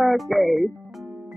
Ok.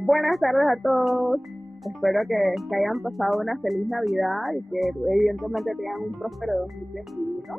Buenas tardes a todos. Espero que, hayan pasado una feliz Navidad y que evidentemente tengan un próspero 2021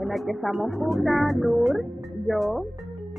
en el que estamos Juca, Nur, yo,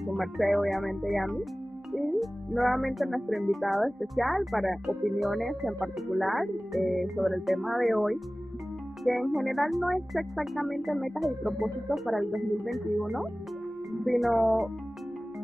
su Marcelo obviamente y a mí, y nuevamente nuestro invitado especial para opiniones en particular eh, sobre el tema de hoy, que en general no es exactamente metas y propósitos para el 2021, sino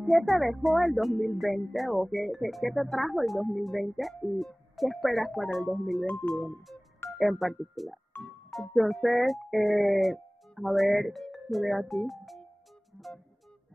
qué te dejó el 2020 o qué, qué, te trajo el 2020 y qué esperas para el 2021 en particular. Entonces, eh, a ver, ¿qué veo aquí?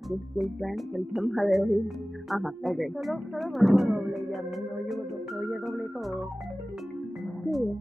Disculpen el tema de hoy. Ajá, ok. Solo, solo doble ya, no yo, oye doble todo. Sí.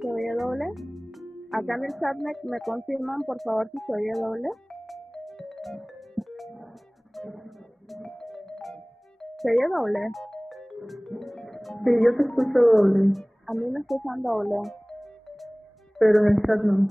¿Se oye doble? Acá en el chat me, me confirman, por favor, si se oye doble. ¿Se oye doble? Sí, yo te escucho doble. A mí me escuchan doble. Pero en el chat no.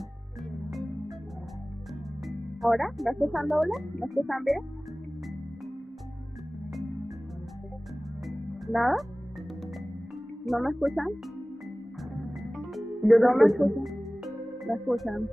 ¿Ahora? ¿Me escuchan doble? ¿Me escuchan bien? ¿Nada? ¿No me escuchan? Yo no me escuchan. ¿Me escuchan?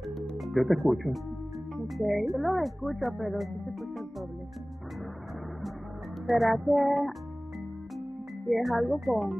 Yo te escucho. Ok. Yo no me escucho, pero ¿Será que si es algo con,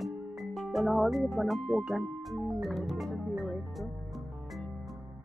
con los audífonos Cuca? No, ¿qué ha sido esto?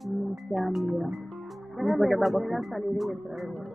No amiga. No sé qué está pasando. salir y entrar de nuevo.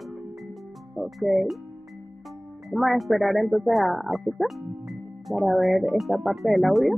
Ok. Vamos a esperar entonces a, a para ver esta parte del audio.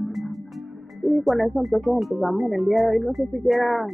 Y con eso entonces empezamos en el día de hoy. No sé si quiera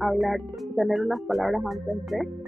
hablar, tener unas palabras antes de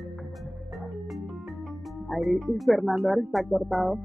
Ahí y Fernando ahora está cortado.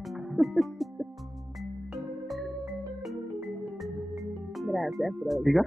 Gracias, Fred. ¿Diga?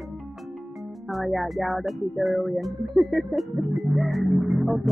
Ah, ya, ya, ahora sí te veo bien. ok.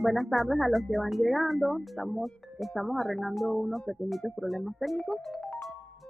Buenas tardes a los que van llegando. Estamos, estamos arreglando unos pequeñitos problemas técnicos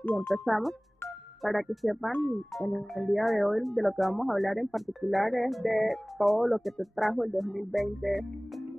y empezamos. Para que sepan, en el día de hoy de lo que vamos a hablar en particular es de todo lo que te trajo el 2020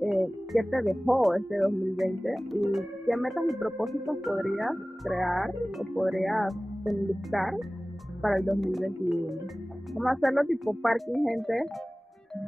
eh, qué te dejó este 2020 y qué metas y propósitos podrías crear o podrías enlistar para el 2021. Vamos a hacerlo tipo parking, gente,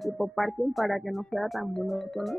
tipo parking para que no sea tan monótono.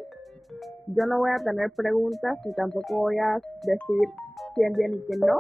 Yo no voy a tener preguntas y tampoco voy a decir quién viene y quién no.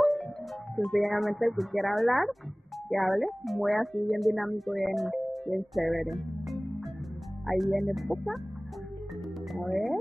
Sencillamente el que quiera hablar, que hable. Muy así, bien dinámico, bien, bien chévere. Ahí viene poca. A ver.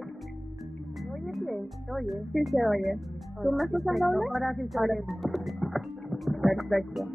Oye, bien, oye. Sí se oye. ¿Tú me estás hablando? Ahora sí se oye. Perfecto.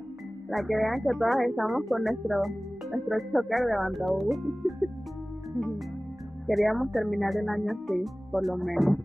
Para que vean que todas estamos con nuestro nuestro choker de bandabú. Queríamos terminar el año así, por lo menos.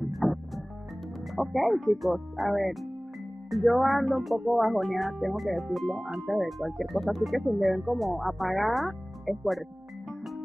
Ok, chicos, a ver. Yo ando un poco bajoneada, tengo que decirlo, antes de cualquier cosa. Así que si me ven como apagada, es eso.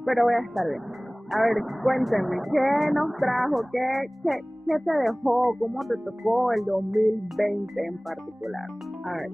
Pero voy a estar bien. A ver, cuéntenme, ¿qué nos trajo? ¿Qué, qué, qué te dejó? ¿Cómo te tocó el 2020 en particular? A ver.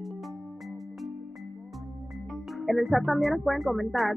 En el chat también nos pueden comentar.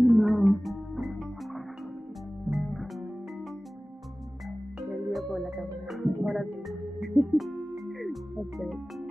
No. Me lío con la cámara. Ahora sí. ok.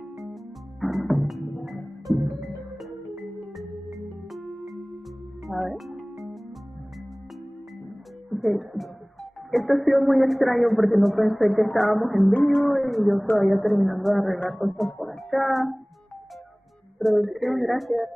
Esto ha sido muy extraño porque no pensé que estábamos en vivo y yo todavía terminando de arreglar cosas por acá. Producción, gracias.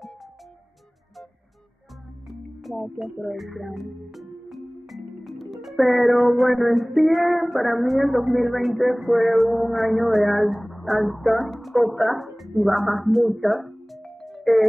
Gracias, producción. Pero bueno, en sí, para mí el 2020 fue un año de altas, pocas y bajas muchas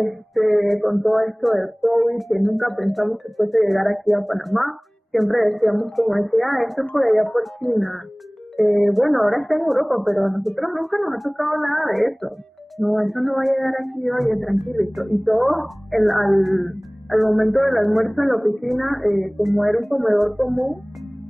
este, con todo esto del COVID, que nunca pensamos que fuese llegar aquí a Panamá. Siempre decíamos, como decía, ah, esto es por allá por China. Eh, bueno, ahora está en Europa, pero a nosotros nunca nos ha tocado nada de eso. No, eso no va a llegar aquí, oye, tranquilo. Y todo el, al, al momento del almuerzo en la oficina, eh, como era un comedor común,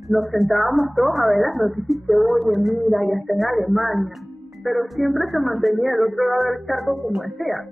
nos sentábamos todos a ver las noticias que, oye, mira, ya está en Alemania. Pero siempre se mantenía el otro lado del charco, como decía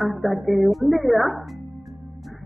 hasta que un día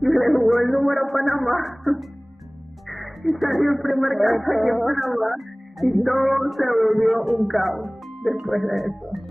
me jugó el número Panamá. Y salió el primer caso aquí en Panamá y todo se volvió un caos después de eso.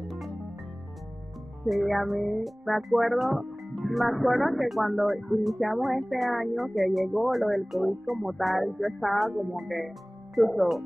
Sí, a mí me acuerdo, me acuerdo que cuando iniciamos este año que llegó lo del COVID como tal, yo estaba como que, suso,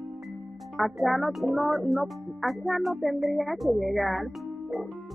acá no, no, no, acá no tendría que llegar,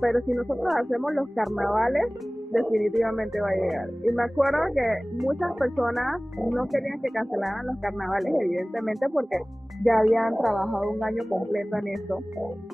pero si nosotros hacemos los carnavales, definitivamente va a llegar. Y me acuerdo que muchas personas no querían que cancelaran los carnavales, evidentemente, porque ya habían trabajado un año completo en eso.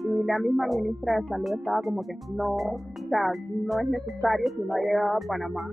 Y la misma ministra de Salud estaba como que no, o sea, no es necesario si no ha llegado a Panamá.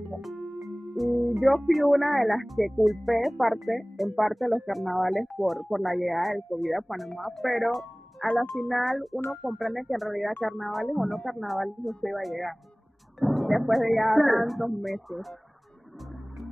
Y yo fui una de las que culpé parte, en parte los carnavales por, por la llegada del COVID a Panamá, pero a la final uno comprende que en realidad carnavales o no carnavales no se iba a llegar después de ya tantos meses.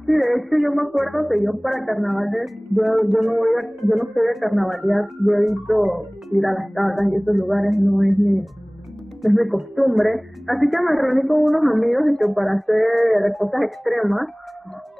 Sí, de hecho yo me acuerdo que yo para carnavales, yo, yo no voy a, yo no soy de carnavalidad, yo he visto ir a las tablas y esos lugares no es mi, es mi costumbre, así que me reuní con unos amigos y que para hacer cosas extremas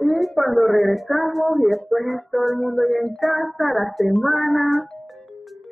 y cuando regresamos y después todo el mundo ya en casa, la semana,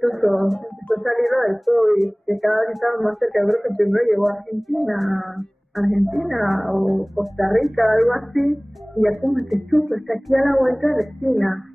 empezó, empezó a salir del COVID, que cada vez estaba más cerca, creo que primero llegó a Argentina, Argentina o Costa Rica, algo así, y ya como que chupo, está aquí a la vuelta de la esquina.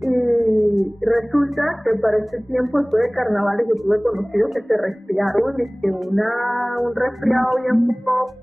Y resulta que para ese tiempo, después de carnavales, yo tuve conocidos que se resfriaron, y que una, un resfriado bien poco,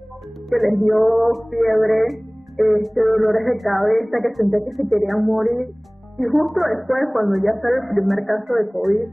que les dio fiebre, este, dolores de cabeza, que sentía que se querían morir. Y justo después, cuando ya sale el primer caso de COVID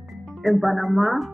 en Panamá,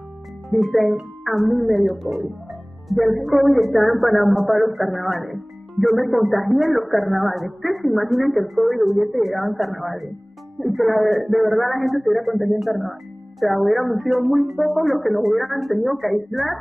dicen, a mí me dio COVID ya el COVID estaba en Panamá para los carnavales. Yo me contagié en los carnavales. ¿Ustedes se imaginan que el COVID hubiese llegado en carnavales? Y que de verdad la gente se hubiera contagiado en carnavales. O sea, hubiéramos sido muy pocos los que nos hubieran tenido que aislar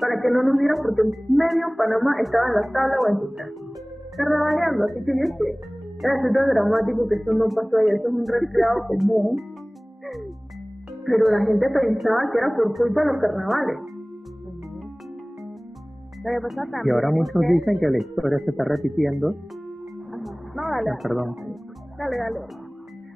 para que no nos dieran, porque medio Panamá estaba en la sala o en su casa. Carnavaleando, así que yo dije, era tan dramático que eso no pasó ahí, eso es un resfriado común. Pero la gente pensaba que era por culpa de los carnavales y ahora muchos dicen que la historia se está repitiendo. No, dale. Ah, perdón. Dale, dale.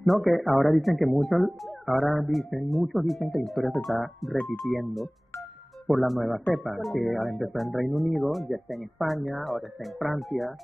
No, que ahora dicen que muchos, ahora dicen, muchos dicen que la historia se está repitiendo por la nueva cepa, que empezó en Reino Unido, ya está en España, ahora está en Francia,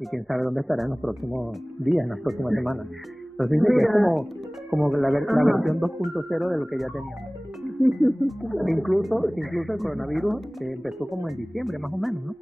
y quién sabe dónde estará en los próximos días, en las próximas semanas. Entonces que es como, como la, la versión 2.0 de lo que ya teníamos incluso, incluso el coronavirus empezó como en diciembre, más o menos, ¿no?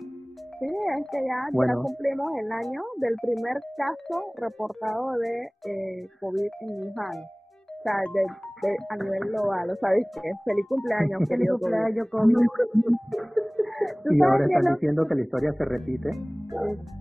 Sí, es que ya, ya cumplimos el año del primer caso reportado de eh, COVID en Wuhan. Sea, de, a nivel global, ¿o sabes qué? Feliz cumpleaños, Feliz cumpleaños, COVID. y ahora están diciendo que la historia se repite. Sí.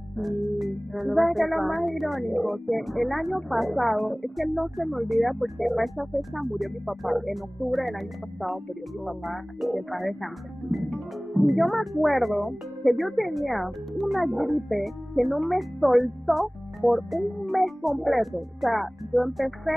¿Sabes qué es lo más irónico? Que el año pasado, es que no se me olvida porque para esa fecha murió mi papá. En octubre del año pasado murió mi papá de padre cáncer. Y yo me acuerdo que yo tenía una gripe que no me soltó por un mes completo. O sea, yo empecé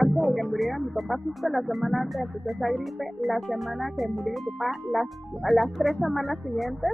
antes de que muriera mi papá, justo la semana antes de empezar esa gripe, la semana que murió mi papá, las, las tres semanas siguientes,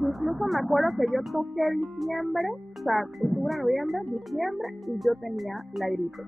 incluso me acuerdo que yo toqué diciembre, o sea, octubre, noviembre, diciembre, y yo tenía la gripe.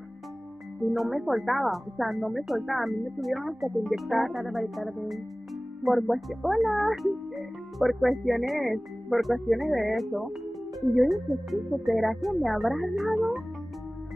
Y no me soltaba, o sea, no me soltaba. A mí me tuvieron hasta que inyectar por cuestiones, hola, por cuestiones, por cuestiones de eso. Y yo dije, sí, ¿será que me habrá dado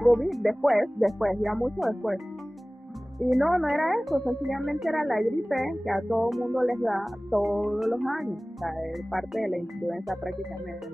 COVID después, después, ya mucho después? Y no, no era eso, sencillamente era la gripe que a todo el mundo les da todos los años, o sea, es parte de la influenza prácticamente.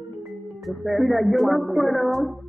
Mira, yo me acuerdo,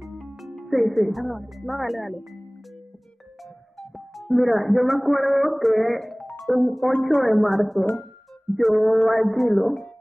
sí, sí. Ah, no, no, dale, dale. Mira, yo me acuerdo que un 8 de marzo yo alquilo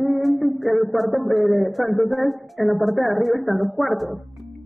y el cuarto, eh, entonces en la parte de arriba están los cuartos.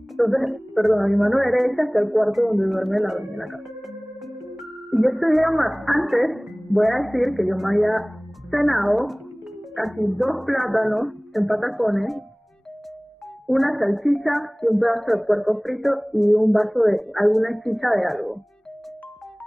Entonces, perdón, a mi mano derecha está el cuarto donde duerme la dueña de la casa. Y yo estoy antes, voy a decir que yo me había cenado casi dos plátanos en patacones, una salchicha y un pedazo de puerco frito y un vaso de alguna chicha de algo.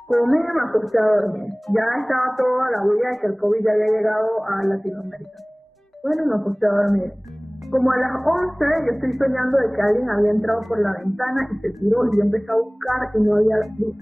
Comí y me acosté a dormir. Ya estaba toda la huella de que el COVID ya había llegado a Latinoamérica. Bueno, me acosté a dormir. Como a las 11 yo estoy soñando de que alguien había entrado por la ventana y se tiró y yo empecé a buscar y no había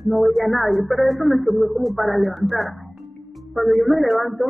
no veía a nadie, pero eso me sirvió como para levantarme. Cuando yo me levanto,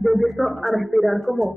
yo empiezo a respirar como,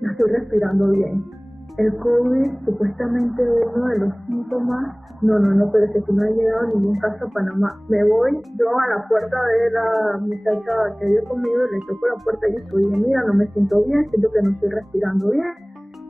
no estoy respirando bien. El COVID, supuestamente uno de los síntomas, no, no, no, pero es que no ha llegado ningún caso a Panamá. Me voy yo a la puerta de la muchacha que vive conmigo le toco la puerta y estoy bien, mira, no me siento bien, siento que no estoy respirando bien,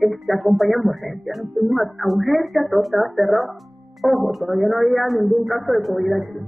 este, acompañamos urgencia. Nos fuimos a, a urgencia, todo estaba cerrado. Ojo, todavía no había ningún caso de COVID aquí.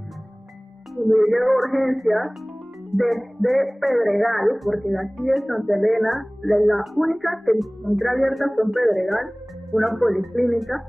Cuando yo llego a urgencias, desde Pedregal, porque aquí de Santa Elena, las únicas que encontré abiertas son Pedregal, una policlínica.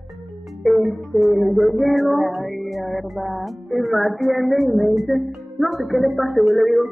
Este, yo llego la verdad. y me atiende y me dice, no, ¿qué, ¿qué le pasa? Yo le digo,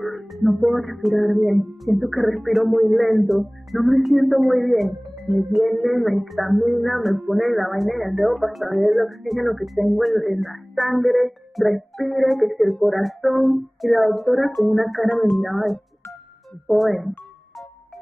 no puedo respirar bien, siento que respiro muy lento, no me siento muy bien. Me viene, me examina, me pone la vaina en el dedo para saber el oxígeno que tengo en, en la sangre, respire, que si el corazón. Y la doctora con una cara me miraba y decía, joven,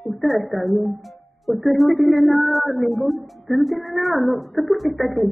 usted está bien. Usted no tiene nada, ningún, usted no tiene nada, no, ¿usted por qué está aquí?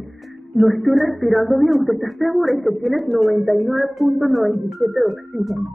No estoy respirando bien, usted está segura y que tienes 99.97 de oxígeno.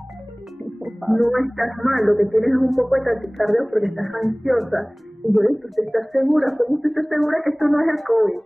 No estás mal, lo que tienes es un poco de taquicardia porque estás ansiosa. Y yo le dije, ¿usted está segura? ¿Cómo usted está segura que esto no es el COVID?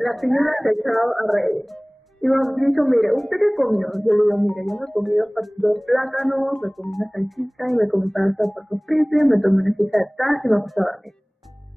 La señora se ha echado a reír. Y me ha dicho, mire, ¿usted qué comió? Yo le digo, mire, yo me he comido dos plátanos, me comí una salchicha y me comí salsa de patos fritos, me tomé una chicha de tal y me puse a dormir.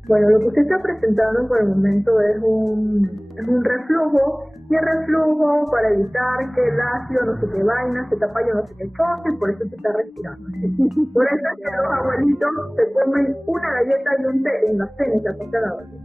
Bueno, lo que usted está presentando por el momento es un, es un reflujo, y el reflujo para evitar que el ácido no sé qué vaina se tapa yo no sé qué cosa, y por eso se está respirando. Por eso es que los abuelitos se comen una galleta y un té en la cena y se acuestan a dormir.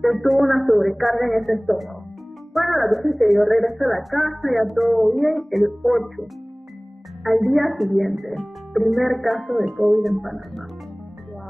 Se tuvo una sobrecarga en ese estómago. Bueno, la cosa es que yo regreso a la casa, ya todo bien, el 8. Al día siguiente, primer caso de COVID en Panamá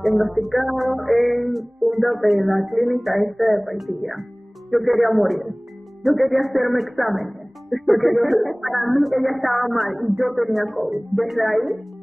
diagnosticado en una de la clínica esta de Paitilla. Yo quería morir. Yo quería hacerme exámenes. Porque yo, para mí ella estaba mal y yo tenía COVID. Desde ahí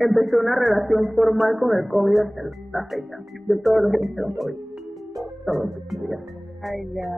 empezó una relación formal con el COVID hasta la fecha. Yo todos los días tengo COVID. Todos los días. Ay, ya.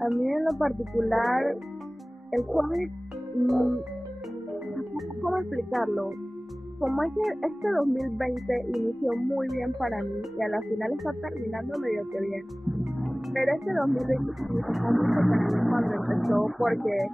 A mí en lo particular, el COVID, mm, ¿cómo explicarlo? Como este 2020 inició muy bien para mí y a la final está terminando medio que bien. Pero este 2020 significó mucho para cuando empezó porque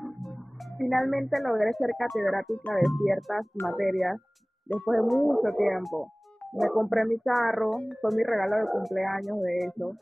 finalmente logré ser catedrática de ciertas materias después de mucho tiempo. Me compré mi carro, fue mi regalo de cumpleaños de eso.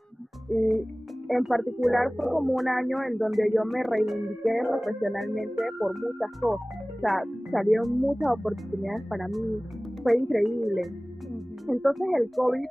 Y en particular fue como un año en donde yo me reivindiqué profesionalmente por muchas cosas. O sea, salieron muchas oportunidades para mí, fue increíble. Entonces el COVID,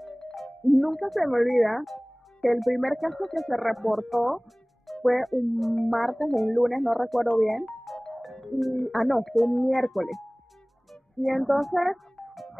nunca se me olvida que el primer caso que se reportó fue un martes o un lunes, no recuerdo bien. Y, ah, no, fue un miércoles. Y entonces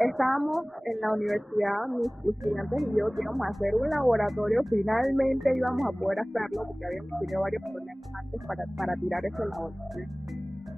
estábamos en la universidad, mis estudiantes y yo, íbamos a hacer un laboratorio, finalmente íbamos a poder hacerlo porque habíamos tenido varios problemas antes para, para tirar ese laboratorio.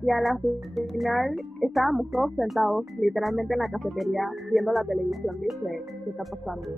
Y a la final estábamos todos sentados literalmente en la cafetería viendo la televisión, dice, ¿qué está pasando?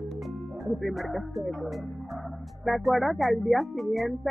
El primer caso de todo. Me acuerdo que al día siguiente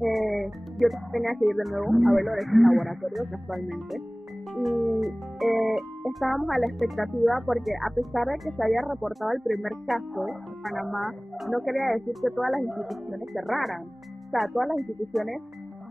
eh, yo tenía que ir de nuevo a verlo de ese laboratorio casualmente y eh, estábamos a la expectativa porque a pesar de que se había reportado el primer caso en Panamá, no quería decir que todas las instituciones cerraran. O sea, todas las instituciones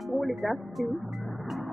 públicas sí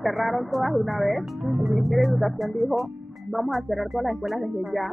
cerraron todas de una vez. El Ministerio de Educación dijo, vamos a cerrar todas las escuelas desde ya.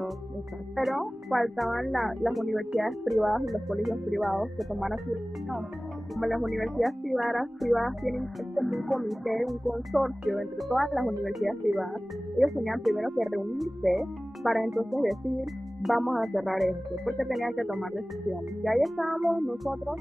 Pero faltaban la- las universidades privadas y los colegios privados que tomaran su decisión. Como las universidades privadas, privadas tienen como un comité, un consorcio entre todas las universidades privadas, ellos tenían primero que reunirse para entonces decir, vamos a cerrar esto, porque tenían que tomar decisiones. Y ahí estábamos nosotros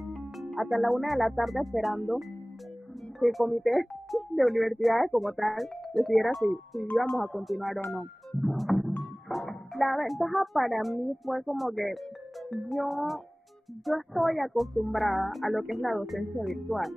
hasta la una de la tarde esperando que el comité de universidades como tal decidiera si, si íbamos a continuar o no. La ventaja para mí fue como que yo, yo estoy acostumbrada a lo que es la docencia virtual.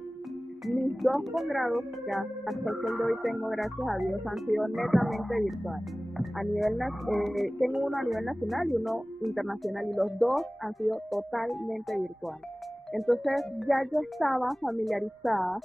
Mis dos posgrados que hasta el de hoy tengo, gracias a Dios, han sido netamente virtuales. a nivel eh, tengo uno a nivel nacional y uno internacional y los dos han sido totalmente virtuales. Entonces ya yo estaba familiarizada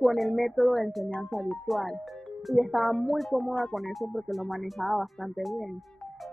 con el método de enseñanza virtual y estaba muy cómoda con eso porque lo manejaba bastante bien.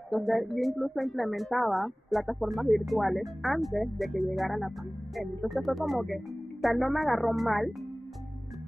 Entonces yo incluso implementaba plataformas virtuales antes de que llegara la pandemia. Entonces fue como que, o sea, no me agarró mal,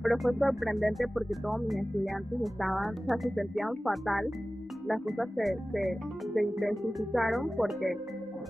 pero fue sorprendente porque todos mis estudiantes estaban, o sea, se sentían fatal. Las cosas se, se, se intensificaron porque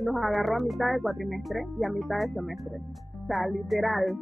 nos agarró a mitad de cuatrimestre y a mitad de semestre. O sea, literal,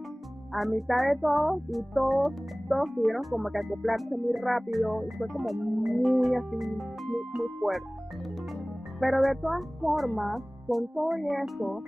a mitad de todos y todos, todos tuvieron como que acoplarse muy rápido y fue como muy así, muy, muy fuerte. Pero de todas formas, con todo eso,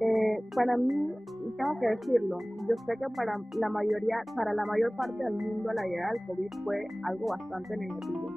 eh, para mí, tengo que decirlo, yo sé que para la mayoría, para la mayor parte del mundo la llegada del COVID fue algo bastante negativo.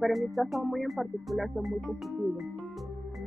Pero en mi caso muy en particular fue muy positivo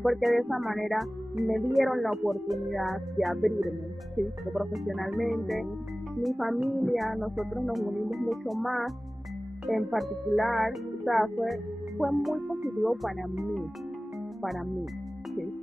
porque de esa manera me dieron la oportunidad de abrirme, ¿sí? profesionalmente, mi familia, nosotros nos unimos mucho más, en particular, o sea, fue, fue muy positivo para mí, para mí, ¿sí?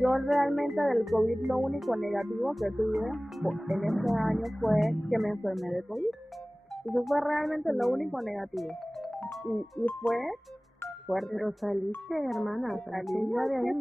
Yo realmente del COVID lo único negativo que tuve en ese año fue que me enfermé de COVID. Eso fue realmente lo único negativo. Y, y fue pero saliste, hermana, saliste de ahí.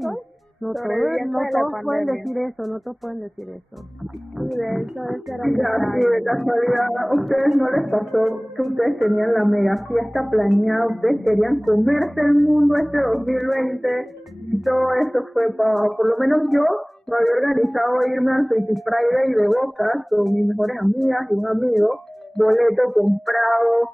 No, todos, no todos pueden decir eso, no todos pueden decir eso. Sí, de hecho, ese era de casualidad, ¿a ustedes no les pasó que ustedes tenían la mega fiesta planeada, ustedes querían comerse el mundo este 2020 y todo eso fue para, por lo menos yo me había organizado irme al City Friday de Bocas con mis mejores amigas y un amigo, boleto comprado,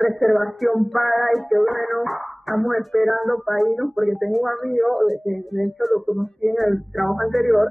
reservación paga y que bueno, estamos esperando para irnos porque tengo un amigo, de, de hecho lo conocí en el trabajo anterior,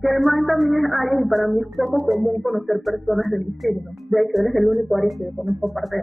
que además también es Aries y para mí es poco común conocer personas de mi signo. De hecho, él es el único Aries que conozco aparte de.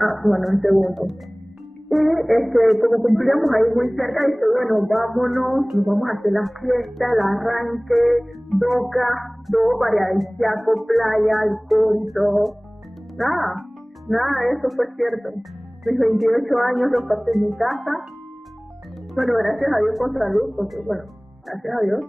Ah, bueno, el segundo. Y este, como cumplíamos ahí muy cerca, dice, bueno, vámonos, nos vamos a hacer la fiesta, el arranque, boca, todo paradisiaco, playa, alcohol y todo. Nada, nada de eso fue cierto mis 28 años los pasé en mi casa. Bueno, gracias a Dios con salud, porque bueno, gracias a Dios.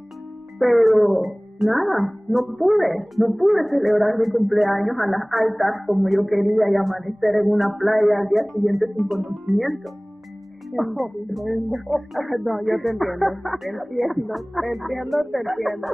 Pero nada, no pude, no pude celebrar mi cumpleaños a las altas como yo quería y amanecer en una playa al día siguiente sin conocimiento. no, yo te entiendo, te entiendo, te entiendo, te entiendo.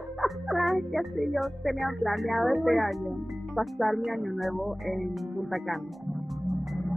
Sabes que así yo tenía planeado este año pasar mi año nuevo en Punta Cana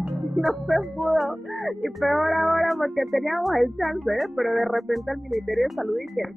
no se pudo. Y peor ahora porque teníamos el chance, ¿eh? pero de repente el Ministerio de Salud dice,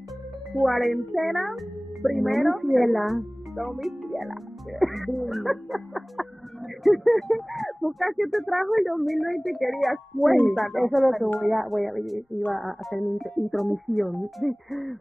cuarentena primero. No, mi fiela. No, mi fiela. Busca que te trajo el 2020 querías cuéntanos. eso es lo que voy a, voy a, iba a hacer mi intromisión.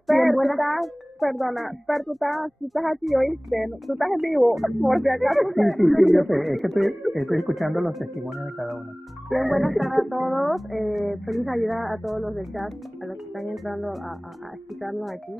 Pero buena... estás, perdona, pero tú estás, tú estás aquí, oíste, tú estás en vivo, por si acaso. Sí, sí, sí, yo sé, es que estoy, estoy escuchando los testimonios de cada uno. Bien, buenas tardes a todos, eh, feliz Navidad a todos los del chat, a los que están entrando a, a, a escucharnos aquí.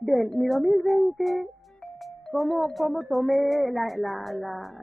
Bien, mi 2020 ¿Cómo, cómo tomé la, la,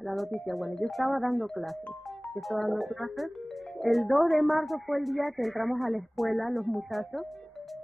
la, noticia? Bueno, yo estaba dando clases, estaba dando clases. El 2 de marzo fue el día que entramos a la escuela los muchachos.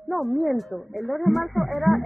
No, miento, el 2 de marzo era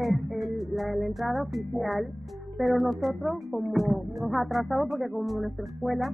la, entrada oficial, pero nosotros como nos atrasamos porque como nuestra escuela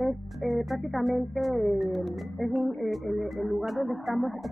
es eh, prácticamente eh, es un, eh, el, lugar donde estamos es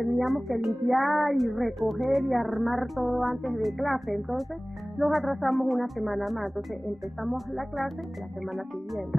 teníamos que limpiar y recoger y armar todo antes de clase. Entonces nos atrasamos una semana más. Entonces empezamos la clase la semana siguiente.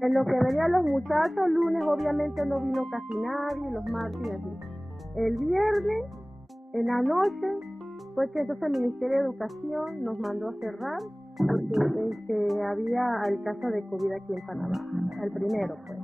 En lo que venían los muchachos, lunes obviamente no vino casi nadie, los martes así. El viernes, en la noche, fue que entonces el Ministerio de Educación nos mandó a cerrar porque este, había el caso de COVID aquí en Panamá, el primero pues.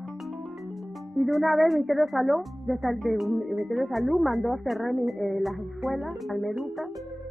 Y de una vez el Ministerio de Salud, de, Salud mandó a cerrar eh, las escuelas, al Meduca,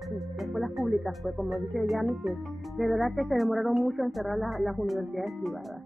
las escuelas públicas, pues como dice Yami, que de verdad que se demoraron mucho en cerrar las universidades privadas.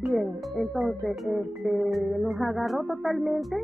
Bien, entonces este, nos agarró totalmente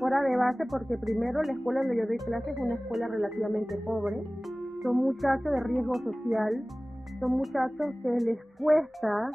fuera de base porque primero la escuela donde yo doy clases es una escuela relativamente pobre, son muchachos de riesgo social, son muchachos que les cuesta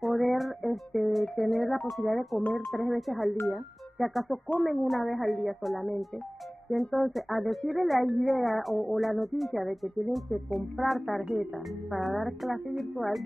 poder este, tener la posibilidad de comer tres veces al día. que acaso comen una vez al día solamente. Y entonces, a decirle la idea o, la noticia de que tienen que comprar tarjetas para dar clase virtual,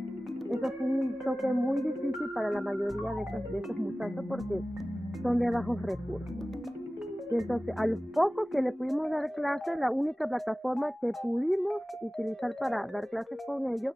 eso fue un toque muy difícil para la mayoría de esos, muchachos porque son de bajos recursos. Entonces, a los pocos que le pudimos dar clases, la única plataforma que pudimos utilizar para dar clases con ellos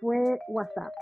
fue WhatsApp.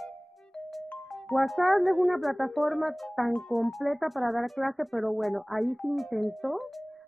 WhatsApp no es una plataforma tan completa para dar clases, pero bueno, ahí se intentó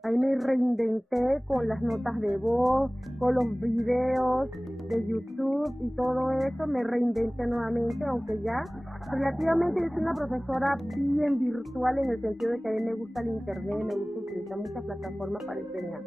Ahí me reinventé con las notas de voz, con los videos de YouTube y todo eso. Me reinventé nuevamente, aunque ya relativamente yo soy una profesora bien virtual en el sentido de que a mí me gusta el internet, me gusta utilizar muchas plataformas para enseñar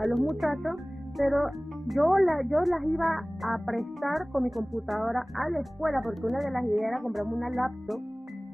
a los muchachos, pero yo, la, yo las iba a prestar con mi computadora a la escuela porque una de las ideas era comprarme una laptop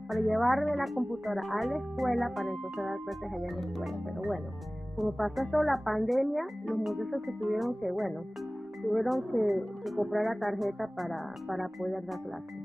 para llevarme la computadora a la escuela para entonces dar clases allá en la escuela. Pero bueno, como pasó toda la pandemia, los muchachos que tuvieron que, bueno, tuvieron que, comprar la tarjeta para, para poder dar clases.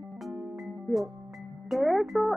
De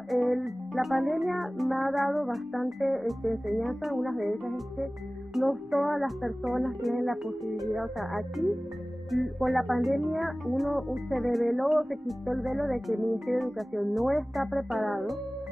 el, la pandemia me ha dado bastante este, enseñanza. Una de ellas es que no todas las personas tienen la posibilidad, o sea, aquí con la pandemia uno se develó, se quitó el velo de que el Ministerio de Educación no está preparado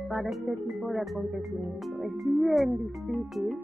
para este tipo de acontecimientos. Es bien difícil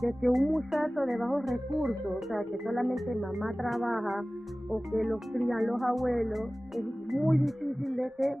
de que un muchacho de bajos recursos, o sea, que solamente mamá trabaja o que los crían los abuelos, es muy difícil de que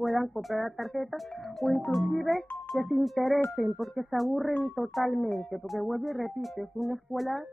puedan comprar la tarjeta o inclusive que se interesen porque se aburren totalmente, porque vuelvo y repito, es una escuela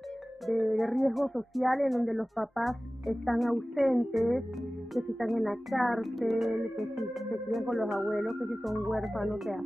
de, riesgo social en donde los papás están ausentes, que si están en la cárcel, que si se crían con los abuelos, que si son huérfanos, o sea,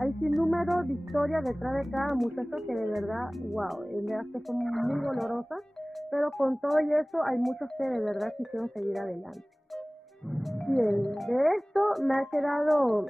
hay sin número de historias detrás de cada muchacho que de verdad, wow, en verdad que son muy dolorosas, pero con todo y eso hay muchos que de verdad quisieron seguir adelante. Bien, de esto me ha quedado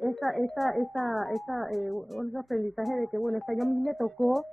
esa, esa, esa, esa, eh, un aprendizaje de que, bueno, esta a mí me tocó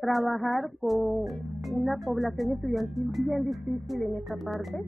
trabajar con una población estudiantil bien difícil en esta parte.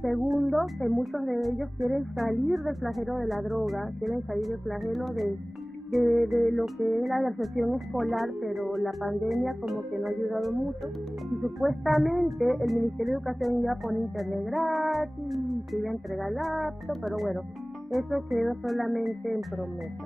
Segundo, que muchos de ellos quieren salir del flagelo de la droga, quieren salir del flagelo de, de, lo que es la deserción escolar, pero la pandemia como que no ha ayudado mucho. Y supuestamente el Ministerio de Educación iba a poner internet gratis, se iba a entregar laptop, pero bueno, eso quedó solamente en promesa.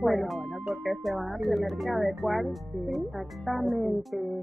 Bueno, bueno, porque se van a tener que adecuar. Sí, exactamente.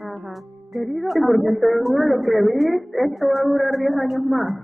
Ajá. Debido sí, porque según lo que vi, esto va a durar 10 años más.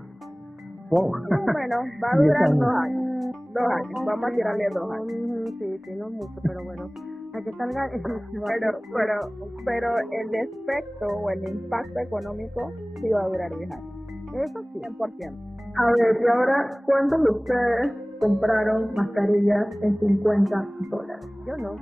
Wow. bueno, va a durar dos años. Dos años, vamos a tirarle dos años. Sí, sí, no mucho, pero bueno. A que salga. pero, pero, pero el efecto o el impacto económico sí va a durar 10 años. Eso sí. 100%. A ver, y ahora, ¿cuántos de ustedes compraron mascarillas en 50 dólares? Yo no.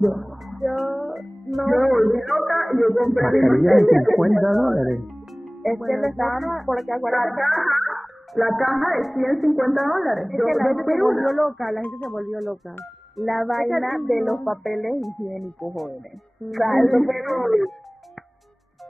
Yo. Yo no. Yo volví loca y yo compré mascarillas en 50 dólares. Es que me estaban, porque acuérdate la caja, de 150 dólares. Es que la gente se volvió loca, la gente se volvió loca. La vaina de los papeles higiénicos, jóvenes.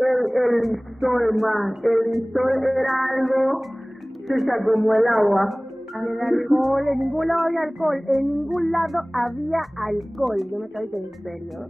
El, el listol, man, el listol era algo se como el agua. El alcohol, en ningún lado había alcohol, en ningún lado había alcohol. Yo me estaba en serio.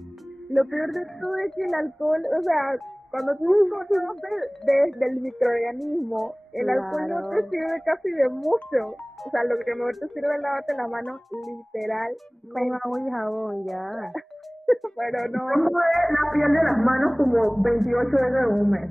Lo peor de todo es que el alcohol, o sea, cuando tú conoces desde el microorganismo, el alcohol no te sirve casi de mucho. O sea, lo que mejor te sirve es lavarte la mano literal. Con agua y jabón, ya. Pero no. ¿Cómo es la piel de las manos como 28 veces en un mes?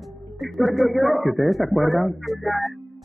Porque yo. Si ustedes se acuerdan.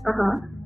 Ajá.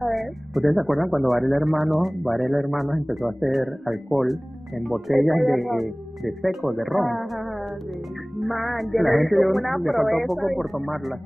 A ver. ¿Ustedes se acuerdan cuando Varela Hermanos, Varela Hermanos empezó a hacer alcohol en botellas de, de, seco, de ron? Ajá, sí. Man, yo La gente le, una le faltó poco por tomarla.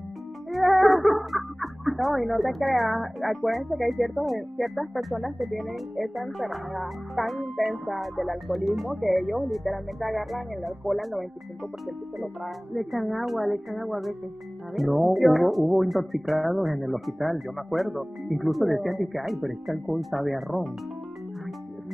No, y no te creas, acuérdense que hay ciertos, ciertas personas que tienen esa enfermedad tan intensa del alcoholismo que ellos literalmente agarran el alcohol al 95% y se lo traen. Le echan agua, le echan agua a veces. No, hubo, hubo intoxicados en el hospital, yo me acuerdo. Incluso decían que, ay, pero este alcohol sabe a ron.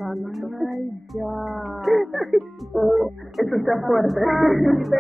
Ay, ya. Eso está fuerte. Dice,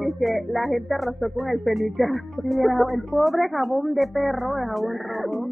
dice la gente arrasó con el fenicazo. Sí, el, el pobre jabón de perro, el jabón rojo.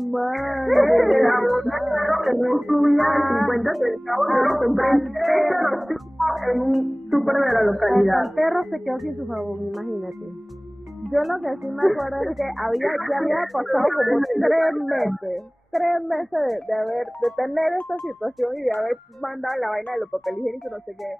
El jabón de perro que no subía a 50 centavos, yo lo compré en 13 en un súper de la localidad. El perro se quedó sin su jabón, imagínate. Yo lo que sí me acuerdo es que había, ya había pasado como tres meses, tres meses de, de haber, de tener esta situación y de haber mandado la vaina de los papeles higiénicos, no sé qué.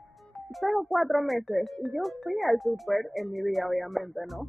Tengo cuatro meses y yo fui al súper en mi vida, obviamente, ¿no?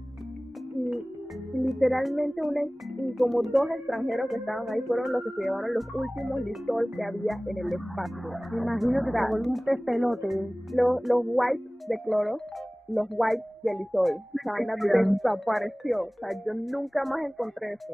Y, literalmente una, y como dos extranjeros que estaban ahí fueron los que se llevaron los últimos lisol que había en el espacio. Me imagino que O sea, pelote. Los, los wipes de cloro, los wipes de lisol, esa vaina desapareció. O sea, yo nunca más encontré eso.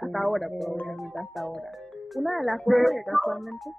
Hasta ahora, probablemente hasta ahora. Una de las cosas que casualmente,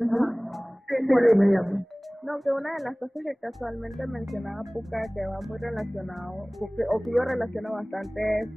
Ajá. Sí, sí, dime, dime. No, que una de las cosas que casualmente mencionaba Puka, que va muy relacionado, o que, yo relaciono bastante, es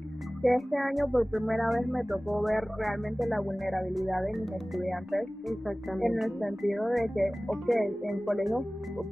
que este año por primera vez me tocó ver realmente la vulnerabilidad de mis estudiantes en Exactamente. el sentido de que, ok, en colegios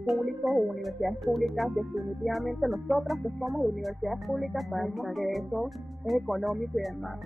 públicos o universidades públicas, definitivamente nosotras que somos de universidades públicas sabemos que eso es económico y demás.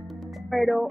Pero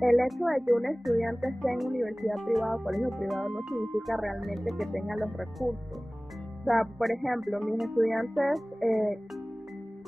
el hecho de que un estudiante esté en universidad privada o colegio privado no significa realmente que tenga los recursos. O sea, por ejemplo, mis estudiantes eh,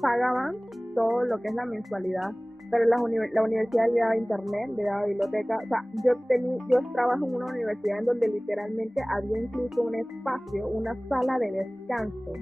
pagaban todo lo que es la mensualidad, pero la, la universidad le daba internet, le daba biblioteca. O sea, yo, tení, yo trabajo en una universidad en donde literalmente había incluso un espacio, una sala de descanso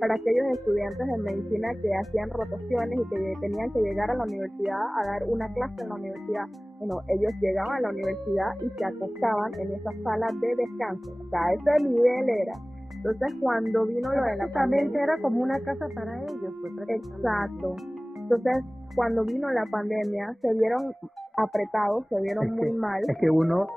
para aquellos estudiantes de medicina que hacían rotaciones y que tenían que llegar a la universidad a dar una clase en la universidad. Bueno, ellos llegaban a la universidad y se acostaban en esa sala de descanso. O sea, ese nivel era. Entonces, cuando vino lo de la pandemia, era como una casa para ellos. Pues. Exacto. Entonces, cuando vino la pandemia, se vieron apretados, se vieron Es muy que, mal. es que uno,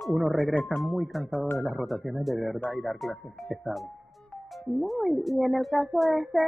uno regresa muy cansado de las rotaciones de verdad y dar clases pesadas. No, y, y en el caso de este,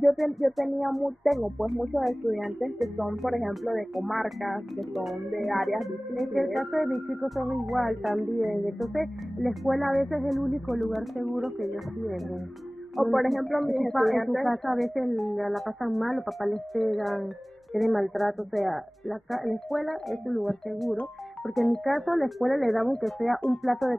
yo, te- yo tenía, mu- tengo pues muchos estudiantes que son, por ejemplo, de comarcas, que son de áreas Es que el caso de mis chicos son igual también. Entonces, la escuela a veces es el único lugar seguro que ellos tienen. O, por ejemplo, en mis su, pa- en su estudiantes, casa a veces la, la pasan mal, los papás les pegan, tienen maltrato. O sea, la, la escuela es un lugar seguro. Porque en mi caso, la escuela le daba aunque sea un plato de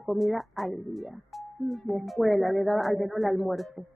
comida al día. La escuela le daba al menos el almuerzo.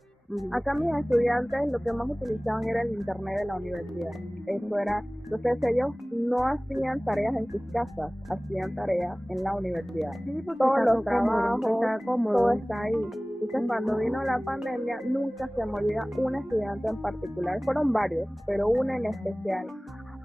Acá mis estudiantes lo que más utilizaban era el internet de la universidad. Eso era, entonces ellos no hacían tareas en sus casas, hacían tareas en la universidad. Sí, todos los trabajos, cómodo. todo está ahí. Entonces, cuando vino la pandemia, nunca se me olvida una estudiante en particular, fueron varios, pero una en especial,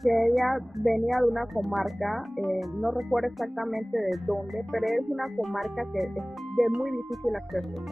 que ella venía de una comarca, eh, no recuerdo exactamente de dónde, pero es una comarca que es de muy difícil acceso.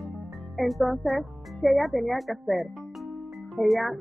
Entonces, ¿qué ella tenía que hacer? Ella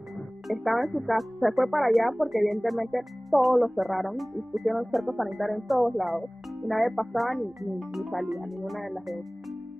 estaba en su casa, se fue para allá porque evidentemente todos lo cerraron y pusieron cerco sanitario en todos lados y nadie pasaba ni, ni, ni salía, ninguna de las dos.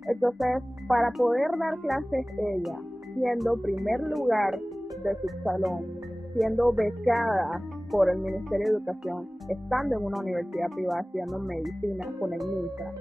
Entonces, para poder dar clases ella, siendo primer lugar de su salón, siendo becada por el Ministerio de Educación, estando en una universidad privada estudiando medicina con el MINSA,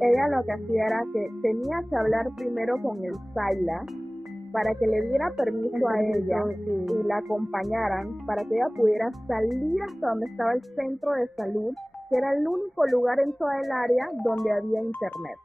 ella lo que hacía era que tenía que hablar primero con el SAILA para que le diera permiso a ella Sí. y la acompañaran para que ella pudiera salir hasta donde estaba el centro de salud, que era el único lugar en toda el área donde había internet.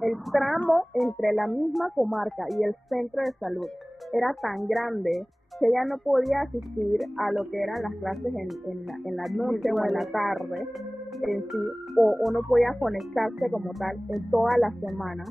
El tramo entre la misma comarca y el centro de salud era tan grande que ella no podía asistir a lo que eran las clases en, en, la, en la noche o en la tarde en sí, o, o no podía conectarse como tal en toda la semana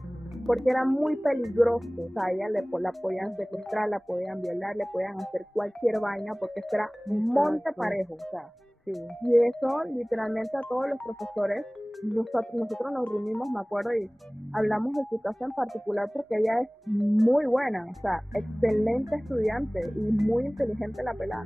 porque era muy peligroso, o sea, a ella le, la podían secuestrar, la podían violar, le podían hacer cualquier vaina porque esto era un monte parejo, o sea, Sí. y eso literalmente a todos los profesores, nosotros, nosotros nos reunimos, me acuerdo, y hablamos de su caso en particular porque ella es muy buena, o sea, excelente estudiante y muy inteligente la pelada.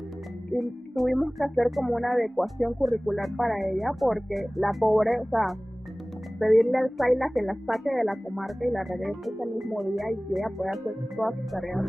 Y tuvimos que hacer como una adecuación curricular para ella porque la pobre, o sea, pedirle al SAILA que la saque de la comarca y la regrese ese mismo día y que ella pueda hacer todas sus tareas,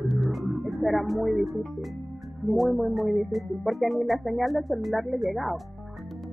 eso era muy difícil. Muy, muy, muy difícil, porque ni la señal del celular le llegaba.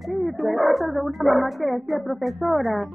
Sí, tuve casos de una mamá que decía, profesora,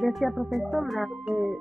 decía profesora, que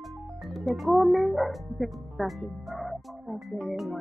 se come y se hace.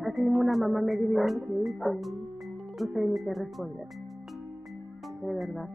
Así, mismo una mamá me dijo que hice no sé ni qué responder. De verdad.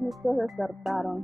Muchos desertaron.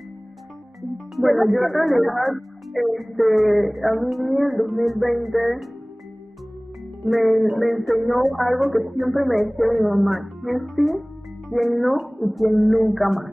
Bueno, yo en realidad, este, a mí en el 2020 me, me enseñó algo que siempre me decía mi mamá, quién sí, quién no y quién nunca más.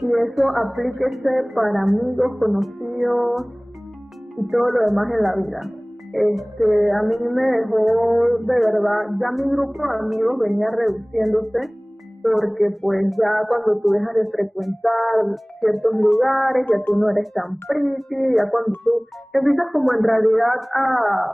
Y eso aplíquese para amigos, conocidos y todo lo demás en la vida. Este, a mí me dejó de verdad, ya mi grupo de amigos venía reduciéndose porque pues ya cuando tú dejas de frecuentar ciertos lugares, ya tú no eres tan pretty, ya cuando tú empiezas como en realidad a,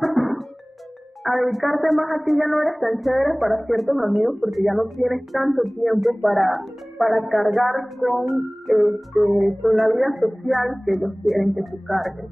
a dedicarte más a ti, ya no eres tan chévere para ciertos amigos porque ya no tienes tanto tiempo para, para cargar con, este, con la vida social que ellos quieren que tú cargues.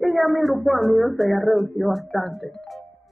Y ya mi grupo de amigos se había reducido bastante.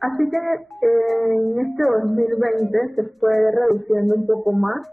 Así que en este 2020 se fue reduciendo un poco más.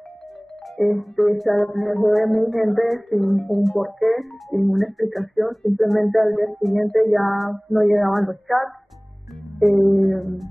Este, se alejó de mi gente sin un porqué, sin una explicación. Simplemente al día siguiente ya no llegaban los chats. Eh,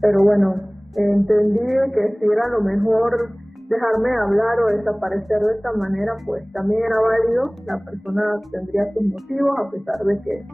pero bueno, entendí que si era lo mejor dejarme hablar o desaparecer de esta manera, pues también era válido. La persona tendría sus motivos, a pesar de que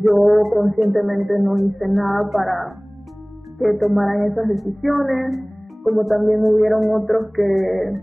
yo conscientemente no hice nada para que tomaran esas decisiones, como también hubieron otros que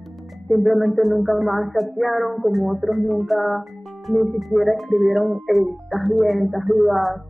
simplemente nunca más chatearon, como otros nunca ni siquiera escribieron, hey, estás bien, estás viva,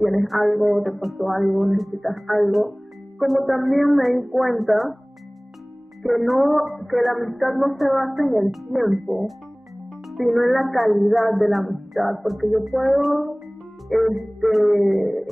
tienes algo, te pasó algo, necesitas algo. Como también me di cuenta que no, que la amistad no se basa en el tiempo, sino en la calidad de la amistad, porque yo puedo este,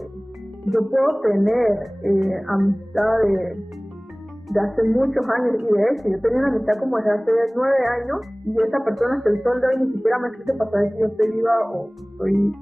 yo puedo tener eh, amistad de, hace muchos años y de hecho yo tenía una amistad como desde hace nueve años y esa persona hasta el sol de hoy ni siquiera me escribe para saber si yo estoy viva o estoy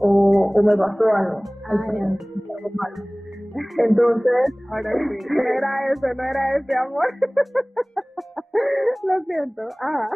o, o me pasó algo, algo malo. Entonces, ahora sí, no era eso, no era ese amor. Lo siento. Ah.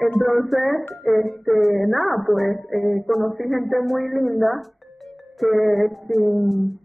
Entonces, este, nada, pues eh, conocí gente muy linda que sin,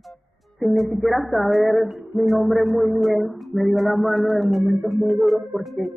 sin ni siquiera saber mi nombre muy bien, me dio la mano en momentos muy duros porque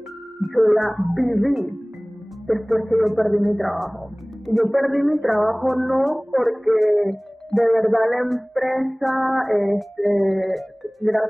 yo la viví después que yo perdí mi trabajo. Yo perdí mi trabajo no porque de verdad la empresa, este,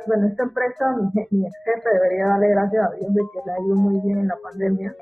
bueno, esta empresa, mi, ex jefe debería darle gracias a Dios de que la ido muy bien en la pandemia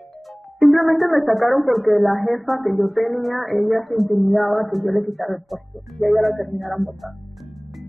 Simplemente me sacaron porque la jefa que yo tenía, ella se intimidaba que yo le quitara el puesto y ella la terminaran votando.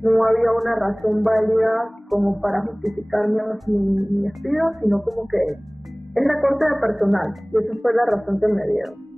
No había una razón válida como para justificar mi, mi, despido, sino como que es recorte de personal y esa fue la razón que me dieron.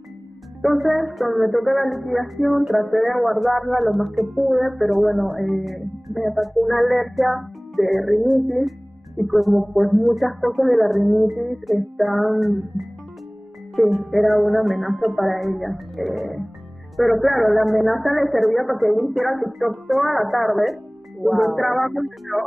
Entonces, cuando me toca la liquidación, traté de guardarla lo más que pude, pero bueno, eh, me atacó una alergia de rinitis y como pues muchas cosas de la rinitis están Sí, era una amenaza para ella. Eh, pero claro, la amenaza le servía para que ella hiciera TikTok toda la tarde y yo trabajo,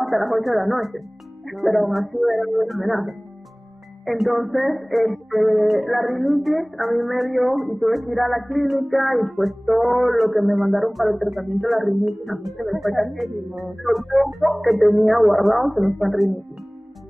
hasta las 8 de la noche. Pero aún así era una amenaza. Entonces, este, la rinitis a mí me dio y tuve que ir a la clínica y pues todo lo que me mandaron para el tratamiento de la rinitis a mí se me fue Lo poco que tenía guardado se me fue en rinitis.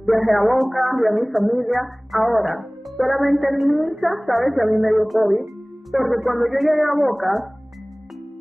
Viajé a Boca, vi a mi familia. Ahora, Solamente el MINSA sabe si a mí me dio COVID, porque cuando yo llegué a Boca,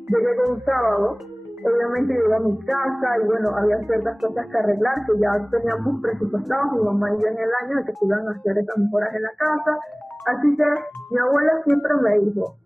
llegué un sábado, obviamente llegué a mi casa y bueno, había ciertas cosas que arreglar que ya teníamos presupuestados, mi mamá y yo en el año de que se iban a hacer esas mejoras en la casa. Así que mi abuela siempre me dijo,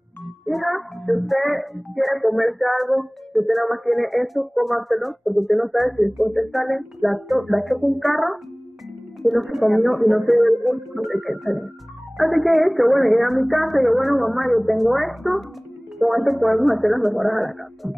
hija, si usted quiere comerse algo, si usted nada más tiene eso, cómaselo, porque usted no sabe si después te sale, la, la choca un carro y no se comió y no se dio el gusto de que salió. Así que bueno, llegué a mi casa y yo, bueno, mamá, yo tengo esto, con esto podemos hacer las mejoras a la casa.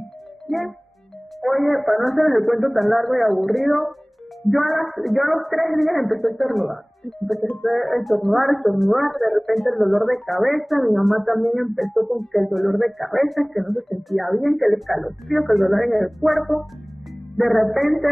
Bien, oye, para no hacer el cuento tan largo y aburrido, yo a, las, yo a los tres días empecé a estornudar. Empecé a estornudar, estornudar, de repente el dolor de cabeza, mi mamá también empezó con que el dolor de cabeza, que no se sentía bien, que el escalofrío, que el dolor en el cuerpo. De repente,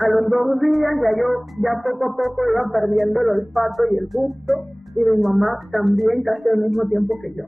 a los dos días, ya yo, ya poco a poco iba perdiendo el olfato y el gusto y mi mamá también casi al mismo tiempo que yo.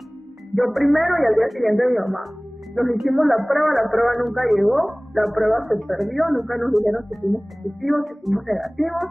Yo primero y al día siguiente mi mamá. Nos hicimos la prueba, la prueba nunca llegó, la prueba se perdió, nunca nos dijeron si fuimos positivos, si fuimos negativos.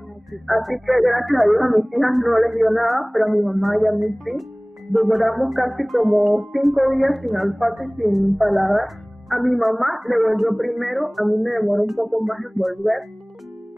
Así que gracias a Dios a mis hijas no les dio nada, pero a mi mamá y a mí sí. Duramos casi como cinco días sin olfato y sin paladar. A mi mamá le volvió primero, a mí me demoró un poco más en volver.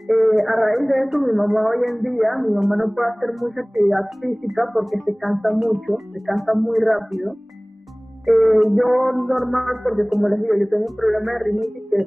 Eh, a raíz de eso, mi mamá hoy en día, mi mamá no puede hacer mucha actividad física porque se cansa mucho, se cansa muy rápido. Eh, yo normal, porque como les digo, yo tengo un problema de rinitis que,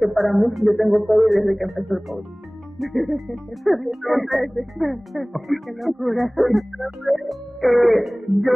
que para mí yo tengo COVID desde que empezó el COVID. eh, yo,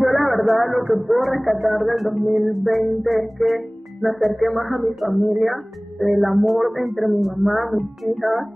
yo la verdad lo que puedo rescatar del 2020 es que me acerqué más a mi familia, el amor entre mi mamá, mis hijas,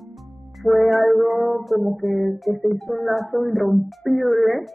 fue algo como que, que se hizo un lazo irrompible.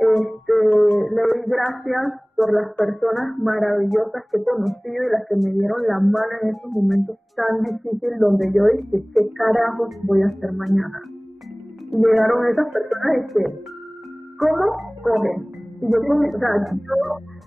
Este, le doy gracias por las personas maravillosas que he conocido y las que me dieron la mano en esos momentos tan difíciles donde yo dije, ¿qué carajos voy a hacer mañana? Y llegaron esas personas y dije, ¿cómo cogen? Y yo,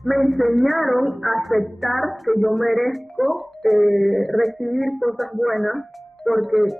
me enseñaron a aceptar que yo merezco eh, recibir cosas buenas porque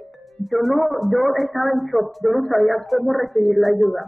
yo no, yo estaba en shock, yo no sabía cómo recibir la ayuda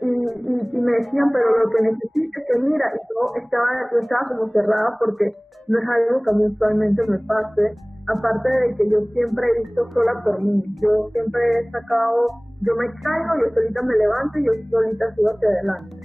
y, y, me decían, pero lo que necesites, que mira, y yo estaba, yo estaba como cerrada porque no es algo que a mí usualmente me pase, aparte de que yo siempre he visto sola por mí, yo siempre he sacado, yo me caigo, yo solita me levanto y yo solita sigo hacia adelante.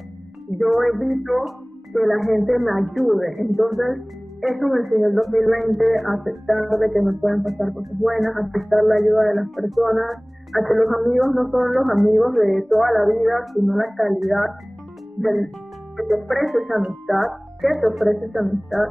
Yo he visto que la gente me ayude, entonces eso me enseñó el 2020 a aceptar de que me pueden pasar cosas buenas, aceptar la ayuda de las personas, a que los amigos no son los amigos de toda la vida, sino la calidad del, que te ofrece esa amistad, que te ofrece esa amistad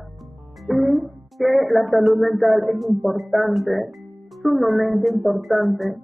y que la salud mental es importante, sumamente importante,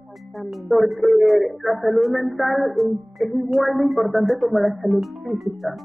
porque la salud mental es igual de importante como la salud física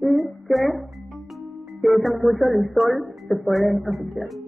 y que si echan mucho el sol se pueden asociar.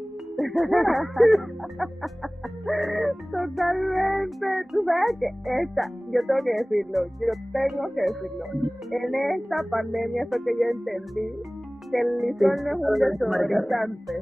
Totalmente. Tú sabes que esta, yo tengo que decirlo, yo tengo que decirlo. En esta pandemia fue que yo entendí que el lisol no es un desinfectante,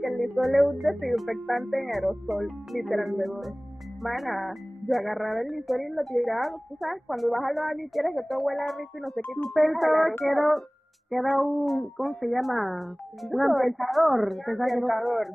que el lisol es un desinfectante en aerosol, literalmente. Mana, yo agarraba el lisol y lo tiraba, tú sabes, cuando vas a los años y quieres que todo huela rico y no sé qué. Tú pensabas que era queda un, ¿cómo se llama? Un ambientador. ambientador.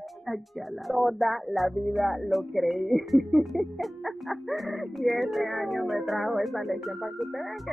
Toda la vida lo creí. y este año me trajo esa lección para que ustedes vean que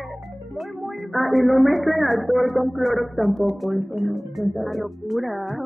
muy, muy... Ah, y no mezclen alcohol con clorox tampoco, eso no. Una locura.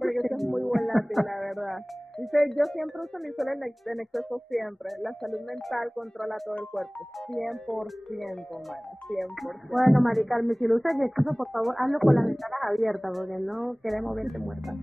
Porque eso es muy volátil, la verdad. Dice, yo siempre uso mi sol en, en, exceso siempre. La salud mental controla todo el cuerpo. 100%, mana, 100%. Bueno, Mari Carmen, si lo usas en exceso, por favor, hazlo con las ventanas abiertas, porque no queremos verte muerta.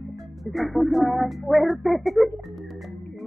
Esa cosa fuerte.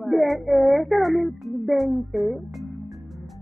Bien, eh, este 2020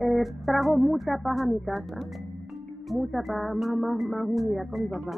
eh, trajo mucha paz a mi casa. Mucha paz, más, más, más unidad con mi papá.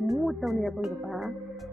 Mucha unidad con mi papá.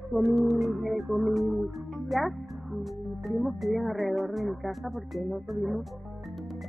Con mi, eh, con mis tías y primos que viven alrededor de mi casa porque no tuvimos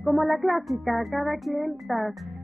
como la clásica, cada quien.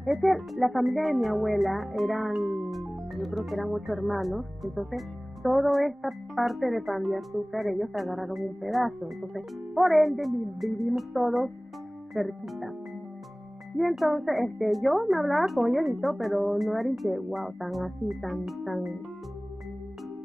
Es que la familia de mi abuela eran, yo creo que eran ocho hermanos, entonces toda esta parte de pan de azúcar ellos agarraron un pedazo, entonces por ende vivimos todos cerquita. Y entonces este yo me hablaba con ellos y todo, pero no era que wow, tan así, tan tan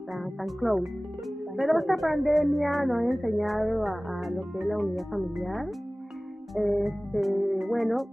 tan tan close. Pero esta pandemia nos ha enseñado a, lo que es la unidad familiar. Este, bueno,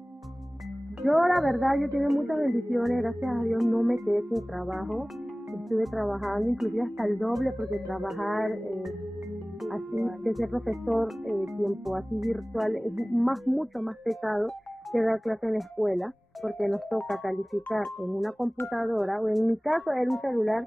yo la verdad, yo tengo muchas bendiciones, gracias a Dios no me quedé sin trabajo. Estuve trabajando inclusive hasta el doble porque trabajar eh, así, de ser profesor eh, tiempo así virtual es más, mucho más pesado que dar clase en la escuela porque nos toca calificar en una computadora o en mi caso era un celular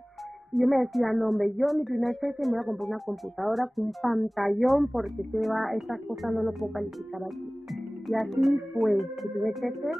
y yo me decía, no, hombre, yo mi primer cheque me voy a comprar una computadora con un pantallón porque se va, esas cosas no lo puedo calificar aquí. Y así fue, mi primer cheque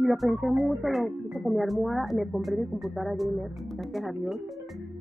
y lo pensé mucho, lo puse con mi almohada me compré mi computadora gamer, gracias a Dios.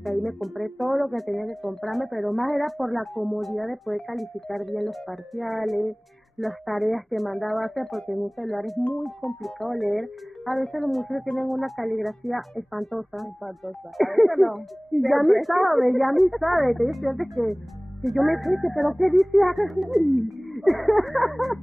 Y ahí me compré todo lo que tenía que comprarme, pero más era por la comodidad de poder calificar bien los parciales, las tareas que mandaba hacer, porque en un celular es muy complicado leer. A veces los muchachos tienen una caligrafía espantosa. Espantosa. A veces no. y ya me sabe, ya me sabe, que yo que, que yo me dije, pero ¿qué dice aquí?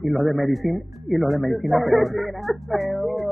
y los de medicina y los de medicina peor.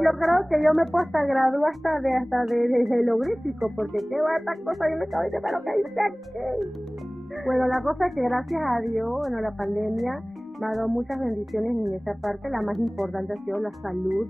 Yo creo que yo me he puesto a graduar hasta de hasta de, de porque qué va esta cosa yo me estaba diciendo, pero ¿qué dice aquí? Bueno, la cosa es que gracias a Dios, bueno, la pandemia me ha dado muchas bendiciones en esa parte. La más importante ha sido la salud.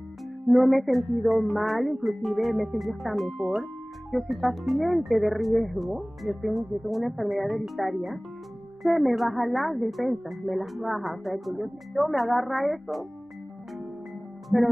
No me he sentido mal, inclusive me he sentido hasta mejor. Yo soy paciente de riesgo, yo tengo, yo tengo una enfermedad hereditaria se me baja las defensas, me las baja. O sea, que yo, yo me agarra eso, pero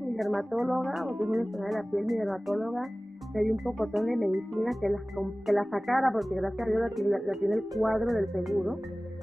mi dermatóloga, porque es una enfermedad de la piel, mi dermatóloga, me dio un pocotón de medicina que, las, que la sacara, porque gracias a Dios la, tiene el cuadro del seguro.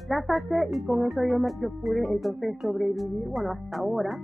La saqué y con eso yo, me, yo entonces sobrevivir, bueno, hasta ahora,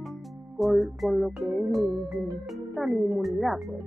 con, con lo que es mi, mi, inmunidad, pues.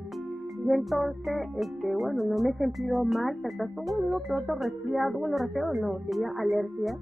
Y entonces, este, bueno, no me he sentido mal, se acaso uno que otro resfriado, bueno, resfriado no, sería alergia,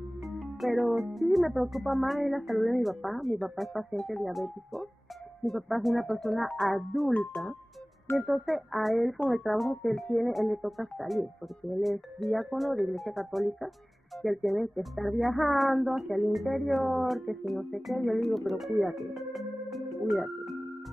pero sí me preocupa más la salud de mi papá. Mi papá es paciente diabético, mi papá es una persona adulta, y entonces a él con el trabajo que él tiene, él le toca salir, porque él es diácono de Iglesia Católica, que él tiene que estar viajando hacia el interior, que si no sé qué, yo le digo, pero cuídate, cuídate,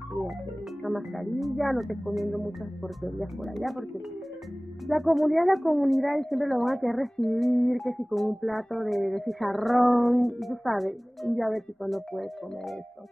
cuídate, la mascarilla, no te comiendo muchas porquerías por allá, porque la comunidad es la comunidad y siempre lo van a querer recibir, que si con un plato de, de chicharrón, y tú sabes, un diabético no puede comer eso.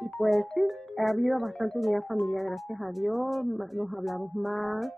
Y pues sí, ha habido bastante unidad familiar, gracias a Dios, nos hablamos más.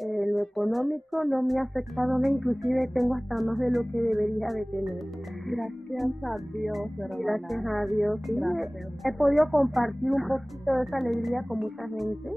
Eh, lo económico no me ha afectado, inclusive tengo hasta más de lo que debería de tener. Gracias a Dios, Gracias a Dios, sí. He, podido compartir un poquito de esa alegría con mucha gente.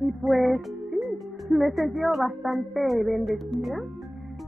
Y pues sí, me he sentido bastante bendecida,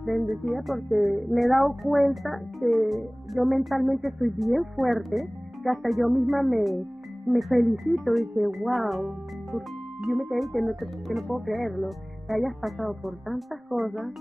bendecida porque me he dado cuenta que yo mentalmente soy bien fuerte hasta yo misma me, me felicito y que, wow, yo me quedé que no, que no puedo creerlo, que hayas pasado por tantas cosas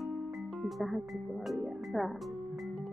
y estás aquí todavía. O sea,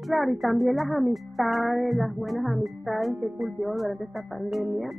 claro, y también las amistades, las buenas amistades que cultivo durante esta pandemia.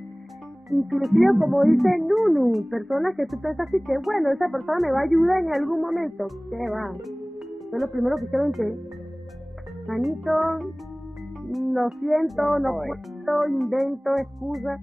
Inclusive, como dice Nunu, personas que tú piensas así que, bueno, esa persona me va a ayudar en algún momento. ¿Qué va? Fue lo primero que hicieron que, manito, lo siento, no puedo, invento, excusa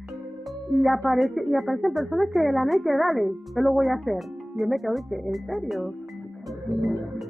y aparece y aparecen personas que de la que dale, yo lo voy a hacer. Yo me quedo y que, ¿en serio?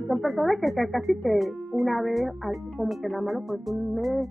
Son personas que, casi que una vez, como que la mano por un mes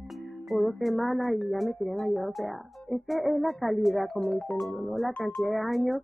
o dos semanas y ya me querían ayudar. O sea, es que es la calidad, como dicen uno, no la cantidad de años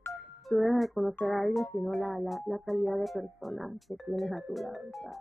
tú debes de conocer a alguien, sino la, la, la calidad de persona que tienes a tu lado. O sea,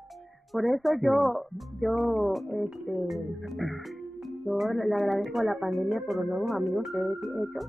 por eso yo, yo, este, yo le agradezco a la pandemia por los nuevos amigos que he hecho,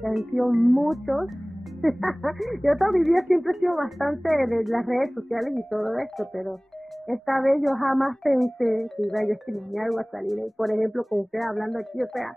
que han sido muchos. yo toda mi vida siempre he sido bastante de las redes sociales y todo esto, pero esta vez yo jamás pensé que iba yo a escribir algo a salir, por ejemplo, con usted hablando aquí, o sea,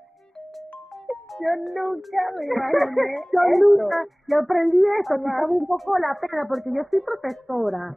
yo nunca me imaginé. yo nunca, yo aprendí esto, quitaba un poco la pena, porque yo soy profesora.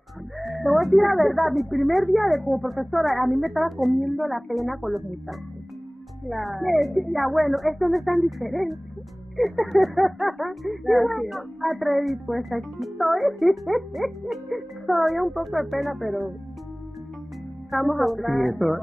Te voy a decir la verdad, mi primer día de como profesora, a mí me estaba comiendo la pena con los muchachos. Claro. decía, bueno, esto no es tan diferente. y bueno, atreví, pues aquí estoy. Todavía un poco de pena, pero estamos hablando.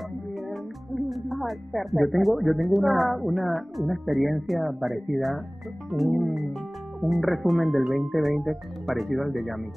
Yo tengo, yo tengo una, una, una experiencia parecida, un, un resumen del 2020 parecido al de Yami.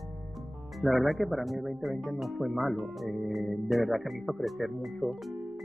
La verdad que para mí el 2020 no fue malo, eh, de verdad que me hizo crecer mucho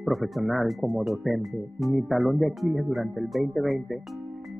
profesional como docente. Mi talón de Aquiles durante el 2020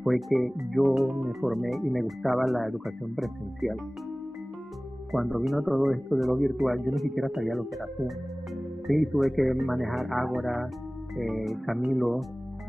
fue que yo me formé y me gustaba la educación presencial. Cuando vino todo esto de lo virtual, yo ni siquiera sabía lo que era Zoom. Sí, tuve que manejar Ágora, eh, Camilo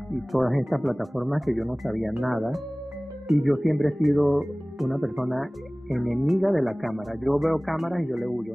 y todas estas plataformas que yo no sabía nada. Y yo siempre he sido una persona enemiga de la cámara. Yo veo cámaras y yo le huyo.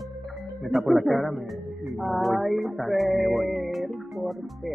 Me tapo la cara me, y me voy.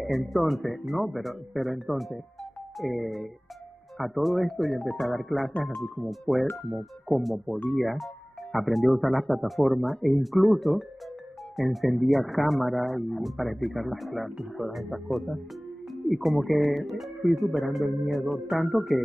Entonces, no, pero, pero entonces, eh, a todo esto yo empecé a dar clases así como, puede, como, como podía. Aprendí a usar las plataformas e incluso encendía cámara y para explicar las clases y todas esas cosas. Y como que fui superando el miedo, tanto que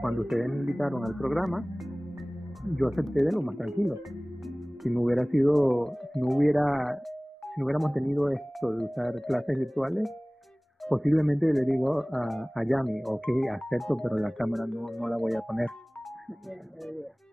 cuando ustedes me invitaron al programa, yo acepté de lo más tranquilo. Si no hubiera sido, si no hubiera, si no hubiéramos tenido esto de usar clases virtuales, posiblemente le digo a, a Yami, ok, acepto, pero la cámara no, no la voy a poner.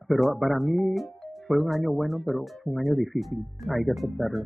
Pero para mí fue un año bueno, pero fue un año difícil, hay que aceptarlo.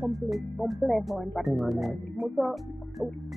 complejo en particular. Mucho,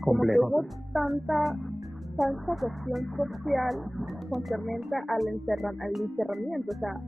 complejo. Como tanta, tanta cuestión social concerniente al, al encerramiento. O sea,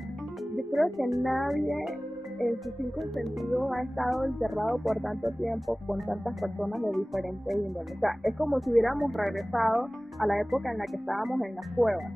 yo creo que nadie en sus cinco sentidos ha estado encerrado por tanto tiempo con tantas personas de diferentes índoles. O sea, es como si hubiéramos regresado a la época en la que estábamos en las cuevas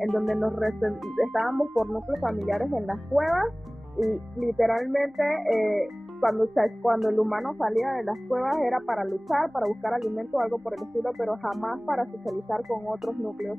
en donde nos estábamos por núcleos familiares en las cuevas y literalmente eh, cuando, cuando el humano salía de las cuevas era para luchar, para buscar alimento o algo por el estilo, pero jamás para socializar con otros núcleos,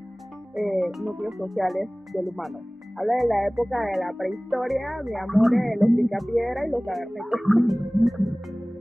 eh, núcleos sociales del humano. Habla de la época de la prehistoria, mi amor, de los picapiedra y los cavernícolas.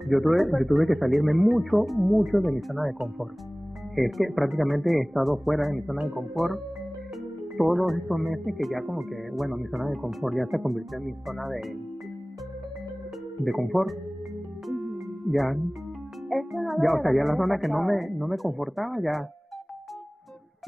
Yo tuve, yo tuve que salirme mucho, mucho de mi zona de confort. Es que prácticamente he estado fuera de mi zona de confort todos estos meses que ya como que, bueno, mi zona de confort ya se convirtió en mi zona de, de confort. Ya, ya, o sea, ya la zona que no me, no me confortaba, ya,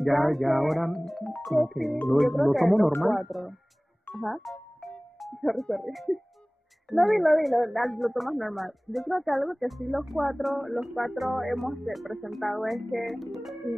ya, ya ahora como que lo, lo tomo normal. Ajá. Sorry, sorry. Lo vi, lo vi, lo, lo tomas normal. Yo creo que algo que sí los cuatro, los cuatro hemos presentado es que,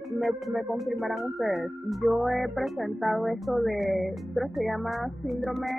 me, me confirmarán ustedes, yo he presentado esto de, creo que se llama síndrome,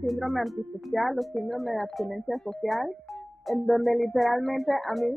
síndrome antisocial o síndrome de abstinencia social, en donde literalmente a mí,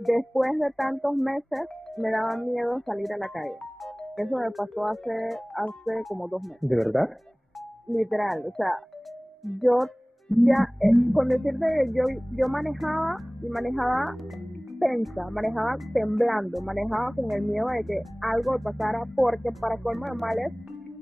después de tantos meses, me daba miedo salir a la calle. Eso me pasó hace, hace como dos meses. ¿De verdad? Literal, o sea, yo ya eh, con decirte que yo, yo manejaba y manejaba tensa, manejaba temblando, manejaba con el miedo de que algo pasara, porque para colmo de males,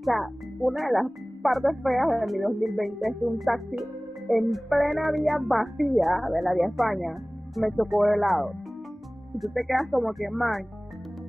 o sea, una de las partes feas de mi 2020 es un taxi en plena vía vacía de la vía España, me chocó de lado. Y tú te quedas como que, man,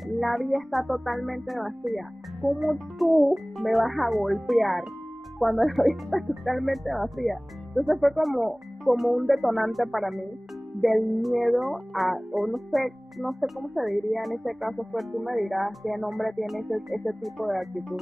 la vía está totalmente vacía. ¿Cómo tú me vas a golpear cuando la vía está totalmente vacía? Entonces fue como, como un detonante para mí del miedo a, o no sé, no sé cómo se diría en ese caso, fue tú me dirás qué nombre tiene ese, ese tipo de actitud.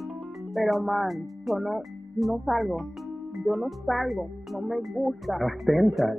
Pero man, yo no, no salgo, yo no salgo, no me gusta. tensa.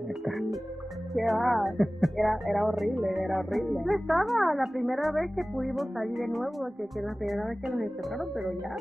¿Qué va? Era, era horrible, era horrible. Yo estaba la primera vez que pudimos salir de nuevo, que, que la primera vez que nos encerraron, pero ya,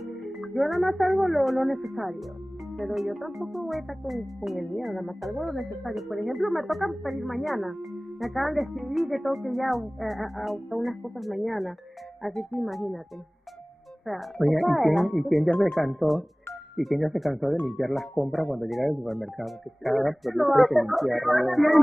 yo nada más salgo lo, lo necesario pero yo tampoco voy a estar con, con el miedo, nada más algo lo necesario. Por ejemplo, me toca pedir mañana. Me acaban de escribir que tengo que ir a, a, unas cosas mañana. Así que imagínate. O sea, Oye, ¿y quién, ¿y quién ya se cansó? ¿Y quién ya se cansó de limpiar las compras cuando llega del supermercado? Que cada producto que limpiar.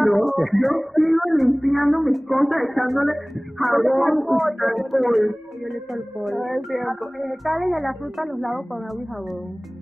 Yo, yo sigo limpiando mis cosas, echándole jabón y alcohol. Yo le echo alcohol. Los vegetales y a la fruta los lavo con agua y jabón.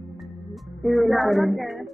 Y lo que,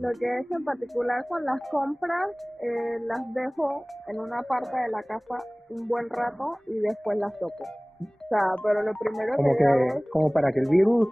lo que es en particular con las compras, eh, las dejo en una parte de la casa un buen rato y después las toco. O sea, pero lo primero como que, que Como para que el virus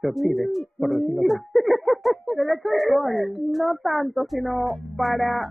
se oxide, por decirlo así. no tanto, sino para,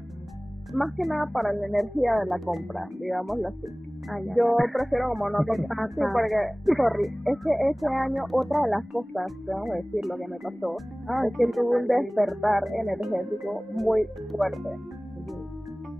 más que nada para la energía de la compra, digámoslo así. Ah, yo prefiero como no tocar, sí, porque, sorry, es que ese año otra de las cosas, tengo que decir lo que me pasó, ah, es que tuve un despertar energético muy fuerte.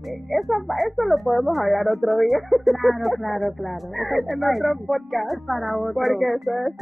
Eh, eso, eso lo podemos hablar otro día. Claro, claro, claro. en otro podcast. Para otro. Porque eso es...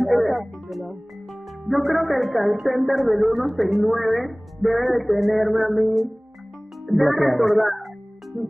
Yo creo que el call center del 169 debe de tenerme a mí, debe recordar Sí,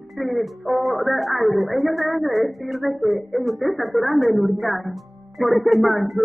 o de algo. Ellos deben de decir de que ellos ustedes se acuerdan de Nurcan, porque man, yo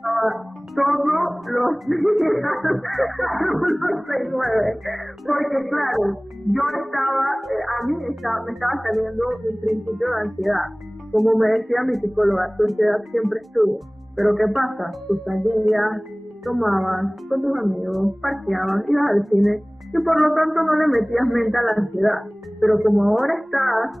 todos los días porque claro, yo estaba, eh, a mí estaba, me estaba saliendo un principio de ansiedad. Como me decía mi psicóloga, tu ansiedad siempre estuvo. Pero ¿qué pasa? Tú salías, tomabas con tus amigos, parqueabas, ibas al cine y por lo tanto no le metías mente a la ansiedad. Pero como ahora estás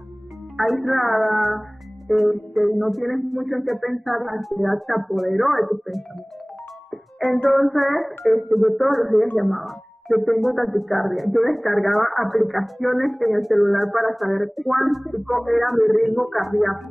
aislada este, y no tienes mucho en qué pensar, la ansiedad se apoderó de tus pensamientos. Entonces, este, yo todos los días llamaba. Yo tengo taquicardia. Yo descargaba aplicaciones en el celular para saber cuánto era mi ritmo cardíaco.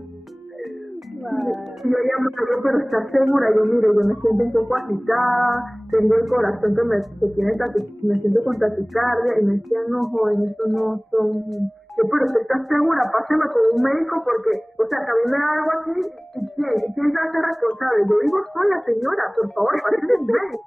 Y yo llamaba, yo, pero ¿estás segura? Yo, mire, yo me siento un poco agitada, tengo el corazón que me, que tiene me siento con taquicardia, y me decían, no, joven, eso no son yo, pero usted está segura, páseme con un médico porque, o sea, que a mí me da algo así, ¿y quién? ¿Quién se hace responsable? Yo digo, sola señora, por favor, páseme un médico.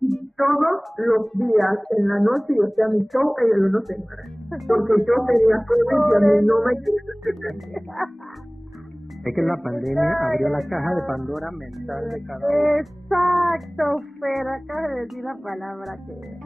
Y todos los días, en la noche, yo hacía mi show en el uno señora. Porque yo tenía COVID y a mí no me Es que la pandemia abrió la caja de Pandora mental de cada uno. Exacto, Fer, acabas de decir la palabra que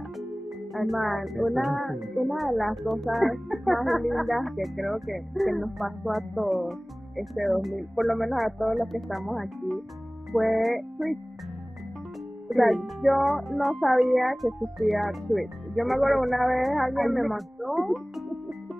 Además, una, una de las cosas más lindas que creo que, que nos pasó a todos este 2000, por lo menos a todos los que estamos aquí, fue Twitch. O sea, yo no sabía que existía Twitch. Yo me acuerdo una vez alguien me mandó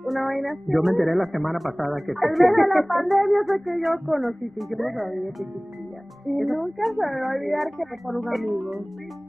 una vaina así. Yo me enteré la semana pasada que... Al mes de la pandemia fue que yo conocí, yo no sabía que existía. Y nunca se me va a olvidar que por un amigo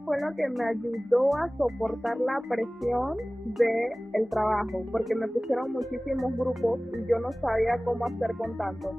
fue lo que me ayudó a soportar la presión de el trabajo, porque me pusieron muchísimos grupos y yo no sabía cómo hacer con tanto.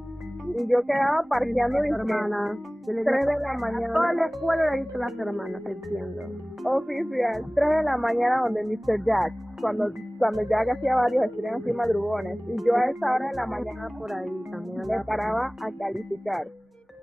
Y yo quedaba parqueando de hermana, 3 de la mañana. Toda la escuela de las hermanas, entiendo. Oficial, 3 de la mañana donde Mr. Jack, cuando, cuando Jack hacía varios estrenos así madrugones. Y yo a esa hora de la mañana por ahí también me paraba a calificar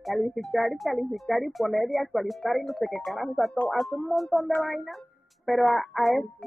calificar y calificar y poner y actualizar y no sé qué carajo, o sea, todo, hace un montón de vainas, pero a,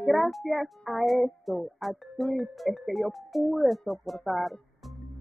gracias a eso, a Twitch, es que yo pude soportar.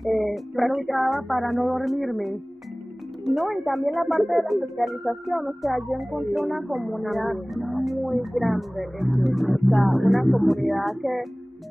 Eh, para no dormirme. No, y también la parte de la socialización, o sea, yo encontré una comunidad muy grande, o sea, una comunidad que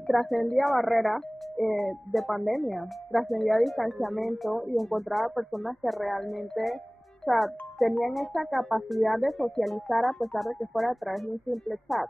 trascendía barreras eh, de pandemia, trascendía distanciamiento y encontraba personas que realmente o sea, tenían esa capacidad de socializar a pesar de que fuera a través de un simple chat,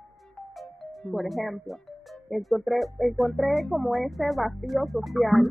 por ejemplo. Encontré, encontré como ese vacío social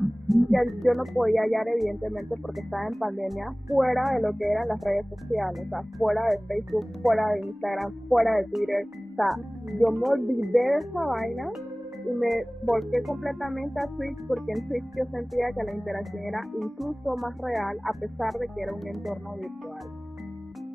que yo no podía hallar evidentemente porque estaba en pandemia fuera de lo que eran las redes sociales, o sea, fuera de Facebook, fuera de Instagram, fuera de Twitter, o sea, yo me olvidé de esa vaina y me volqué completamente a Twitch porque en Twitch yo sentía que la interacción era incluso más real a pesar de que era un entorno virtual.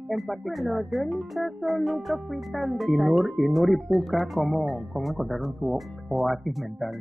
En particular. Bueno, yo en mi caso nunca fui tan de ¿Y Nur, y Nur y Puka cómo, cómo encontraron su oasis mental?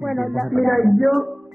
Bueno, mira, yo...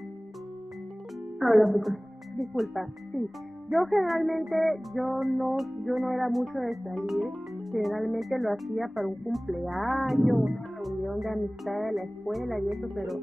Habla, Puka. Disculpa, sí. Yo generalmente, yo no, yo no era mucho de salir generalmente lo hacía para un cumpleaños, una reunión de amistad de la escuela y eso, pero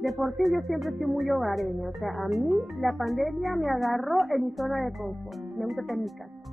de por sí yo siempre soy muy hogareña, o sea, a mí la pandemia me agarró en mi zona de confort, me gusta estar en mi casa.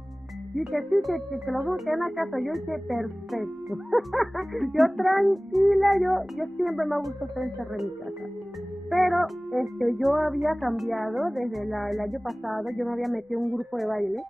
Y que sí, que, que, los dos quedan en la casa, yo dije, perfecto. yo tranquila, yo yo siempre me gusta estar encerrada en mi casa. Pero este yo había cambiado desde el año pasado, yo me había metido en un grupo de baile,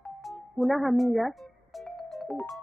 unas amigas,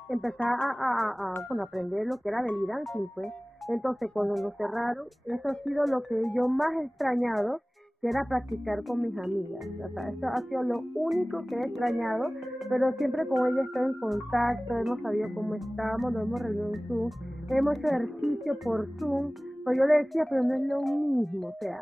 empezar a, a, a, aprender lo que era del dancing, pues. Entonces, cuando lo cerraron, eso ha sido lo que yo más he extrañado, que era practicar con mis amigas. O sea, eso ha sido lo único que he extrañado, pero siempre con ella estoy en contacto, hemos sabido cómo estamos, nos hemos reunido en Zoom, hemos hecho ejercicio por Zoom, pues yo le decía, pero no es lo mismo, o sea...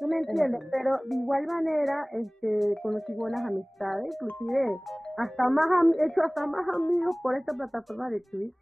¿Tú me entiendes? Pero de igual manera, este, conocí buenas amistades, inclusive hasta más he hecho hasta más amigos por esta plataforma de Twitch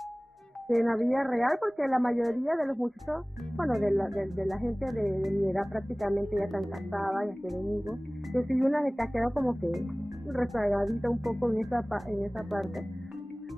que en la vida real, porque la mayoría de los muchachos, bueno, de la, de, la gente de, mi edad prácticamente ya están casadas, ya tienen hijos. Yo soy una de que ha quedado como que rezagadita un poco en esa, en esa parte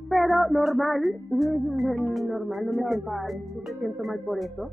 pero normal, normal, no me, Siento, no me siento mal por eso.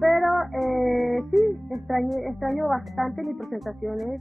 Pero eh, sí, extraño, extraño bastante mis presentaciones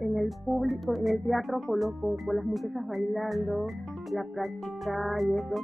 en el público, en el teatro con, con, las muchachas bailando, la práctica y eso.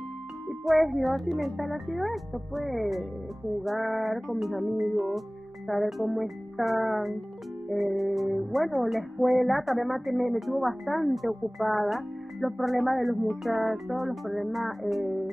Y pues mi mental ha sido esto, pues jugar con mis amigos, saber cómo están. Eh, bueno, la escuela también me, me tuvo bastante ocupada los problemas de los muchachos, los problemas, eh,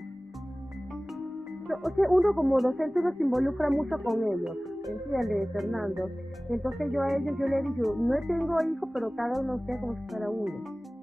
o sea, uno como docente uno se involucra mucho con ellos, ¿entiendes, Fernando? Entonces yo a ellos yo le digo, no tengo hijos, pero cada uno sea como si fuera uno.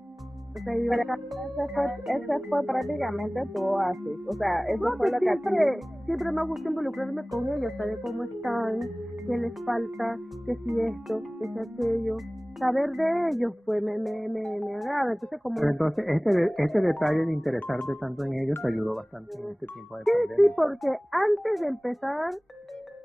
O sea, ese, fue, ese fue prácticamente tu oasis. O sea, eso fue lo que siempre, siempre me gusta involucrarme con ellos, saber cómo están, qué les falta, qué si esto, qué si aquello. Saber de ellos, pues me, me, me, me agrada. Entonces, como. entonces, este, este detalle de interesarte tanto en ellos te ayudó bastante en este tiempo de Sí, sí, porque antes de empezar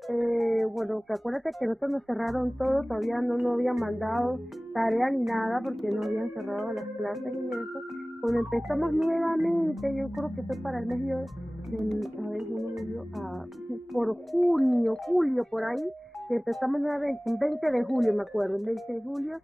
eh, bueno, que acuérdate que nosotros nos cerraron todo, todavía no nos habían mandado tarea ni nada porque no habían cerrado las clases y eso. Cuando empezamos nuevamente, yo creo que fue para el mes de, a ver, julio, a, por junio, julio, por ahí, que empezamos nuevamente, en 20 de julio me acuerdo, en 20 de julio,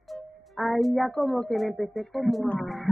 ahí ya como que me empecé como a,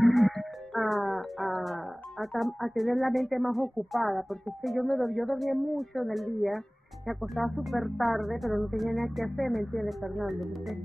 a, a, a, tener la mente más ocupada, porque es que yo, me, yo dormía mucho en el día, me acostaba súper tarde, pero no tenía nada que hacer, ¿me entiendes, Fernando? Entonces,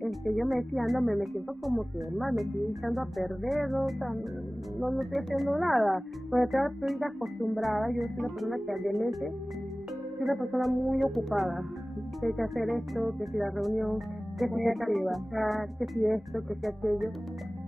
este, yo me decía, no, me, me siento como que mal, me estoy echando a perder, ¿no? no, no estoy haciendo nada. Porque ya estoy acostumbrada, yo soy una persona que realmente soy una persona muy ocupada. Tengo que hacer esto, que si la reunión, que si, que si esto, que si aquello.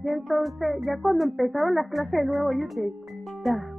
Y entonces, ya cuando empezaron las clases de nuevo, yo dije, ya,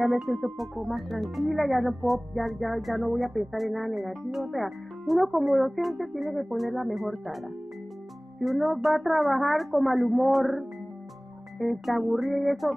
ya me siento un poco más tranquila, ya no puedo, ya, ya, ya no voy a pensar en nada negativo. O sea, uno como docente tiene que poner la mejor cara. Si uno va a trabajar con mal humor, está aburrido y eso,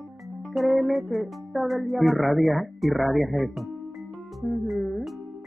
créeme que todo el día... Irradia, irradias eso.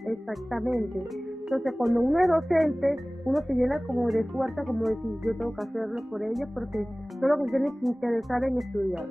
exactamente. Entonces, cuando uno es docente, uno se llena como de fuerza, como decir, yo tengo que hacerlo por ellos, porque solo que tienen que interesar en estudiar.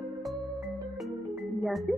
Y así.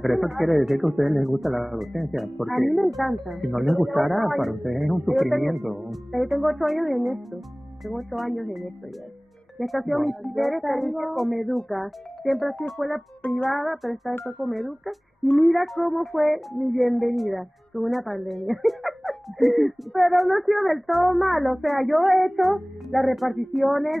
Pero eso quiere decir que a ustedes les gusta la docencia. Porque a mí me encanta. Si no les gustara, para ustedes es un sufrimiento. Yo tengo, ocho años en esto. Tengo ocho años en esto ya. Esta ha sido mi primera experiencia con Meduca. Siempre así fue la privada, pero esta vez fue con Meduca. Y mira cómo fue mi bienvenida con una pandemia. pero no ha sido del todo mal. O sea, yo he hecho las reparticiones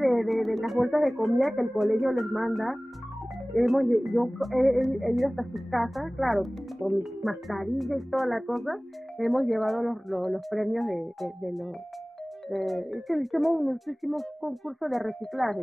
de, de, de las bolsas de comida que el colegio les manda hemos yo he, ido hasta sus casas, claro, con mis mascarillas y toda la cosa, hemos llevado los, los, premios de, de, los... De, hicimos, hicimos concurso de reciclaje.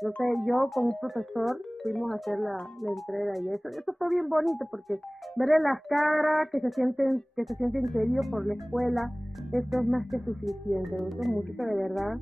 No sé, yo con un profesor fuimos a hacer la, la entrega y eso, eso fue bien bonito porque ver las caras que se sienten, que se sienten queridos por la escuela, esto es más que suficiente. Estos música de verdad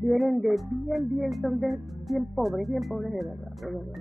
vienen de bien, bien, son de bien pobres, bien pobres de verdad, de verdad.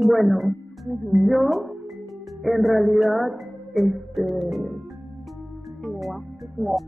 Bueno, yo en realidad, este, no,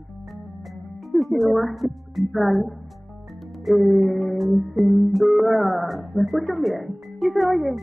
eh, sin duda, ¿me escuchan bien? Sí se oye.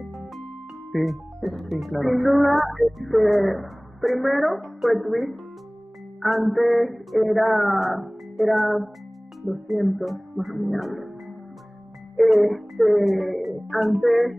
Sí, sí, claro. Sin duda, este, primero fue Twist, antes era, era 200 más amigables. Este, antes,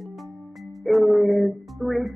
eh, Twitch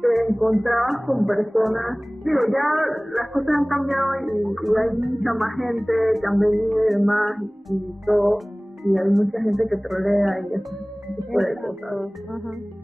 te encontrabas con personas, digo, ya las cosas han cambiado y, hay mucha más gente que han venido y demás y, todo, y hay mucha gente que trolea y ese tipo de cosas.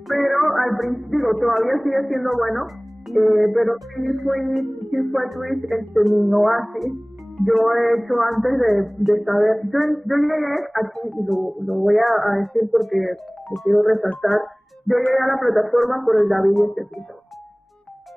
Pero al principio, todavía sigue siendo bueno, eh, pero sí fui, sí fue Twitch este, mi oasis yo he hecho antes de, saber, yo, yo llegué aquí, y lo, voy a, decir porque lo quiero resaltar, yo llegué a la plataforma por el David Estefito.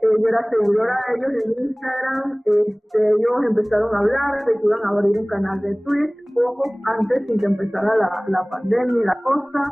Eh, yo era seguidora de ellos en Instagram, este, ellos empezaron a hablar de que a abrir un canal de Twitch poco antes sin que empezara la, la pandemia y la cosa.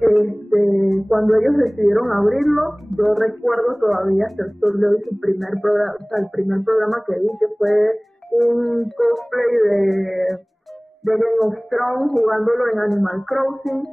Este, cuando ellos decidieron abrirlo, yo recuerdo todavía hasta el sol su primer programa, o sea, el primer programa que vi que fue un cosplay de, de Game of Thrones jugándolo en Animal Crossing.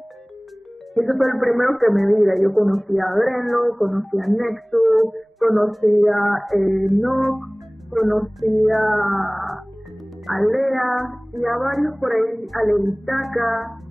Ese fue el primero que me vi. Yo conocía a Brenlo, conocía a Nexus, conocía a eh, Nock, conocía a Lea y a varios por ahí, a Leitaka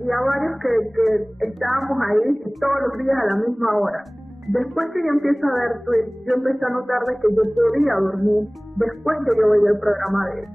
y a varios que, que estábamos ahí todos los días a la misma hora. Después que yo empiezo a ver tweets, yo empecé a notar de que yo podía dormir después que yo veía el programa de ellos.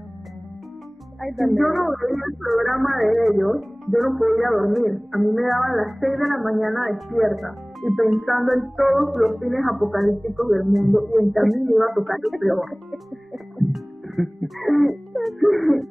Si yo no veía el programa de ellos, yo no podía dormir. A mí me daban las 6 de la mañana despierta. y pensando en todos los fines apocalípticos del mundo y en que a mí me iba a tocar lo peor.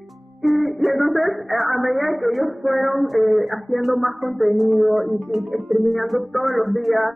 Y, entonces, a medida que ellos fueron eh, haciendo más contenido y, y todos los días,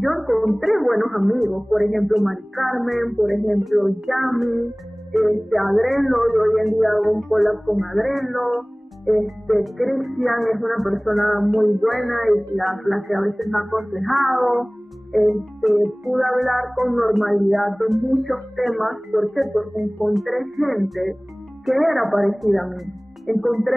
yo encontré buenos amigos, por ejemplo, Mari Carmen, por ejemplo, Yami, este, Adreno, yo hoy en día hago un collab con Adreno, este, Cristian es una persona muy buena y la, que a veces me ha aconsejado, este, pude hablar con normalidad de muchos temas, ¿por qué? Porque encontré gente que era parecida a mí. Encontré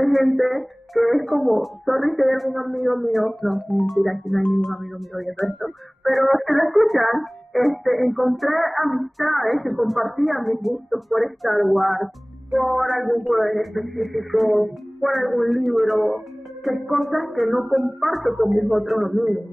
gente que es como, sorry si hay algún amigo mío, no, mentira, aquí no hay ningún amigo mío viendo esto, pero si lo escuchan, este, encontré amistades que compartían mis gustos por Star Wars, por algún juego específico, por algún libro, que cosas que no comparto con mis otros amigos.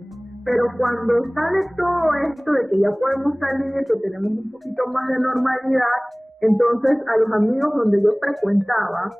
Pero cuando sale todo esto de que ya podemos salir, que tenemos un poquito más de normalidad, entonces a los amigos donde yo frecuentaba,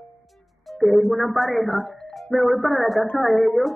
que es una pareja, me voy para la casa de ellos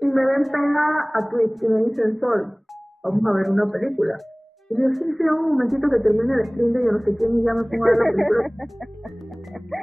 y me ven pegada a Twitch y me dicen, Sol, vamos a ver una película. Y yo, sí, sí, un momentito que termine el stream de yo no sé quién y ya me pongo a ver la película.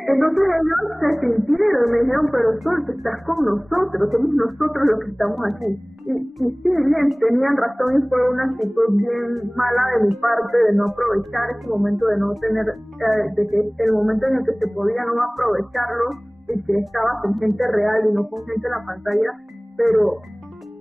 Entonces ellos se sintieron y me dijeron, pero Sol, tú estás con nosotros, somos nosotros los que estamos aquí. Y, y sí, bien, tenían razón y fue una actitud bien mala de mi parte de no aprovechar ese momento, de no tener, eh, de que el momento en el que se podía no aprovecharlo y que estaba con gente real y no con gente en la pantalla, pero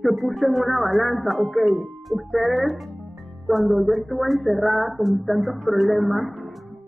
se puso en una balanza, ok, ustedes cuando yo estuve encerrada con tantos problemas,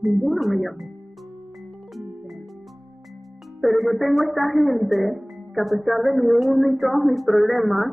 ninguno me llamó. Pero yo tengo esta gente que a pesar de mi uno y todos mis problemas,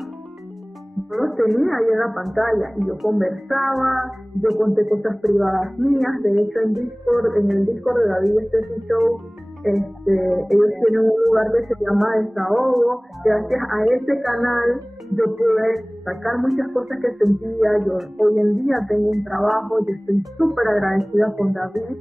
yo los tenía ahí en la pantalla y yo conversaba, yo conté cosas privadas mías, de hecho en Discord, en el Discord de David Steffi Show, este, ellos tienen un lugar que se llama Desahogo, gracias a ese canal yo pude sacar muchas cosas que sentía, yo hoy en día tengo un trabajo, yo estoy súper agradecida con David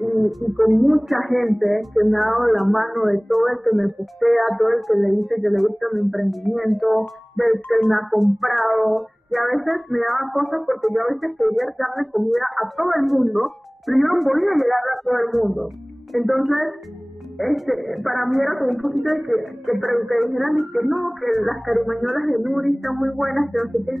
y, con mucha gente que me ha dado la mano de todo el que me postea, todo el que le dice que le gusta mi emprendimiento, del que me ha comprado y a veces me daba cosas porque yo a veces quería darle comida a todo el mundo, pero yo no podía llegarle a todo el mundo. Entonces, este, para mí era como un poquito de que, que, que dijeran que no, que las carimañolas de Nuri están muy buenas, que no sé qué,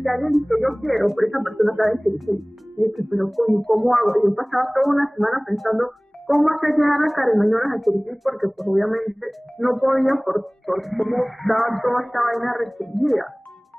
que alguien que yo quiero, pero esa persona sabe que sí. Y dije, pero ¿cómo hago? Y yo pasaba toda una semana pensando cómo hacer llegar las carimañolas a Chiriquí, porque pues obviamente no podía por, por cómo estaba toda esta vaina restringida.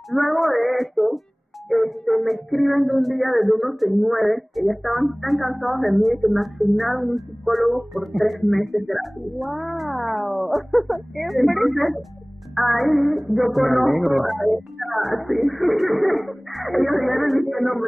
Luego de eso, este, me escriben de un día del 1 nueve que ya estaban tan cansados de mí que me asignaron un psicólogo por tres meses gratis. ¡Wow! ¡Qué Entonces, ahí yo conozco a esta, sí. Ellos vienen diciéndome,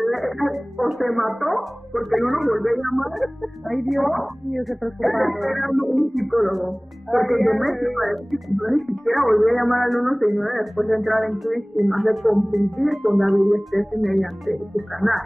o se mató porque no nos volvió a llamar. Ay Dios mío, se preocuparon. esperando un psicólogo. Porque yo me fui a decir que yo ni siquiera volví a llamar al 169 después de entrar en Twitch y más de competir con David Estesi mediante su canal.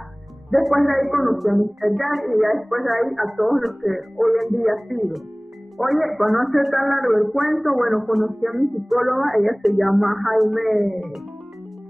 Después de ahí conocí a Mr. Jack y ya después de ahí a todos los que hoy en día sigo. Oye, para no hacer tan largo el cuento, bueno, conocí a mi psicóloga, ella se llama Jaime,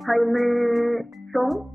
Jaime Chong,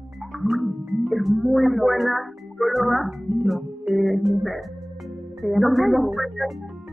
es muy buena psicóloga, no, es mujer. Nos dimos, cuenta,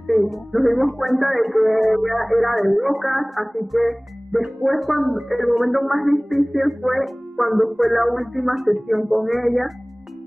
sí, nos dimos cuenta de que ella era de locas, así que después cuando el momento más difícil fue cuando fue la última sesión con ella,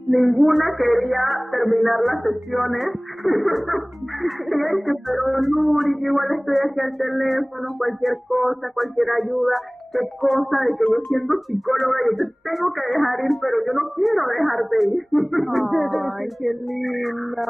ninguna quería terminar las sesiones. y que, pero Nuri, igual estoy aquí al teléfono, cualquier cosa, cualquier ayuda, qué cosa de que yo siendo psicóloga, yo te tengo que dejar ir, pero yo no quiero dejarte ir. Ay, qué linda.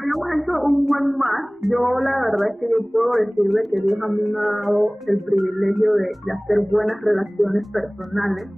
habíamos hecho un buen más. Yo la verdad es que yo puedo decirle que Dios a mí me ha dado el privilegio de hacer buenas relaciones personales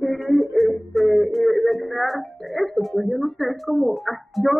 y, este, y de crear eso, pues yo no sé, es como, ah, yo,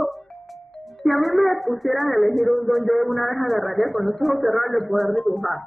si a mí me pusieran a elegir un don, yo una vez agarraría con los ojos cerrados de poder dibujar,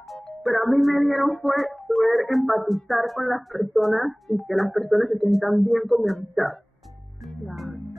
pero a mí me dieron fue poder empatizar con las personas y que las personas se sientan bien con.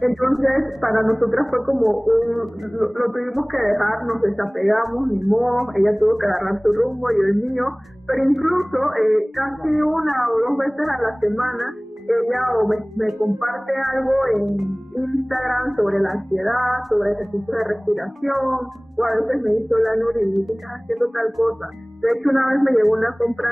Entonces, para nosotras fue como un, lo, tuvimos que dejar, nos desapegamos, ni modo, ella tuvo que agarrar su rumbo, yo el mío, pero incluso eh, casi una o dos veces a la semana ella o me, comparte algo en Instagram sobre la ansiedad, sobre ejercicio de respiración, o a veces me dice, la Nuri, y estás haciendo tal cosa. De hecho, una vez me llegó una compra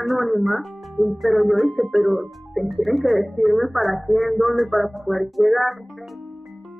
anónima, pero yo dije, pero tienen que decirme para quién, dónde, para poder llegar.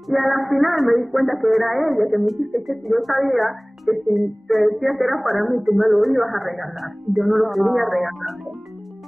Y a la final me di cuenta que era ella, que me dice que si yo sabía que si te decía que era para mí, tú me lo ibas a regalar. Y yo no lo quería regalar.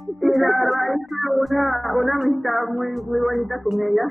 Y la verdad es una, una amistad muy, muy bonita con ella.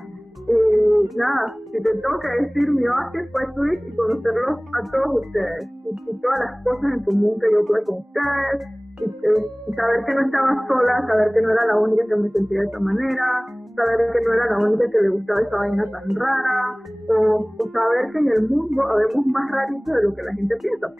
Y nada, si te tengo que decir, mi base fue Twitch y conocerlos a todos ustedes. Y, todas las cosas en común que yo tuve con ustedes. Y, saber que no estaba sola, saber que no era la única que me sentía de esa manera, saber que no era la única que le gustaba esa vaina tan rara, o, saber que en el mundo habemos más raritos de lo que la gente piensa.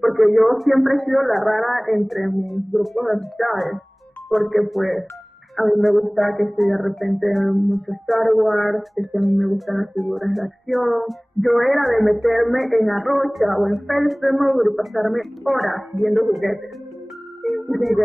Porque yo siempre he sido la rara entre mis grupos de amistades porque pues a mí me gusta que si de repente mucho Star Wars, que a mí me gustan las figuras de acción. Yo era de meterme en Arrocha o en Felsenburg y pasarme horas viendo juguetes. De,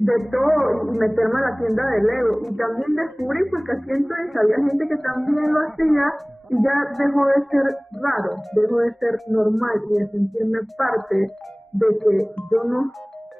de todo, y meterme a la tienda de Lego. Y también descubrí pues que entonces había gente que también lo hacía y ya dejó de ser raro, dejó de ser normal y de sentirme parte de que yo no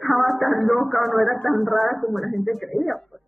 estaba tan loca o no era tan rara como la gente creía. Pues.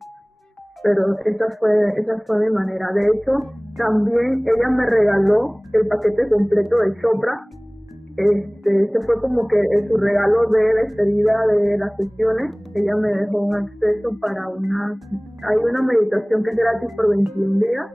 Pero esa fue, esa fue mi manera. De hecho, también ella me regaló el paquete completo de Chopra. Este, ese fue como que su regalo de despedida de las sesiones. Ella me dejó un acceso para una, hay una meditación que es gratis por 21 días.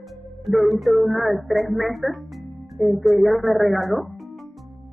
Yo hice una de tres meses eh, que ella me regaló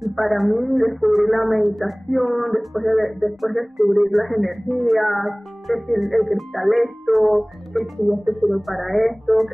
y para mí descubrir la meditación, después de, después descubrir las energías, que si el, cristal esto, que si este sirve para esto,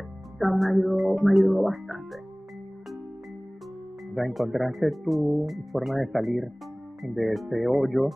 me, ayudó, me ayudó bastante. Encontraste tu forma de salir de ese hoyo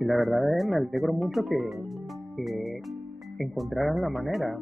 y la verdad es, me alegro mucho que, que encontraras la manera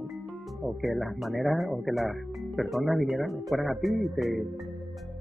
o que las maneras o que las personas vinieran fueran a ti y te,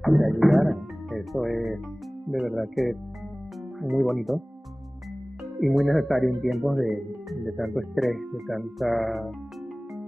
te ayudaran eso es de verdad que muy bonito y muy necesario en tiempos de, tanto estrés, de tanta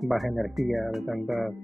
baja energía, de tantas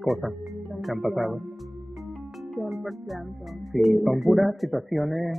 cosas que han pasado. 100%. Sí, son puras situaciones,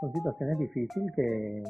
son situaciones difíciles que,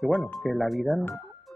que, bueno, que la vida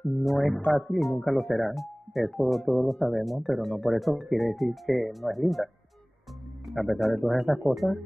no es fácil y nunca lo será. Eso todos lo sabemos, pero no por eso quiere decir que no es linda a pesar de todas esas cosas,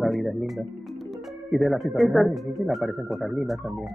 la vida es linda. Y de las situaciones difíciles aparecen cosas lindas también.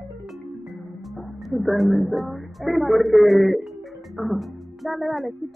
Totalmente. Sí, porque... Dale, dale, sí.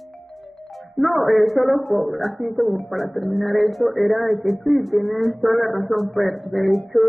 No, eh, solo por, así como para terminar eso, era de que sí, tienes toda la razón, Fer. De hecho,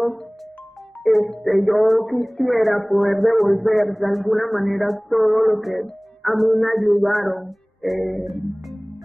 este, yo quisiera poder devolver de alguna manera todo lo que a mí me ayudaron eh,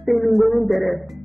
sin ningún interés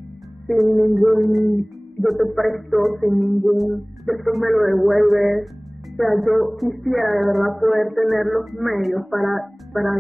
sin ningún, yo te presto, sin ningún, después me lo devuelves. O sea, yo quisiera de verdad poder tener los medios para, para,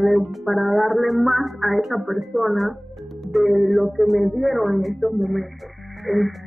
para darle más a esa persona de lo que me dieron en estos momentos.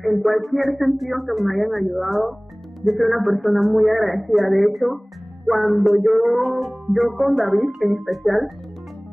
En, cualquier sentido que me hayan ayudado, yo soy una persona muy agradecida. De hecho, cuando yo, yo con David en especial,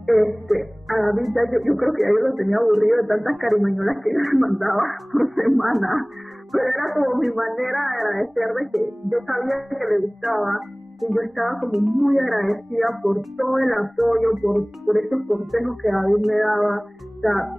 este, a David yo, yo, creo que ya yo lo tenía aburrido de tantas carimañolas que él me mandaba por semana, pero era como mi manera de agradecer de que yo sabía que le gustaba y yo estaba como muy agradecida por todo el apoyo, por, por esos consejos que David me daba, o sea,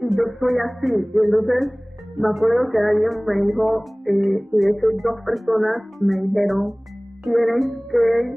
y yo soy así, y entonces me acuerdo que alguien me dijo, eh, y de hecho dos personas me dijeron, tienes que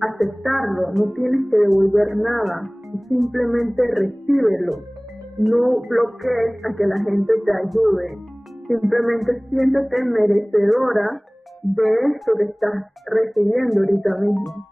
aceptarlo, no tienes que devolver nada, simplemente recíbelo. No bloquees a que la gente te ayude, simplemente siéntete merecedora de esto que estás recibiendo ahorita mismo.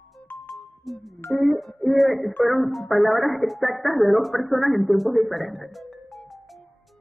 Y, fueron palabras exactas de dos personas en tiempos diferentes.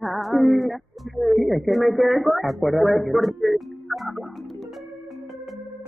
Ah, y, me quedé con pues, porque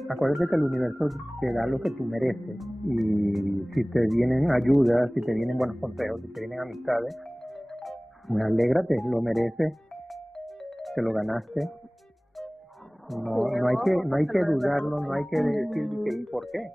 acuérdate que el universo te da lo que tú mereces y si te vienen ayudas, si te vienen buenos consejos, si te vienen amistades, Pues alégrate, lo mereces, te lo ganaste. No, no hay que, no hay que dudarlo, no hay que decir ¿y por qué?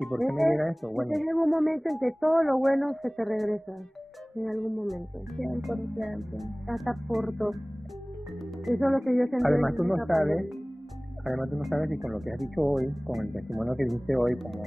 ¿Y por qué me llega eso? Bueno. en un momento en que todo lo bueno se te regresa, en algún momento. 100%. Hasta por dos. Eso es lo que yo sentí. Además tú no sabes, además tú no sabes si con lo que has dicho hoy, con el testimonio que dice hoy, como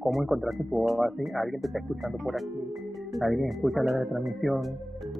cómo encontraste tu voz así, alguien te está escuchando por aquí, alguien escucha la retransmisión,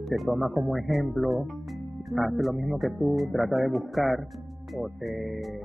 te toma como ejemplo, hace lo mismo que tú, trata de buscar o te,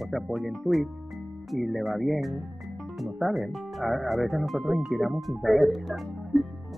o te apoya en tweets y le va bien, no saben. A, veces nosotros inspiramos sin saber.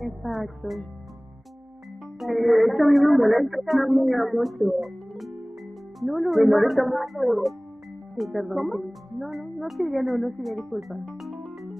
Exacto. Eh, eso a mí me molesta mucho. No, no, me molesta mucho. Sí, perdón. No, no, no sigue, no, no sigue, disculpa.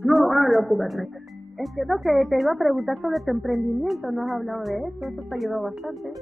No, ah, lo puedo Es que lo que te iba a preguntar sobre tu emprendimiento, no has hablado de eso, eso te ha ayudado bastante.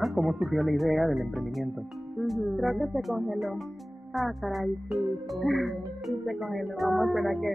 Ah, ¿cómo surgió la idea del emprendimiento? Creo que se congeló. Ah, caray, sí, sí se congeló. Vamos a esperar que,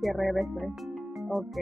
que regrese. Ok.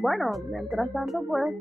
Bueno, mientras tanto, pues,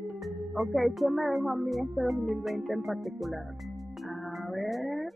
ok, ¿qué me dejó a mí este 2020 en particular? A ver,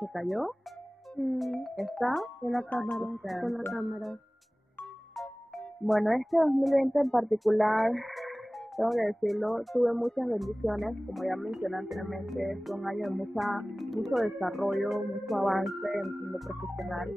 ¿se cayó? Sí. ¿Está? En la cámara, en la cámara. Bueno, este 2020 en particular tengo que decirlo, tuve muchas bendiciones, como ya mencioné anteriormente, fue un año de mucha, mucho desarrollo, mucho avance en, lo profesional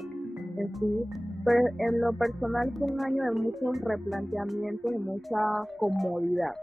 en sí, pero en lo personal fue un año de muchos replanteamientos y mucha comodidad.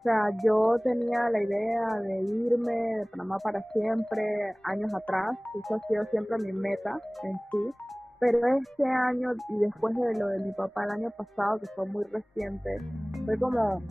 O sea, yo tenía la idea de irme de Panamá para siempre, años atrás, eso ha sido siempre mi meta en sí, pero este año y después de lo de mi papá el año pasado, que fue muy reciente, fue como,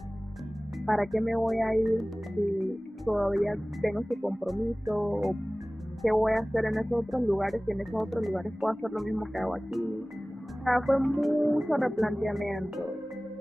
¿para qué me voy a ir si todavía tengo ese compromiso? ¿O ¿Qué voy a hacer en esos otros lugares? Si en esos otros lugares puedo hacer lo mismo que hago aquí. O sea, fue mucho replanteamiento.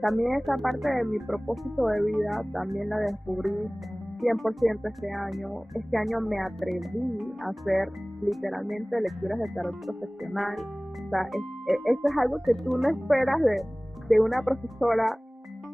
También esa parte de mi propósito de vida, también la descubrí 100% este año. Este año me atreví a hacer literalmente lecturas de tarot profesional. O sea, e, eso es algo que tú no esperas de, de una profesora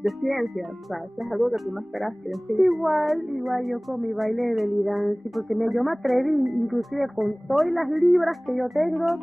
de ciencias, o sea, eso es algo que tú no esperas en sí. Igual, igual yo con mi baile de belly dance, porque me, yo me atreví, inclusive con todas las libras que yo tengo,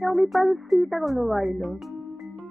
yo mi pancita con los bailos.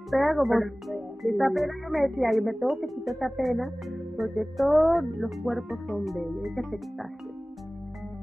O sea, como esa pena yo me decía, yo me tengo que quitar esa pena, porque todos los cuerpos son bellos, hay que aceptarse.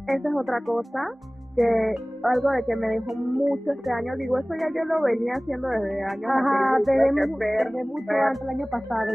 Esa es otra cosa que algo de que me dejó mucho este año, digo, eso ya yo lo venía haciendo desde años Ajá, desde, mucho antes el año pasado.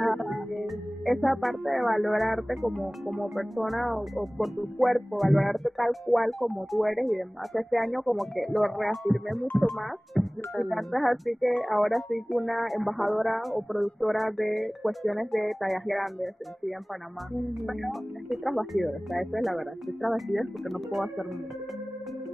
Esa parte de valorarte como, como persona o, por tu cuerpo, valorarte tal cual como tú eres y demás. Este año como que lo reafirmé mucho más y tanto es así que ahora soy una embajadora o productora de cuestiones de tallas grandes en en Panamá. Pero estoy tras o sea, eso es la verdad, estoy tras porque no puedo hacer mucho.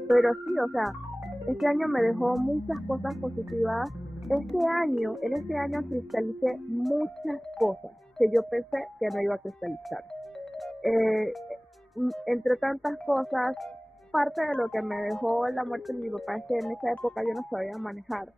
Pero sí, o sea, este año me dejó muchas cosas positivas. Este año, en este año cristalicé muchas cosas que yo pensé que no iba a cristalizar. Eh, entre tantas cosas, parte de lo que me dejó la muerte de mi papá es que en esa época yo no sabía manejar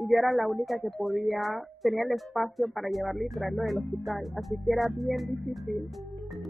y yo era la única que podía, tenía el espacio para llevarlo y traerlo del hospital, así que era bien difícil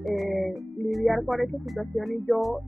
eh, lidiar con esa situación y yo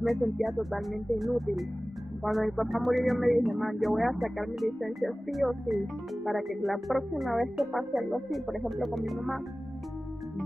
me sentía totalmente inútil. Cuando mi papá murió yo me dije, man, yo voy a sacar mi licencia sí o sí, para que la próxima vez que pase algo así, por ejemplo con mi mamá,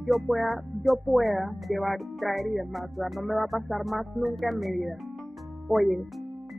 yo pueda, yo pueda llevar, traer y demás, o sea, no me va a pasar más nunca en mi vida. Oye,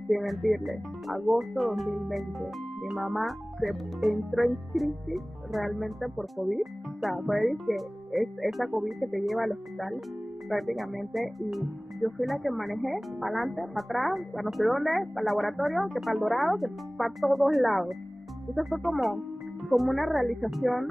sin mentirle, agosto 2020, mi mamá se entró en crisis realmente por COVID, o sea, fue que es esa COVID que te lleva al hospital prácticamente y yo fui la que manejé para adelante, para atrás, para no sé dónde, para el laboratorio, que para el dorado, que para todos lados. Eso fue como, como una realización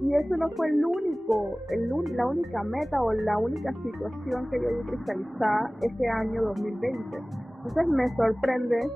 y eso no fue el único, el, la única meta o la única situación que yo vi cristalizada ese año 2020. Entonces me sorprende,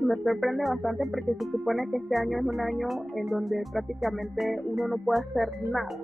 me sorprende bastante porque se supone que este año es un año en donde prácticamente uno no puede hacer nada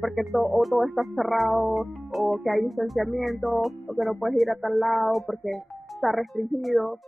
porque o todo está cerrado o que hay distanciamiento o que no puedes ir a tal lado porque está restringido.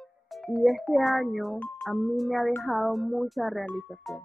Y este año a mí me ha dejado mucha realización.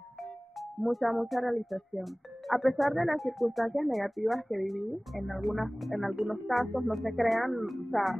mucha, mucha realización. A pesar de las circunstancias negativas que viví, en, algunas, en algunos casos, no se crean, o sea,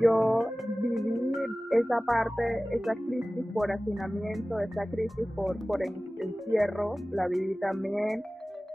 yo viví esa parte, esa crisis por hacinamiento, esa crisis por, por encierro, la viví también,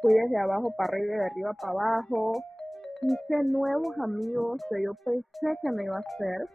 fui desde abajo para arriba y de arriba para abajo, hice nuevos amigos que yo pensé que me iba a hacer,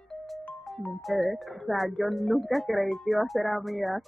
o sea, yo nunca creí que iba a ser amigas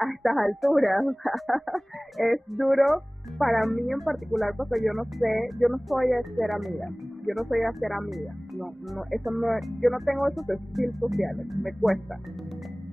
a estas alturas. es duro para mí en particular porque yo no sé, yo no soy a ser amiga, yo no soy a ser amiga, no, no, eso no, yo no tengo esos skills sociales, me cuesta.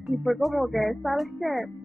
Y fue como que, ¿sabes qué?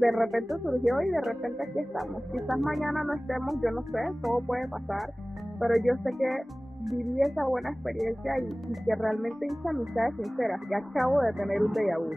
De repente surgió y de repente aquí estamos. Quizás mañana no estemos, yo no sé, todo puede pasar, pero yo sé que viví esa buena experiencia y, que realmente hice amistades sinceras, que acabo de tener un déjà vu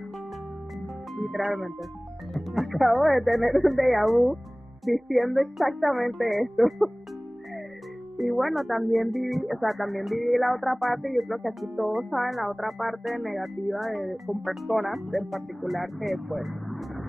literalmente. Acabo de tener un déjà vu diciendo exactamente esto. y bueno, también viví, o sea, también viví la otra parte, yo creo que aquí todos saben la otra parte negativa de, con personas en particular que pues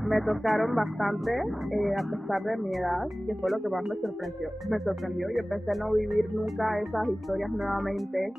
me tocaron bastante eh, a pesar de mi edad, que fue lo que más me sorprendió. Me sorprendió, yo pensé no vivir nunca esas historias nuevamente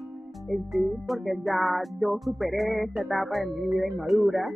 en sí, porque ya yo superé esa etapa de mi vida inmadura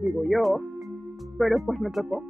digo yo, pero pues me tocó,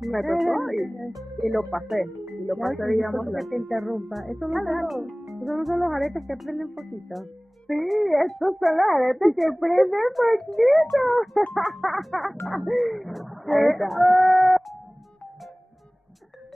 me tocó y, y lo pasé, y lo pasé, digamos. Que te interrumpa, estos no, son, no son los aretes que prenden poquito. Sí, estos son los aretes que prenden poquito. Ahí está.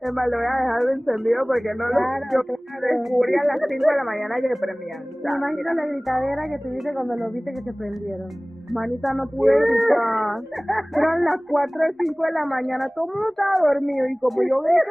Es más, lo voy a dejar encendido porque no claro, lo, yo descubrí a las 5 de la mañana que prendían. Me imagino la gritadera que tuviste cuando lo viste que se prendieron. Manita, no pude gritar. Eran las 4 o 5 de la mañana, todo el mundo estaba dormido y como yo grito,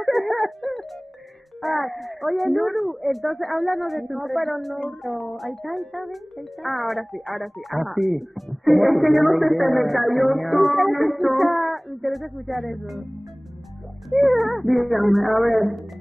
Ah, oye, Nuru, entonces háblanos de tu No, pero no. Ahí está, ahí está, Ahí está. Ah, ahora sí, ahora sí. Ah, sí. Sí, es que yo no sé, se me cayó todo eso. Me interesa escuchar eso. Dígame, a ver.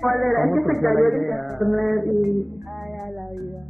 ¿Cuál era? Es que se cayó el internet y. Ay, a la vida.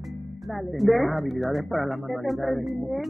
Dale. ¿De? habilidades para la manualidad. De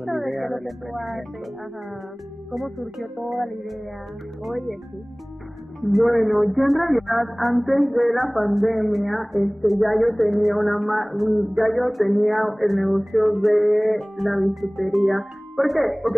lo que tú haces. Ajá. ¿Cómo surgió toda la idea? Oye, sí. Bueno, yo en realidad antes de la pandemia, este, ya yo tenía una ya yo tenía el negocio de la bisutería. ¿Por qué? Ok,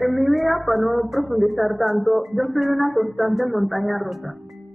en mi vida, para no profundizar tanto, yo soy una constante montaña rusa.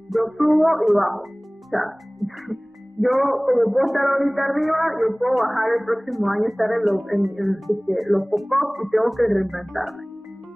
Yo subo y bajo. O sea, yo como puedo estar ahorita arriba, yo puedo bajar el próximo año, estar en, los en, los pocos y tengo que reinventarme.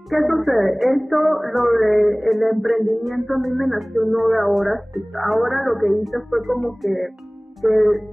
¿Qué sucede? Esto, lo de el emprendimiento a mí me nació no de ahora. Lo que hice fue como que,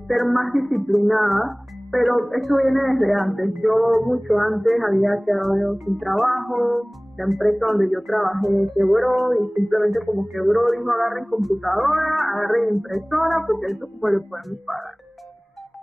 ser más disciplinada pero eso viene desde antes. Yo mucho antes había quedado sin trabajo, la empresa donde yo trabajé quebró y simplemente como quebró dijo agarren computadora, agarren impresora, porque eso como le podemos pagar.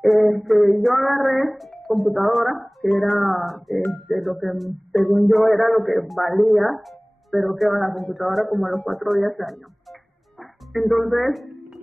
Este, yo agarré computadora, que era este, lo que según yo era lo que valía, pero que la computadora como a los cuatro días de año. Entonces,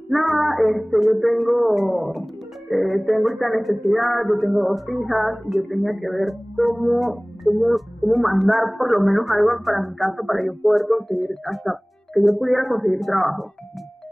nada, este, yo tengo eh, tengo esta necesidad, yo tengo dos hijas y yo tenía que ver cómo, cómo, cómo mandar por lo menos algo para mi casa para yo poder conseguir, hasta que yo pudiera conseguir trabajo.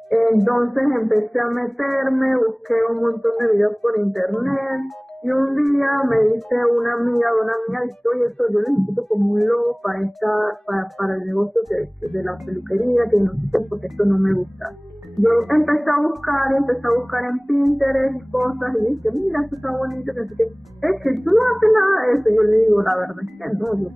Entonces empecé a meterme, busqué un montón de videos por internet y un día me dice una amiga de una amiga, dice, oye, eso yo necesito como un logo para, esta, para, para el negocio de, de la peluquería, que no sé porque esto no me gusta yo empecé a buscar, empecé a buscar en Pinterest y cosas y dije, mira, esto está bonito, que es que tú no haces nada de eso. Yo le digo, la verdad es que no, yo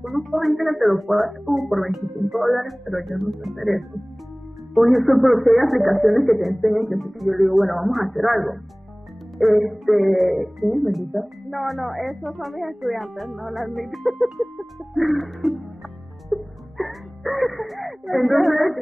conozco gente que te lo puede hacer como por 25 dólares, pero yo no sé hacer eso. Oye, eso, pero si hay aplicaciones que te enseñan, que yo le digo, bueno, vamos a hacer algo. Este, ¿quién es Melita? No, no, esos son mis estudiantes, no las mías. Entonces,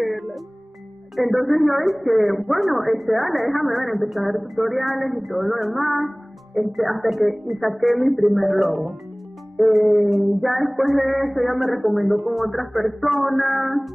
entonces yo dije, bueno, este, dale, déjame ver, empecé a ver tutoriales y todo lo demás, este, hasta que y saqué mi primer logo. Eh, ya después de eso ya me recomendó con otras personas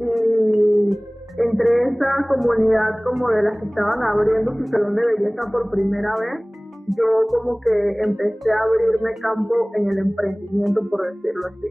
y entre esa comunidad como de las que estaban abriendo su salón de belleza por primera vez, yo como que empecé a abrirme campo en el emprendimiento, por decirlo así.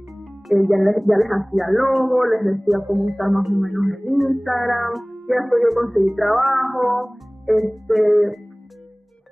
eh, ya, les, ya les hacía logo, les decía cómo usar más o menos el Instagram, y después yo conseguí trabajo, este,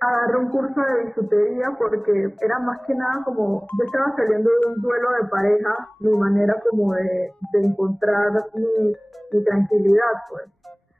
agarré un curso de bisutería porque era más que nada como, yo estaba saliendo de un duelo de pareja, mi manera como de, encontrar mi, mi, tranquilidad, pues.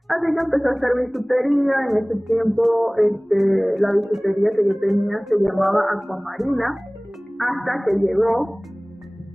Así que empecé a hacer bisutería, en ese tiempo este, la bisutería que yo tenía se llamaba Aquamarina, hasta que llegó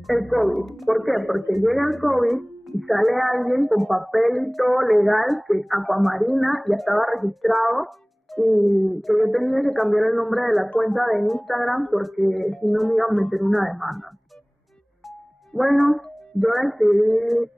el COVID. ¿Por qué? Porque llega el COVID y sale alguien con papel y todo legal que Aquamarina ya estaba registrado y que yo tenía que cambiar el nombre de la cuenta de Instagram porque si no me iban a meter una demanda. Bueno, yo decidí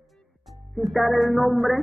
quitar el nombre,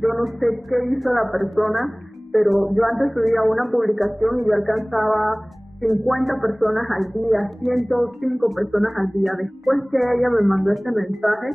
yo no sé qué hizo la persona, pero yo antes subía una publicación y yo alcanzaba 50 personas al día, 105 personas al día. Después que ella me mandó este mensaje,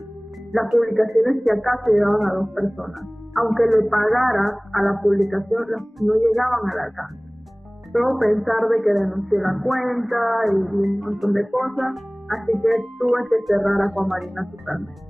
las publicaciones si acaso llegaban a dos personas aunque le pagara a la publicación, no llegaban al alcance. Todo pensar de que denuncié la cuenta y, un montón de cosas, así que tuve que cerrar a Marina totalmente.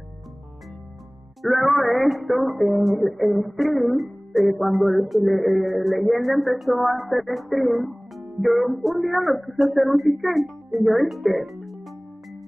Luego de esto, en, en streaming, eh, cuando eh, Leyenda empezó a hacer stream, yo un día me puse a hacer un cheesecake y yo dije,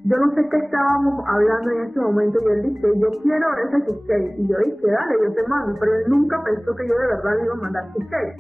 yo no sé qué estábamos hablando en ese momento y él dice, yo quiero ese cheesecake. Y yo dije, dale, yo te mando. Pero él nunca pensó que yo de verdad le iba a mandar cheesecake.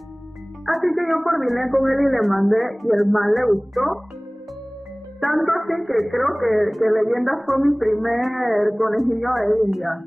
Así que yo coordiné con él y le mandé y el mal le gustó. Tanto así que creo que, que Leyenda fue mi primer conejillo de India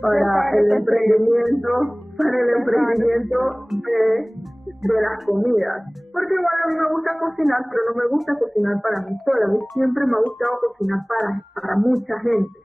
para el emprendimiento, para el emprendimiento de de las comidas. Porque igual a mí me gusta cocinar, pero no me gusta cocinar para mí sola. A mí siempre me ha gustado cocinar para, para mucha gente.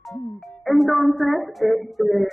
Entonces, este,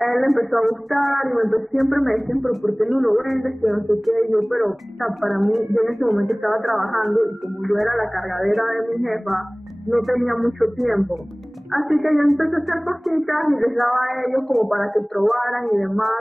él empezó a gustar y me siempre me decían, pero ¿por qué no lo vendes? Que no sé qué. yo, pero para mí, yo en ese momento estaba trabajando y como yo era la cargadera de mi jefa, no tenía mucho tiempo. Así que yo empecé a hacer cositas y les daba a ellos como para que probaran y demás.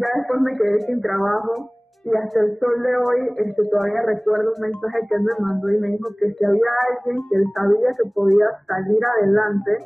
Ya después me quedé sin trabajo y hasta el sol de hoy este, todavía recuerdo un mensaje que él me mandó y me dijo que si había alguien que él sabía que podía salir adelante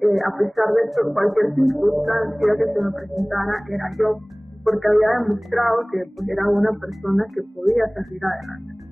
eh, a pesar de cualquier circunstancia que se me presentara, era yo, porque había demostrado que pues, era una persona que podía salir adelante.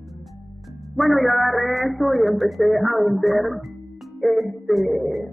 Bueno, yo agarré eso y empecé a vender este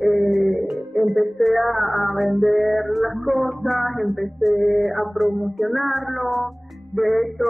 eh, empecé a, vender las cosas, empecé a promocionarlo. De hecho,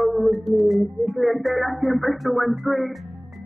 mi, clientela siempre estuvo en Twitch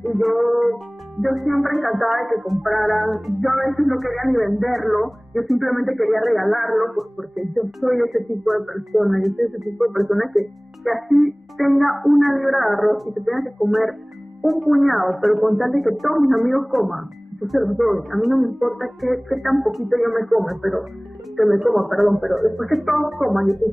y yo, yo siempre encantada de que compraran. Yo a veces no quería ni venderlo, yo simplemente quería regalarlo pues porque yo soy ese tipo de persona, yo soy ese tipo de persona que, que así tenga una libra de arroz y que tenga que comer un puñado, pero con tal de que todos mis amigos coman a mí no me importa qué, tan poquito yo me come, pero que me coma, perdón, pero después que todos coman, yo estoy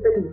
feliz.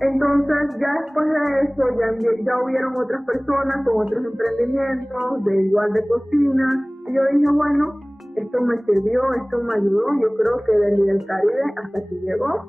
Entonces, ya después de eso, ya, ya hubieron otras personas con otros emprendimientos, de igual de cocina, y yo dije, bueno, esto me sirvió, esto me ayudó, yo creo que del, del Caribe hasta que llegó.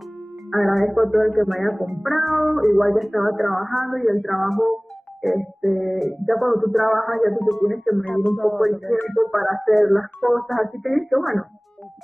Agradezco a todo el que me haya comprado, igual ya estaba trabajando y el trabajo este, ya cuando tú trabajas ya tú te tienes que medir un poco el tiempo para hacer las cosas, así que dije, bueno,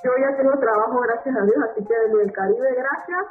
yo ya tengo trabajo gracias a Dios, así que del Caribe gracias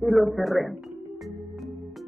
y lo cerré.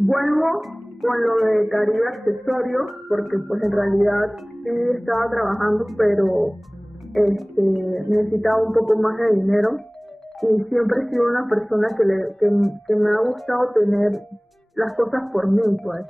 Vuelvo con lo de Caribe Accesorios, porque pues en realidad sí estaba trabajando, pero este, necesitaba un poco más de dinero. Y siempre he sido una persona que, le, que, que me ha gustado tener las cosas por mí, pues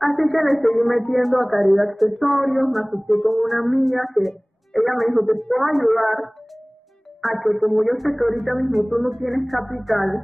Así que le seguí metiendo a Caridad Accesorios, me asocié con una amiga que ella me dijo que puedo ayudar a que como yo sé que ahorita mismo tú no tienes capital,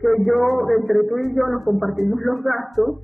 que yo, entre tú y yo, nos compartimos los gastos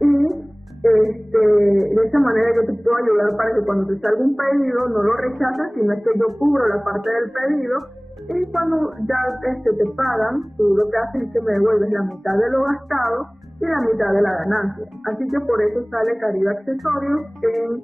y este, de esa manera yo te puedo ayudar para que cuando te salga un pedido no lo rechazas, sino es que yo cubro la parte del pedido y cuando ya este, te pagan, tú lo que haces es que me devuelves la mitad de lo gastado y la mitad de la ganancia. Así que por eso sale Caribe Accesorios en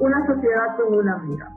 una sociedad con una amiga.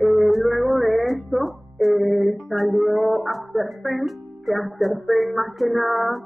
Eh, luego de eso eh, salió Afterfen, que Afterfen más que nada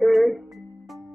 es,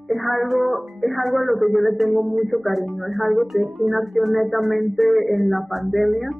es, algo, es algo a lo que yo le tengo mucho cariño, es algo que sí nació netamente en la pandemia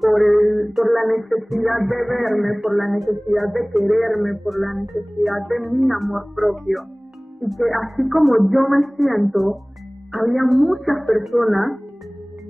por, el, por la necesidad de verme, por la necesidad de quererme, por la necesidad de mi amor propio. Y que así como yo me siento, había muchas personas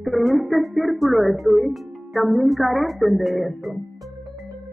que en este círculo de tweets también carecen de eso.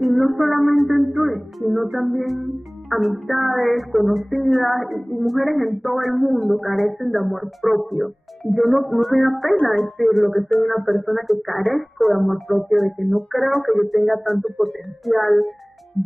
Y no solamente en tweets, sino también amistades, conocidas y, mujeres en todo el mundo carecen de amor propio. Y yo no, no me da pena decirlo, que soy una persona que carezco de amor propio, de que no creo que yo tenga tanto potencial,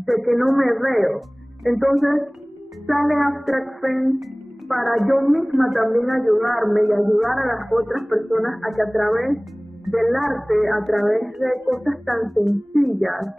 de que no me veo. Entonces sale Abstract Fame para yo misma también ayudarme y ayudar a las otras personas a que a través del arte, a través de cosas tan sencillas,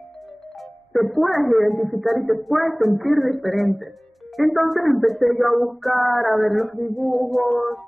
te puedes identificar y te puedes sentir diferente. Entonces empecé yo a buscar, a ver los dibujos,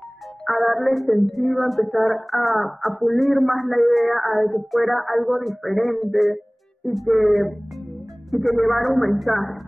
a darle sentido, a empezar a, pulir más la idea, a que fuera algo diferente y que, y que llevara un mensaje.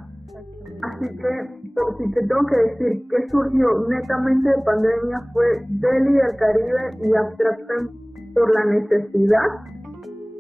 Así que, si te tengo que decir que surgió netamente de pandemia, fue Delhi del Caribe y Abstraction por la necesidad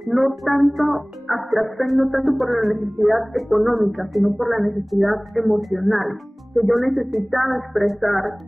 no tanto abstracción, no tanto por la necesidad económica, sino por la necesidad emocional, que yo necesitaba expresar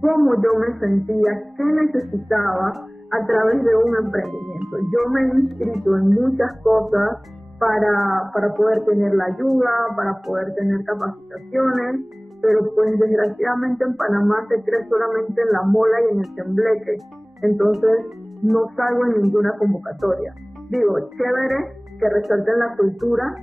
cómo yo me sentía, qué necesitaba a través de un emprendimiento. Yo me he inscrito en muchas cosas para, para poder tener la ayuda, para poder tener capacitaciones, pero pues desgraciadamente en Panamá se cree solamente en la mola y en el tembleque, entonces no salgo en ninguna convocatoria digo, chévere que resalten la cultura,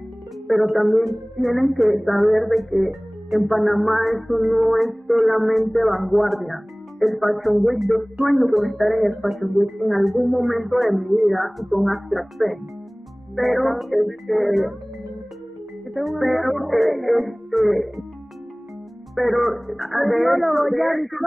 pero también tienen que saber de que en Panamá eso no es solamente vanguardia. El Fashion Week, yo sueño con estar en el Fashion Week en algún momento de mi vida y con Abstract Pero, este, pero, eh, este, pero, de hecho,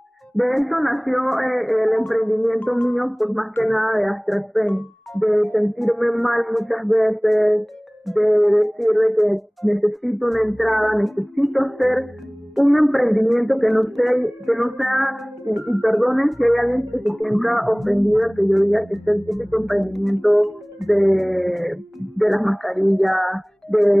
de eso nació eh, el emprendimiento mío, pues más que nada de AstraZeneca, de sentirme mal muchas veces, de decirle que necesito una entrada, necesito hacer un emprendimiento que no sea, que no sea y, perdonen si hay alguien que se sienta ofendida que yo diga que es el típico emprendimiento de, de las mascarillas, de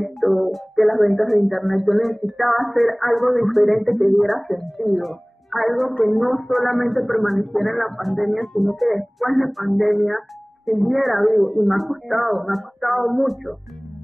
esto, de las ventas de internet. Yo necesitaba hacer algo diferente que diera sentido algo que no solamente permaneciera en la pandemia, sino que después de pandemia siguiera vivo. Y me ha costado, me ha costado mucho,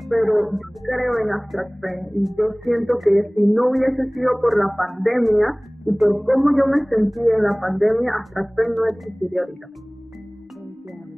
pero yo creo en Abstract y yo siento que si no hubiese sido por la pandemia y por cómo yo me sentí en la pandemia, Abstract Pain no existiría ahorita.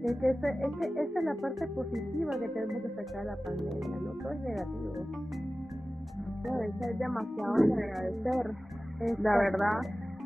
Es que, esa, es la parte positiva que tenemos que sacar de la pandemia, no todo es negativo. Eso es demasiado de agradecer, la verdad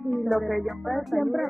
y lo que yo puedo siempre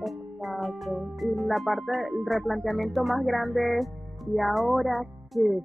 exacto. Y la parte el replanteamiento más grande es y ahora que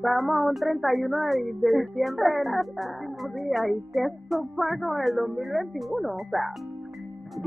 vamos a un 31 de, de diciembre en los últimos días y qué sopa con el 2021 o sea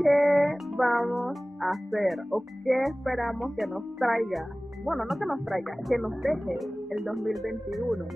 qué vamos a hacer o qué esperamos que nos traiga bueno no que nos traiga que nos deje el 2021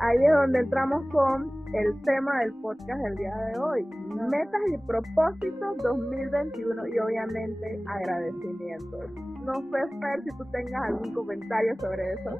ahí es donde entramos con el tema del podcast del día de hoy. Metas y propósitos 2021 y obviamente agradecimientos. No sé, Fer, si tú tengas algún comentario sobre eso.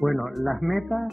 Bueno, las metas,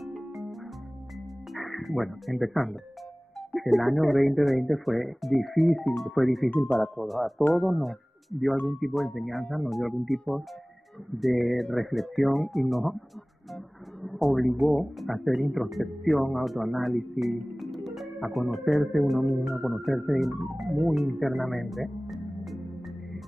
bueno, empezando. El año 2020 fue difícil, fue difícil para todos. A todos nos dio algún tipo de enseñanza, nos dio algún tipo de reflexión y nos obligó a hacer introspección, autoanálisis, a conocerse uno mismo, a conocerse muy internamente,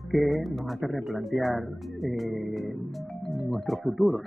que nos hace replantear eh, nuestro futuro.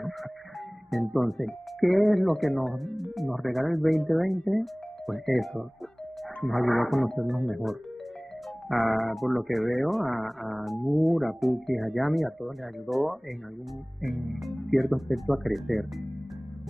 Entonces, ¿qué es lo que nos, nos regala el 2020? Pues eso, nos ayudó a conocernos mejor. por lo que veo, a, a, Nur, a Puki, a Yami, a todos les ayudó en algún en cierto aspecto a crecer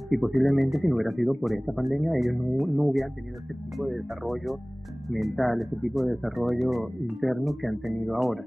y posiblemente si no hubiera sido por esta pandemia ellos no, no hubieran tenido ese tipo de desarrollo mental, ese tipo de desarrollo interno que han tenido ahora.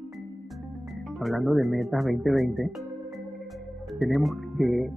Hablando de metas 2020, tenemos que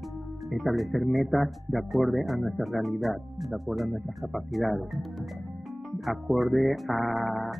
establecer metas de acorde a nuestra realidad, de acuerdo a nuestras capacidades, de acorde a,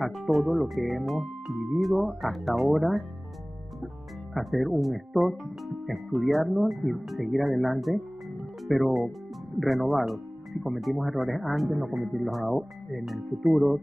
a todo lo que hemos vivido hasta ahora hacer un stop, estudiarnos y seguir adelante, pero renovados. Si cometimos errores antes, no cometirlos en el futuro.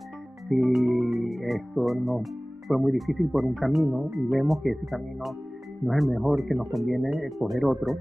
Si esto nos fue muy difícil por un camino y vemos que ese camino no es el mejor, que nos conviene coger otro.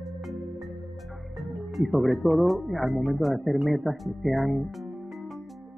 Y sobre todo al momento de hacer metas que sean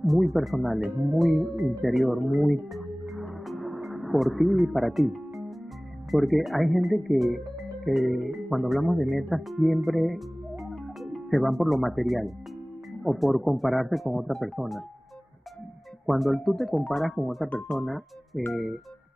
muy personales, muy interior, muy por ti y para ti. Porque hay gente que, que cuando hablamos de metas siempre se van por lo material o por compararse con otra persona. Cuando tú te comparas con otra persona, eh,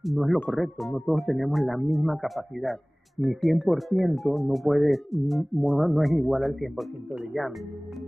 no es lo correcto, no todos tenemos la misma capacidad. Mi 100% no puede, no, es igual al 100% de Yami.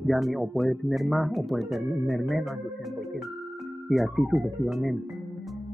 Yami o puede tener más o puede tener menos en su 100%. Y así sucesivamente.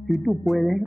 Si tú puedes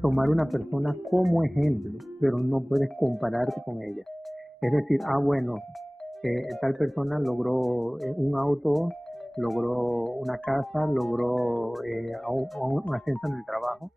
tomar una persona como ejemplo, pero no puedes compararte con ella. Es decir, ah, bueno, eh, tal persona logró eh, un auto logró una casa, logró eh, un, ascenso en el trabajo,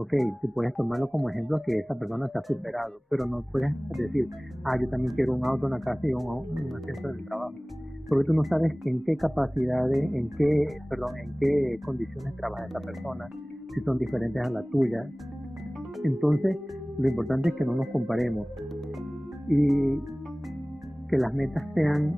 ok, tú puedes tomarlo como ejemplo que esa persona se ha superado, pero no puedes decir, ah, yo también quiero un auto, una casa y un, ascenso en el trabajo, porque tú no sabes en qué capacidades, en qué, perdón, en qué condiciones trabaja esa persona, si son diferentes a la tuya. Entonces, lo importante es que no nos comparemos y que las metas sean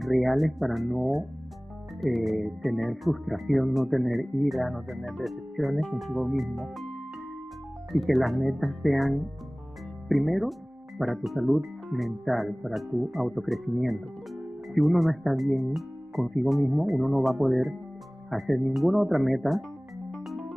reales para no eh, tener frustración, no tener ira, no tener decepciones consigo mismo y que las metas sean primero para tu salud mental, para tu autocrecimiento. Si uno no está bien consigo mismo, uno no va a poder hacer ninguna otra meta,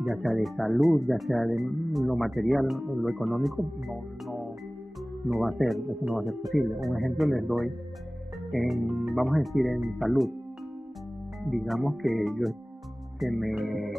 ya sea de salud, ya sea de lo material, lo económico, no, no, no va a ser, eso no va a ser posible. Un ejemplo les doy en, vamos a decir, en salud digamos que yo se me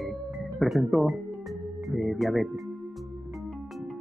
presentó eh, diabetes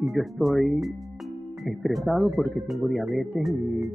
y yo estoy estresado porque tengo diabetes y,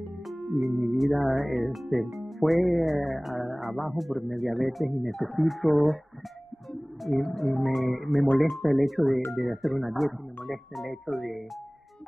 mi vida este, fue abajo por mi diabetes y necesito y, me, me, molesta el hecho de, hacer una dieta, me molesta el hecho de,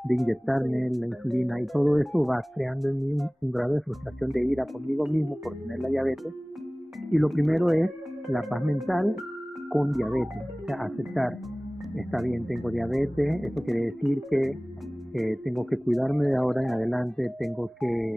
de, inyectarme la insulina y todo eso va creando en mí un, un grado de frustración de ira conmigo mismo por tener la diabetes. Y lo primero es la paz mental con diabetes, o sea, aceptar, está bien, tengo diabetes, eso quiere decir que eh, tengo que cuidarme de ahora en adelante, tengo que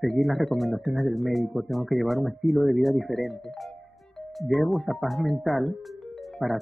seguir las recomendaciones del médico, tengo que llevar un estilo de vida diferente. Llevo esa paz mental para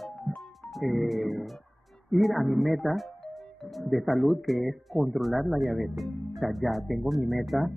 eh, ir a mi meta de salud que es controlar la diabetes. O sea, ya tengo mi meta,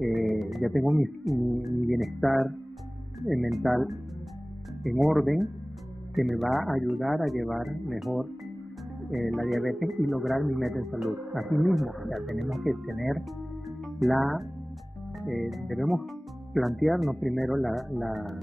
eh, ya tengo mi, mi bienestar mental en orden que me va a ayudar a llevar mejor eh, la diabetes y lograr mi meta en salud. Asimismo, ya tenemos que tener la, eh, debemos plantearnos primero la, la,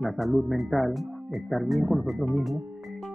la salud mental, estar bien con nosotros mismos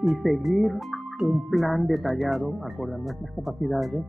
y seguir un plan detallado acorde a nuestras capacidades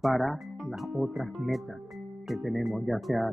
para las otras metas que tenemos, ya sea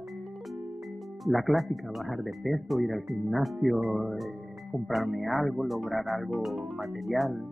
la clásica, bajar de peso, ir al gimnasio, eh, comprarme algo, lograr algo material,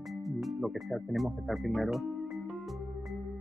lo que sea, tenemos que estar primero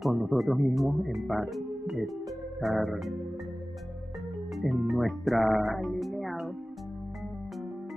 con nosotros mismos en paz, estar en nuestra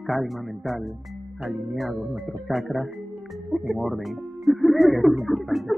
calma mental, alineados, nuestros chakras en orden. Es importante.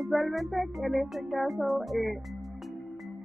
Usualmente en este caso, eh,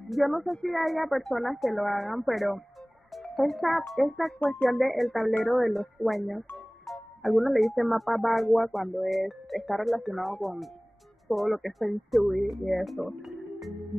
yo no sé si haya personas que lo hagan, pero esta, esta cuestión del el tablero de los sueños, algunos le dicen mapa bagua cuando es está relacionado con todo lo que es en Shui y eso.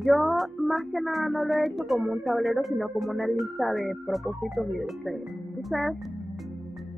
Yo más que nada no lo he hecho como un tablero, sino como una lista de propósitos y deseos. Entonces,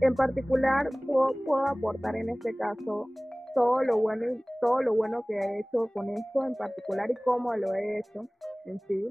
en particular, puedo, puedo aportar en este caso todo lo bueno todo lo bueno que he hecho con esto en particular y cómo lo he hecho en sí.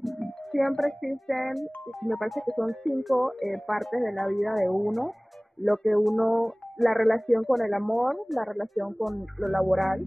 Siempre existen, me parece que son cinco eh, partes de la vida de uno, lo que uno, la relación con el amor, la relación con lo laboral,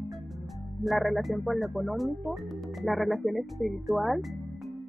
la relación con lo económico, la relación espiritual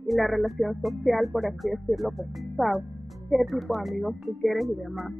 y la relación social, por así decirlo, pues, ¿sabes? ¿Qué tipo de amigos tú quieres y demás?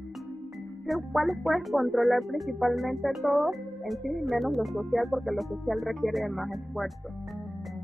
¿cuáles puedes controlar principalmente todos en sí, menos lo social, porque lo social requiere de más esfuerzo?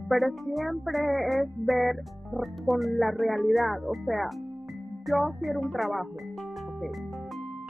Pero siempre es ver con la realidad, o sea, yo quiero un trabajo,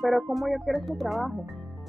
pero ¿cómo yo quiero ese trabajo?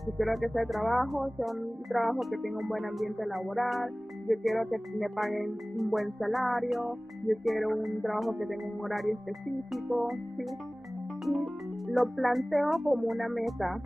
Yo quiero que ese trabajo sea un trabajo que tenga un buen ambiente laboral, yo quiero que me paguen un buen salario, yo quiero un trabajo que tenga un horario específico. Y lo planteo como una meta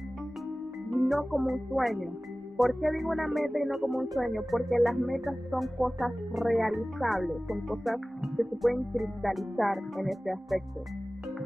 no como un sueño. ¿Por qué digo una meta y no como un sueño? Porque las metas son cosas realizables, son cosas que se pueden cristalizar en este aspecto.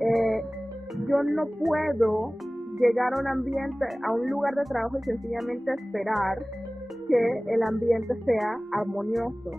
Eh, yo no puedo llegar a un ambiente, a un lugar de trabajo y sencillamente esperar que el ambiente sea armonioso.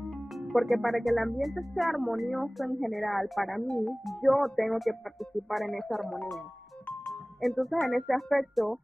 Porque para que el ambiente sea armonioso en general, para mí, yo tengo que participar en esa armonía. Entonces, en ese aspecto,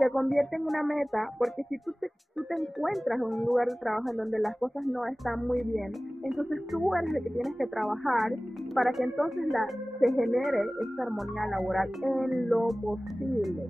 se convierte en una meta, porque si tú te, tú te encuentras en un lugar de trabajo en donde las cosas no están muy bien, entonces tú eres el que tienes que trabajar para que entonces la, se genere esta armonía laboral en lo posible.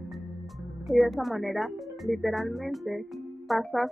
Y de esa manera, literalmente, pasas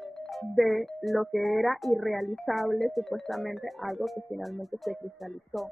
de lo que era irrealizable supuestamente algo que finalmente se cristalizó.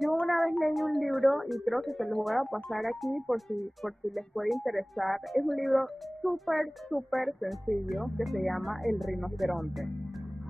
Yo una vez leí un libro y creo que se los voy a pasar aquí por si, por si les puede interesar. Es un libro súper, súper sencillo que se llama El rinoceronte.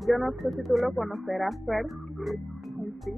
Yo no sé si tú lo conocerás, Fer, sí.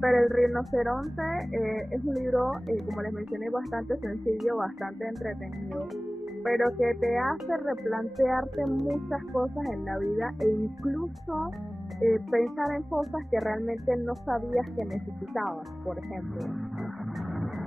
Pero El rinoceronte eh, es un libro, eh, como les mencioné, bastante sencillo, bastante entretenido pero que te hace replantearte muchas cosas en la vida e incluso eh, pensar en cosas que realmente no sabías que necesitabas, por ejemplo.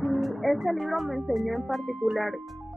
Y ese libro me enseñó en particular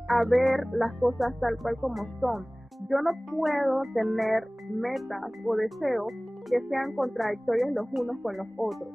a ver las cosas tal cual como son. Yo no puedo tener metas o deseos que sean contradictorios los unos con los otros.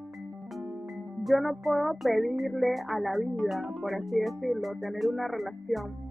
Yo no puedo pedirle a la vida, por así decirlo, tener una relación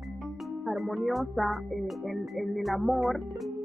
armoniosa eh, en, en, el amor,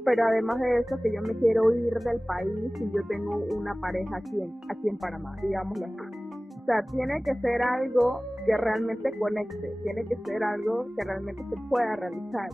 pero además de eso que yo me quiero ir del país y yo tengo una pareja aquí en, aquí en Panamá, digámoslo así. O sea, tiene que ser algo que realmente conecte, tiene que ser algo que realmente se pueda realizar.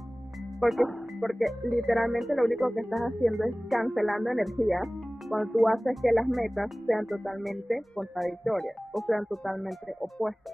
Porque, porque literalmente lo único que estás haciendo es cancelando energías cuando tú haces que las metas sean totalmente contradictorias o sean totalmente opuestas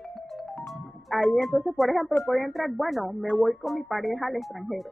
ahí entonces, por ejemplo, podría entrar, bueno, me voy con mi pareja al extranjero.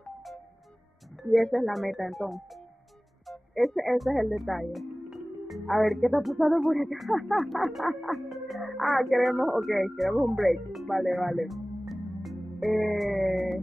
Y esa es la meta entonces. Ese, ese es el detalle. A ver, ¿qué está pasando por acá? ah, queremos, ok, queremos un break. Vale, vale. Eh,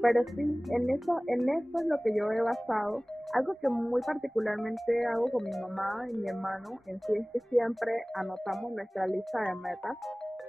pero sí, en eso, en eso es lo que yo he basado. Algo que muy particularmente hago con mi mamá y mi hermano en sí es que siempre anotamos nuestra lista de metas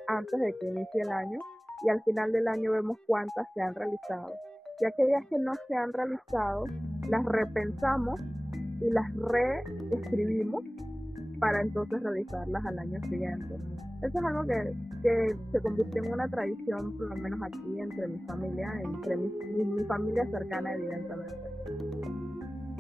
antes de que inicie el año y al final del año vemos cuántas se han realizado. Y aquellas que no se han realizado, las repensamos y las reescribimos para entonces realizarlas al año siguiente. Eso es algo que, que se convirtió en una tradición, por lo menos aquí entre mi familia, entre mi, mi, familia cercana, evidentemente.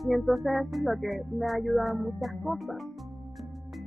Y entonces eso es lo que me ha ayudado en muchas cosas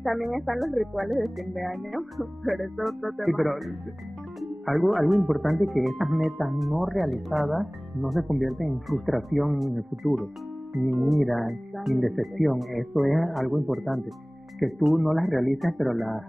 también están los rituales de fin de año, pero eso es otro tema. Sí, pero algo, algo importante que esas metas no realizadas no se convierten en frustración en el futuro, ni ira, ni decepción. Eso es algo importante. Que tú no las realices, pero las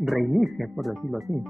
reinicies, por decirlo así.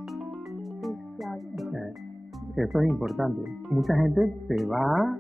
eso es importante. Mucha gente se va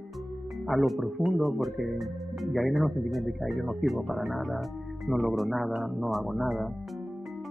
a lo profundo porque ya vienen los sentimientos de que yo no sirvo para nada, no logro nada, no hago nada.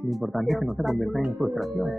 Lo importante es que no se convierta en frustración.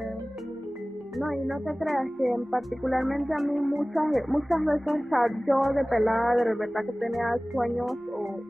No, y no te creas que particularmente a mí muchas muchas veces yo de pelada de verdad que tenía sueños o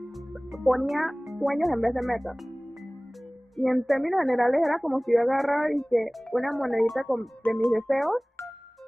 ponía sueños en vez de metas. Y en términos generales era como si yo agarrara y que una monedita de mis deseos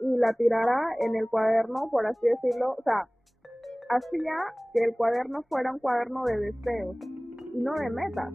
y la tirara en el cuaderno, por así decirlo. O sea, hacía que el cuaderno fuera un cuaderno de deseos y no de metas.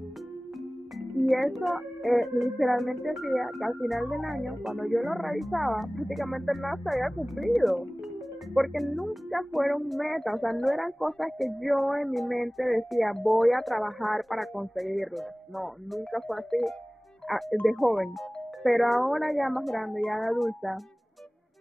Y eso eh, literalmente hacía que al final del año, cuando yo lo revisaba, prácticamente nada se había cumplido. Porque nunca fueron metas, o sea, no eran cosas que yo en mi mente decía, voy a trabajar para conseguirlas. No, nunca fue así de joven. Pero ahora ya más grande, ya adulta,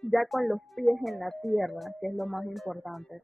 ya con los pies en la tierra, que es lo más importante.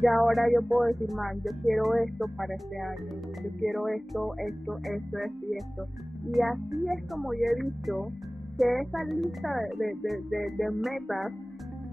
Ya ahora yo puedo decir, man, yo quiero esto para este año, yo quiero esto, esto, esto, esto y esto. Y así es como yo he visto que esa lista de, de, de, metas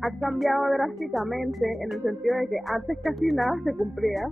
ha cambiado drásticamente en el sentido de que antes casi nada se cumplía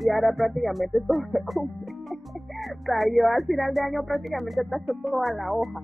y ahora prácticamente todo se cumple. o sea, yo al final de año prácticamente tacho toda la hoja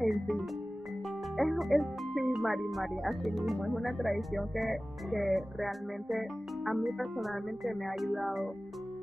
en sí. Es, es, sí, Mari Mari, así mismo, es una tradición que, que realmente a mí personalmente me ha ayudado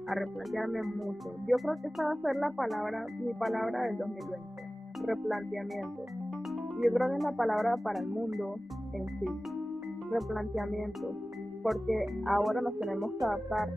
a replantearme mucho. Yo creo que esa va a ser la palabra, mi palabra del 2020, replanteamiento. Yo creo que es la palabra para el mundo en sí, replanteamiento, porque ahora nos tenemos que adaptar.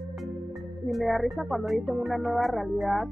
Y me da risa cuando dicen una nueva realidad,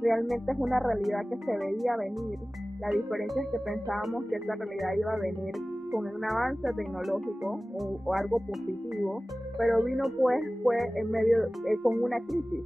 realmente es una realidad que se veía venir la diferencia es que pensábamos que esta realidad iba a venir con un avance tecnológico o, algo positivo, pero vino pues fue en medio eh, con una crisis.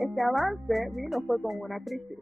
Este avance vino fue con una crisis.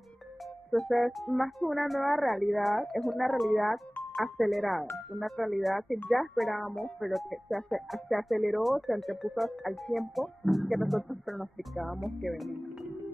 Entonces, más que una nueva realidad, es una realidad acelerada, una realidad que ya esperábamos, pero que se, se aceleró, se antepuso al tiempo que nosotros pronosticábamos que venía.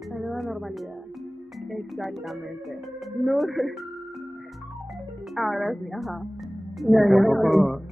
La nueva normalidad. Exactamente. No, Ahora sí, ajá.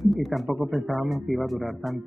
Y tampoco, pensábamos que iba a durar tanto.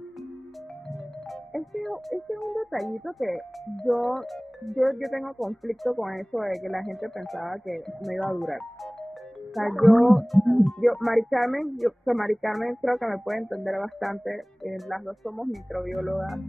Ese, ese es un detallito que yo, yo, yo tengo conflicto con eso de que la gente pensaba que no iba a durar. O sea, yo, yo, Mari Carmen, yo, que Mari Carmen creo que me puede entender bastante. Eh, las dos somos microbiólogas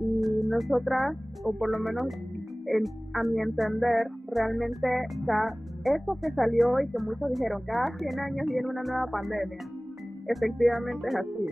y nosotras, o por lo menos a mi entender, realmente está eso que salió y que muchos dijeron, cada 100 años viene una nueva pandemia, efectivamente es así,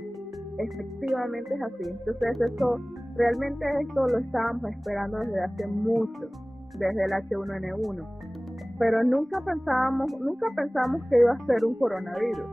efectivamente es así. Entonces eso, realmente esto lo estábamos esperando desde hace mucho, desde el H1N1, pero nunca pensábamos, nunca pensamos que iba a ser un coronavirus,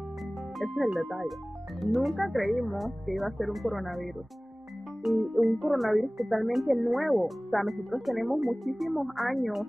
ese es el detalle, nunca creímos que iba a ser un coronavirus y un coronavirus totalmente nuevo. O sea, nosotros tenemos muchísimos años,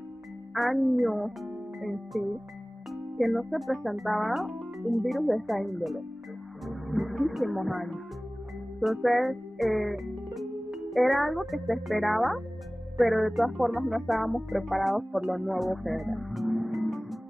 años en sí, que no se presentaba un virus de esta índole. Muchísimos años. Entonces, eh, era algo que se esperaba, pero de todas formas no estábamos preparados por lo nuevo que era.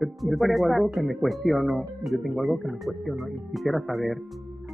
Yo, tengo algo que me cuestiono, yo tengo algo que me cuestiono y quisiera saber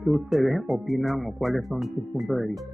qué ustedes opinan o cuáles son sus puntos de vista.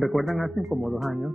¿Recuerdan hace como dos años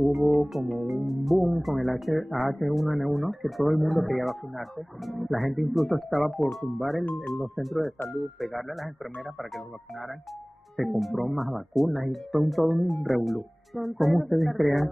hubo como un boom con el H, 1 n 1 que todo el mundo quería vacunarse. La gente incluso estaba por tumbar en los centros de salud, pegarle a las enfermeras para que los vacunaran. Se compró más vacunas y fue un, todo un revolú. ¿Cómo ustedes creen?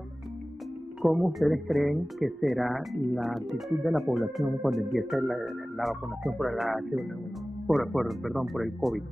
¿Cómo ustedes creen que será la actitud de la población cuando empiece la, vacunación por el H1N1? Por, por, perdón, por el COVID.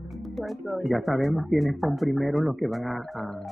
Ya sabemos quiénes son primero los que van a, a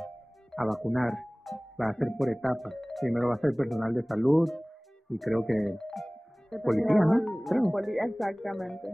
vacunar va a ser por etapas. Primero va a ser personal de salud y creo que policía, ¿no? exactamente.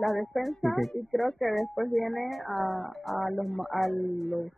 La defensa y creo que después viene a, a, los, a los,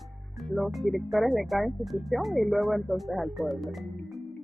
los directores de cada institución y luego entonces al pueblo.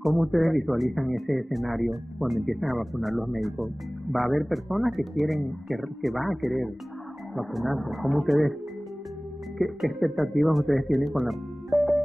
¿Cómo ustedes visualizan ese escenario cuando empiezan a vacunar los médicos? ¿Va a haber personas que quieren, que, que van a querer vacunarse? ¿Cómo ustedes, qué, qué expectativas ustedes tienen con la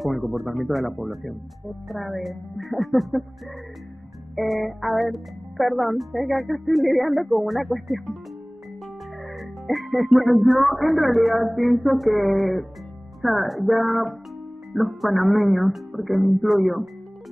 con el comportamiento de la población. Otra vez. eh, a ver, perdón, es que acá estoy lidiando con una cuestión. bueno, yo en realidad pienso que o sea, ya los panameños, porque me incluyo,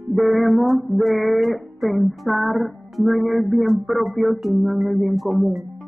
debemos de pensar no en el bien propio, sino en el bien común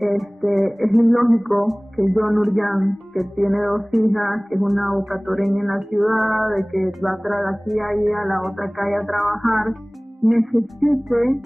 este, es ilógico que John Urjan, que tiene dos hijas, que es una bocatoreña en la ciudad, de que va a traer aquí ahí a la otra calle a trabajar, necesite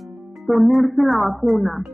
ponerse la vacuna.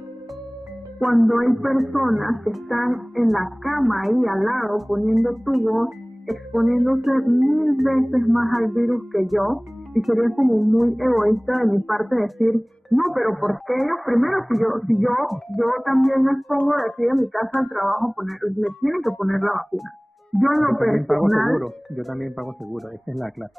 Cuando hay personas que están en la cama ahí al lado poniendo tubos, exponiéndose mil veces más al virus que yo, y sería como muy egoísta de mi parte decir, no, pero ¿por qué ellos primero? Si yo, si yo, yo también me pongo de aquí de mi casa al trabajo, poner, me tienen que poner la vacuna. Yo en lo personal. Pago seguro. Yo también pago seguro, esa es la clase.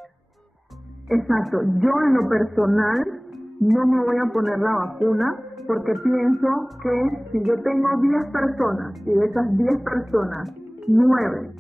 Exacto. Yo en lo personal no me voy a poner la vacuna porque pienso que si yo tengo 10 personas y de esas 10 personas, 9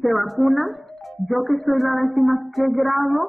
se vacunan, yo que soy la décima, ¿qué grado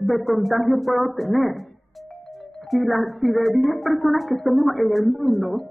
de contagio puedo tener? Si, la, si de 10 personas que somos en el mundo,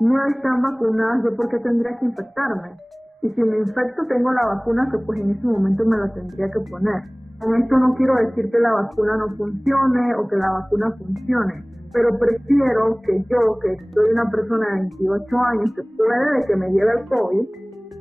9 están vacunadas, ¿yo por qué tendría que infectarme? Y si me infecto, tengo la vacuna que pues en ese momento me la tendría que poner. Con esto no quiero decir que la vacuna no funcione o que la vacuna funcione, pero prefiero que yo, que soy una persona de 28 años, que puede que me lleve el COVID,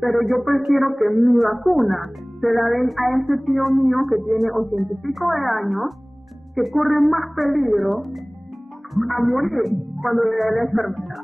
pero yo prefiero que mi vacuna se la den a ese tío mío que tiene 80 y pico de años, que corre más peligro a morir cuando le dé la enfermedad.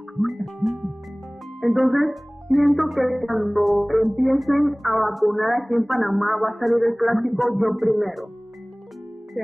Entonces, siento que cuando empiecen a vacunar aquí en Panamá va a salir el clásico yo primero.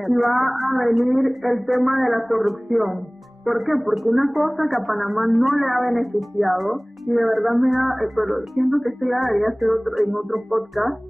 Y va a venir el tema de la corrupción. ¿Por qué? Porque una cosa que a Panamá no le ha beneficiado, y de verdad me da, eh, pero siento que esto ya debería ser otro, en otro podcast,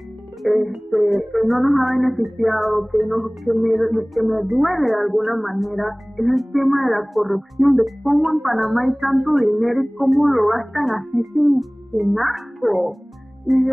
este, que no nos ha beneficiado, que, no, que, me, que me duele de alguna manera, es el tema de la corrupción, de cómo en Panamá hay tanto dinero y cómo lo gastan así sin, sin asco. Y,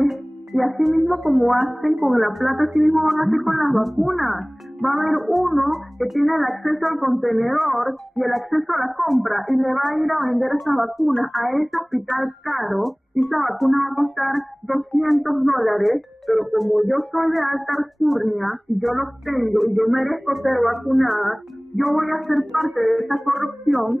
y así mismo como hacen con la plata, así mismo van a hacer con las vacunas va a haber uno que tiene el acceso al contenedor y el acceso a la compra y le va a ir a vender esa vacuna a ese hospital caro y esa vacuna va a costar 200 dólares, pero como yo soy de alta alcurnia y yo los tengo y yo merezco ser vacunada, yo voy a ser parte de esa corrupción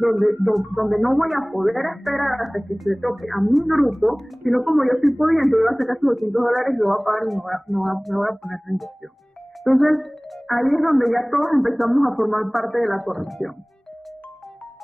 donde, donde no voy a poder esperar hasta que se toque a mi grupo, sino como yo estoy pudiendo, yo voy a sacar sus 200 dólares y lo voy a pagar y no voy a, no voy a poner la inyección. Entonces, ahí es donde ya todos empezamos a formar parte de la corrupción.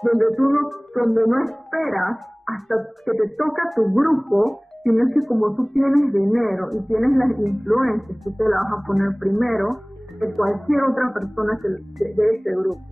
Donde tú no, donde no esperas hasta que te toca tu grupo, sino que como tú tienes dinero y tienes las influencias, tú te las vas a poner primero que cualquier otra persona de, ese grupo.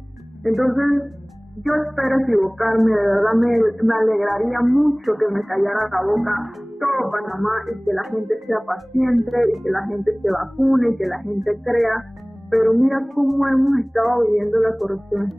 Entonces, yo espero equivocarme, de verdad me, me, alegraría mucho que me callara la boca todo Panamá y que la gente sea paciente y que la gente se vacune y que la gente crea pero mira cómo hemos estado viviendo la corrupción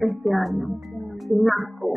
este año, sin asco,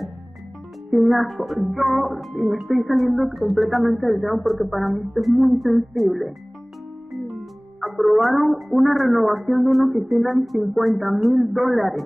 sin asco. Yo, y me estoy saliendo completamente del tema porque para mí esto es muy sensible, aprobaron una renovación de una oficina en 50 mil dólares.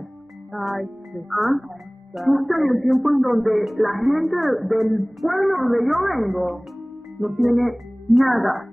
Ay, sí. ¿Ah? Justo en el tiempo en donde la gente del pueblo donde yo vengo no tiene nada.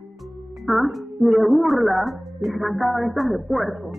¿Ah? Ni de burla, les dan cabezas de puerco.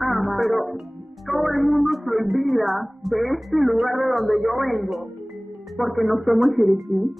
Ah, pero todo el mundo se olvida de este lugar de donde yo vengo, porque no somos Chiriquí,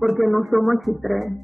porque no somos Chitré.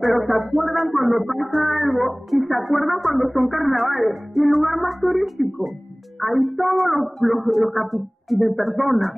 Pero se acuerdan cuando pasa algo y se acuerdan cuando son carnavales. Y el lugar más turístico, ahí todos los, los, los de personas,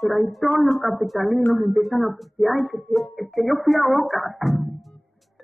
pero ahí todos los capitalinos empiezan a decir, ay, que, es que yo fui a Boca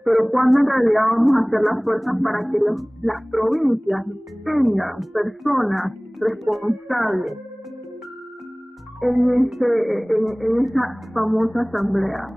pero cuando en realidad vamos a hacer las fuerzas para que las provincias tengan personas responsables en, ese, en, esa famosa asamblea.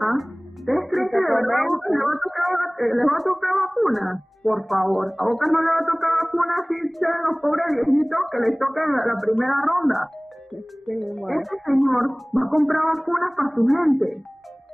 ¿Ah? ¿Ustedes creen que les va, a tocar, les va a tocar vacunas? Por favor, a Boca no le va a tocar vacunas si sean los pobres viejitos que les toquen la, la primera ronda. Este señor va a comprar vacunas para su gente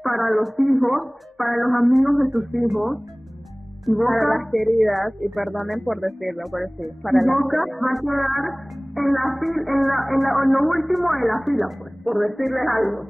para los hijos, para los amigos de sus hijos. Y para las queridas, y perdonen por decirlo, por decir, para Boca va a quedar en la, en, la, en, la, en lo último de la fila, pues, por decirles algo.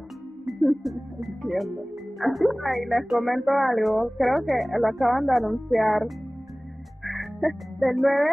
Así. Y les comento algo, creo que lo acaban de anunciar del 9,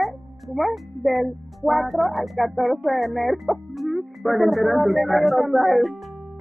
¿cómo es? Del 4 al 14 de enero.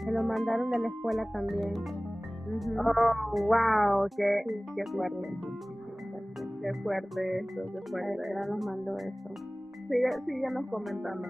Me lo mandaron de la escuela también. Oh, wow, qué, qué fuerte. Qué fuerte esto, qué fuerte. Ya nos mandó eso. Sigue, síguenos comentando.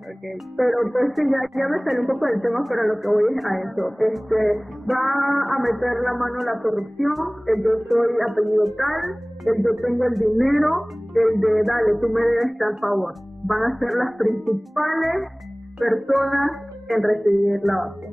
Okay. Pero pues sí, ya, ya me salió un poco del tema, pero lo que voy es a eso. Este, va a meter la mano la corrupción, el yo soy apellido tal, el yo tengo el dinero, el de dale, tú me debes estar favor. Van a ser las principales personas en recibir la vacuna.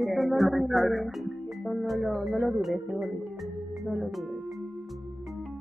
Y eso no, lo dudes, eso no lo, no lo dudes, no lo dudes.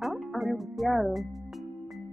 ¿Ah? Anunciado.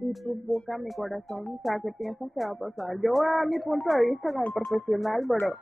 y tú buscas mi corazón, o sea, ¿qué piensas que va a pasar? Yo voy a dar mi punto de vista como profesional, pero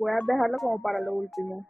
voy a dejarlo como para lo último.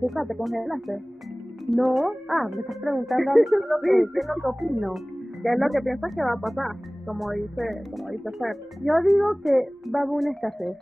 Busca, ¿te congelaste? No, ah, me estás preguntando a mí lo que, qué es lo que opino. ¿Qué es lo que piensas que va a pasar? Como dice, como dice Fer. Yo digo que va a haber una escasez.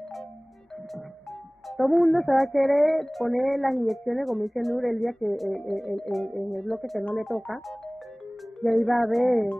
Todo el mundo se va a querer poner las inyecciones, como dice Nur, el día que en el bloque que no le toca. Y ahí va a haber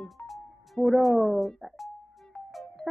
puro...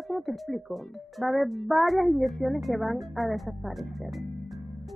¿cómo te explico? Va a haber varias inyecciones que van a desaparecer.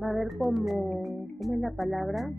Va a haber como... ¿Cómo es la palabra?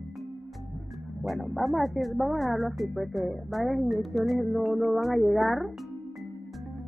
Bueno, vamos a decir, vamos a dejarlo así, pues que varias inyecciones no, no van a llegar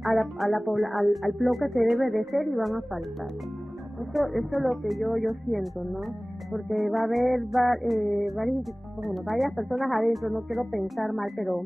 a la, a la al, al bloque que debe de ser y van a faltar. Eso, eso es lo que yo, yo siento, ¿no? Porque va a haber va- eh, varias, bueno, varias personas adentro, no quiero pensar mal, pero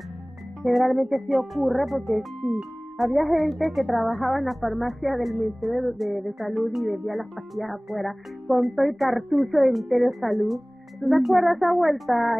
generalmente sí ocurre porque sí, había gente que trabajaba en la farmacia del Ministerio de, de Salud y vendía las pastillas afuera con todo el cartucho del Ministerio de Salud. ¿Tú te acuerdas esa vuelta?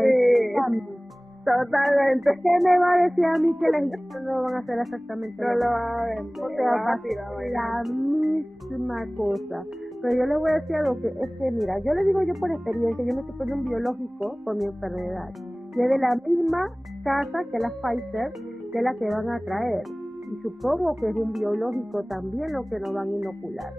Sí. Totalmente. ¿Qué me va a decir a mí que las inyecciones no van a hacer exactamente No lo a vender. O sea, va a tirar la misma cosa. Pero yo le voy a decir algo que es que, mira, yo le digo yo por experiencia, yo me estoy poniendo un biológico con mi enfermedad. Y es de la misma casa que la Pfizer, que es la que van a traer. Y supongo que es un biológico también lo que nos van a inocular.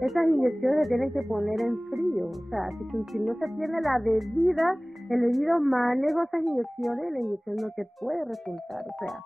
Esas inyecciones se tienen que poner en frío. O sea, si, si no se tiene la debida, el debido manejo de esas inyecciones, la inyección no te puede resultar. O sea,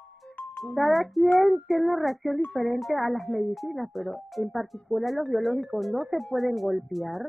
cada quien tiene una reacción diferente a las medicinas, pero en particular los biológicos no se pueden golpear,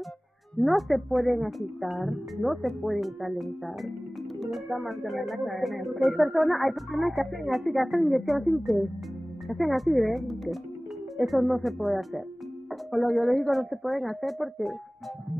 no se pueden agitar, no se pueden calentar. Mantener la cadena hay personas, hay personas que hacen así, que hacen inyección así que, que hacen así, ¿ves? Que eso no se puede hacer. Con los biológicos no se pueden hacer porque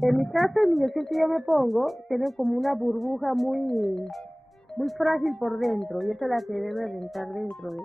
en mi caso, en mi inyección que yo me pongo, tienen como una burbuja muy muy frágil por dentro y esa es la que debe de entrar dentro de,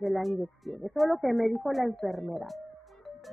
de la inyección. Eso es lo que me dijo la enfermera.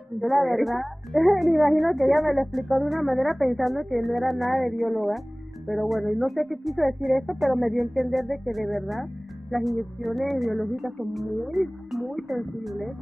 Yo la verdad, me imagino que ella me lo explicó de una manera pensando que no era nada de bióloga, pero bueno, y no sé qué quiso decir eso, pero me dio a entender de que de verdad las inyecciones biológicas son muy, muy sensibles,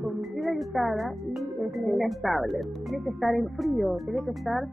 son muy delicadas y este, inestable. tiene que estar en frío, tiene que estar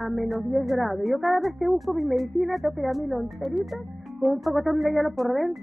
a menos 10 grados. Yo cada vez que busco mis medicinas tengo que llevar mi loncherita con un pocotón de hielo por dentro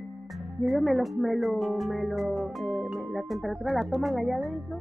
y ellos me lo, me lo, me lo, eh, me- la temperatura la toman allá adentro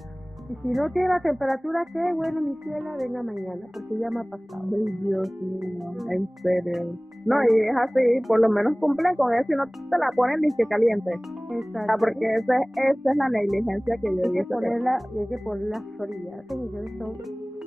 y si no tiene la temperatura que bueno mi ciela venga mañana porque ya me ha pasado. Ay, Dios mío, en serio. No, y es así, por lo menos cumplen con eso y no te la ponen ni que caliente. Exacto. Ah, porque esa, es- esa es la negligencia que yo hay que digo. ponerla, hay que ponerla fría, esas inyecciones son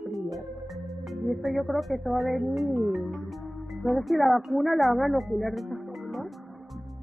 frías. Y esto yo creo que eso va a venir, no sé si la vacuna la van a inocular de esa forma,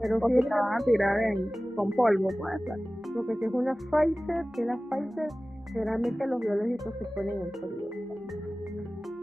pero O si la van a tirar en, con polvo, puede ser. porque si es una Pfizer, es la Pfizer, generalmente los biológicos se ponen en frío.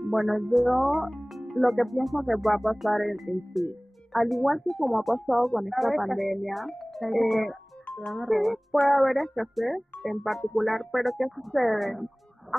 Bueno, yo lo que pienso que va a pasar en, en sí, al igual que como ha pasado con esta pandemia, eh, sí, puede haber escasez en particular, pero ¿qué sucede?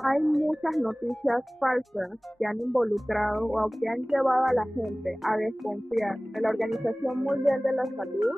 Hay muchas noticias falsas que han involucrado o que han llevado a la gente a desconfiar de la Organización Mundial de la Salud,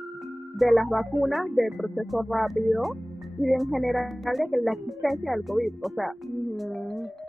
de las vacunas, del proceso rápido y en general de que la existencia del COVID. O sea,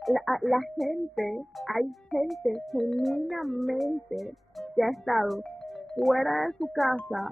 la, la gente, hay gente genuinamente que ha estado fuera de su casa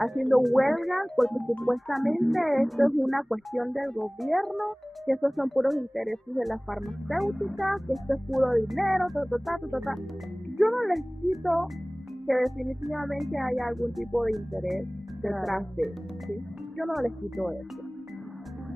haciendo huelga porque supuestamente esto es una cuestión del gobierno, que esos son puros intereses de las farmacéuticas, que esto es puro dinero, ta, ta, ta, ta, ta, ta. Yo no les quito que definitivamente hay algún tipo de interés detrás de eso, ¿sí? Yo no les quito eso.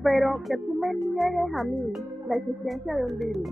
Pero que tú me niegues a mí la existencia de un virus,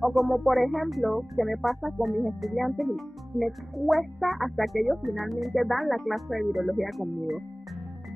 o como por ejemplo, que me pasa con mis estudiantes y me cuesta hasta que ellos finalmente dan la clase de virología conmigo.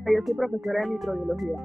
Yo soy profesora de microbiología.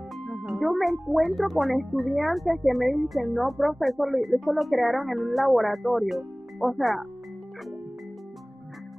Yo me encuentro con estudiantes que me dicen, no, profesor, eso lo crearon en un laboratorio. O sea,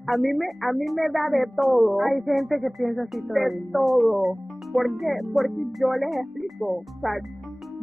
a mí me, a mí me da de todo Hay gente que piensa así de todavía. todo. ¿Por qué? Porque yo les explico. O sea,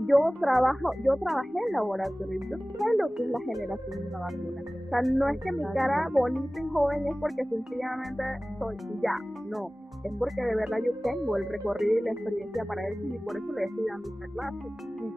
yo trabajo, yo trabajé en laboratorio, yo sé lo que es la generación de una vacuna. O sea, no es que mi cara bonita y joven es porque sencillamente soy ya, no es porque de verdad yo tengo el recorrido y la experiencia para eso y por eso le estoy dando esta clase.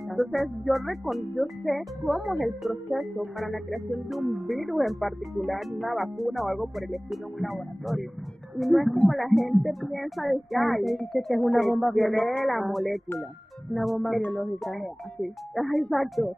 Entonces yo, yo sé cómo es el proceso para la creación de un virus en particular, una vacuna o algo por el estilo en un laboratorio. Y no es como la gente piensa de que, Ay, dice que es una bomba biológica. la molécula. Una bomba biológica. Así. Exacto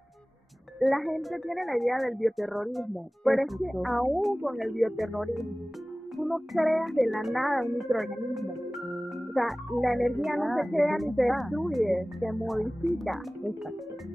la gente tiene la idea del bioterrorismo, pero es que aún con el bioterrorismo, tú no creas de la nada un microorganismo. O sea, la energía no se crea ni se destruye, se modifica.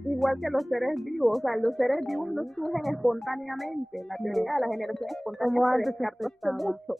Igual que los seres vivos, o sea, los seres vivos no surgen espontáneamente. La teoría de la generación espontánea Como antes se mucho.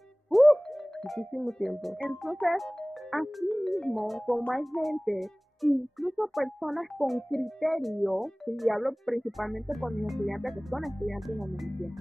Muchísimo tiempo. Entonces, así mismo, como hay gente incluso personas con criterio, y hablo principalmente con mis estudiantes que son estudiantes de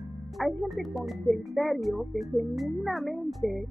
hay gente con criterio que genuinamente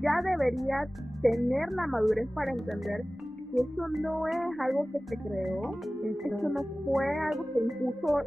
ya debería tener la madurez para entender que eso no es algo que se creó, eso no fue algo que impuso,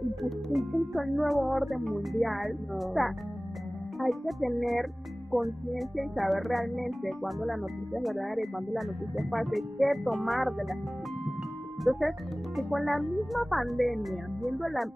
impuso, el nuevo orden mundial. O sea, hay que tener conciencia y saber realmente cuándo la noticia es verdadera y cuándo la noticia es falsa y qué tomar de la entonces, que con la misma pandemia, viendo la,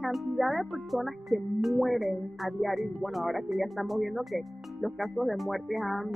cantidad de personas que mueren a diario, y bueno, ahora que ya estamos viendo que los casos de muerte han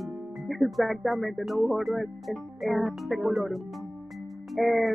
exactamente, no hubo el, el, color. Eh,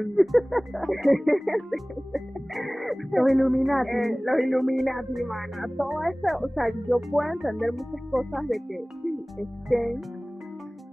los Illuminati. Eh, los Illuminati, mana. Todo eso, o sea, yo puedo entender muchas cosas de que sí, estén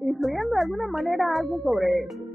influyendo de alguna manera algo sobre eso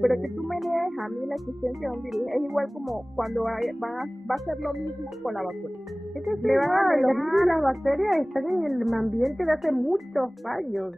pero que tú me niegues a mí la existencia de un virus es igual como cuando va, va, a ser lo mismo con la vacuna. Es le van a los virus y las bacterias están en el ambiente de hace muchos años.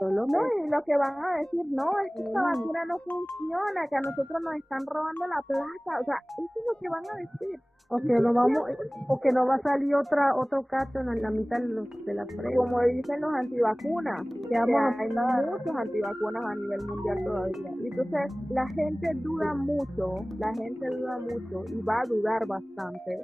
Solo no, y lo que van a decir, no, es que esta vacuna no funciona, que a nosotros nos están robando la plata. O sea, eso es lo que van a decir. O que no vamos o que no va a salir otra otro caso en la mitad de, la prueba como dicen los antivacunas que, hay muchos antivacunas a nivel mundial todavía. Entonces la gente duda mucho la gente duda mucho y va a dudar bastante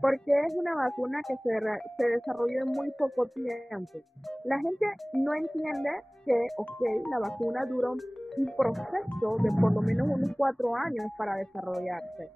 porque es una vacuna que se, se desarrolló en muy poco tiempo. La gente no entiende que, ok, la vacuna dura un, proceso de por lo menos unos cuatro años para desarrollarse,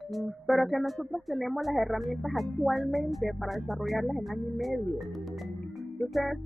pero que nosotros tenemos las herramientas actualmente para desarrollarlas en año y medio. Entonces,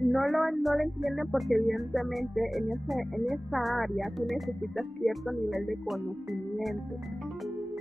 no lo, no lo entienden porque evidentemente en, ese, en esa área tú necesitas cierto nivel de conocimiento.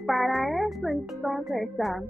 Para eso entonces están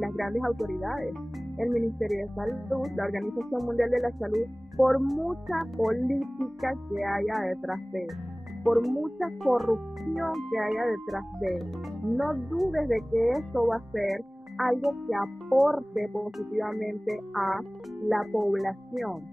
las grandes autoridades, el Ministerio de Salud, la Organización Mundial de la Salud, por mucha política que haya detrás de él, por mucha corrupción que haya detrás de él. No dudes de que esto va a ser algo que aporte positivamente a la población.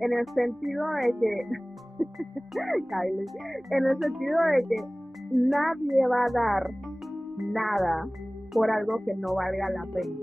En el sentido de que, en el sentido de que nadie va a dar nada por algo que no valga la pena.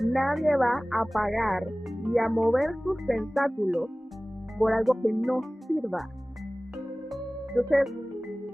Nadie va a pagar y a mover sus tentáculos por algo que no sirva. Entonces,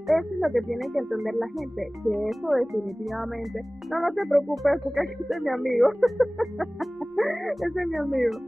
eso es lo que tiene que entender la gente, que eso definitivamente, no, no te preocupes porque ese es mi amigo, ese es mi amigo.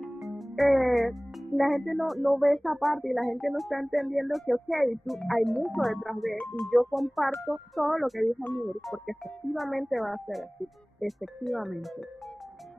Eh, la gente no, no ve esa parte y la gente no está entendiendo que, ok, tú, hay mucho detrás de y yo comparto todo lo que dijo Mir, porque efectivamente va a ser así, efectivamente.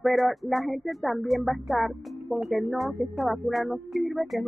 Pero la gente también va a estar como que no, que esta vacuna no sirve, que es,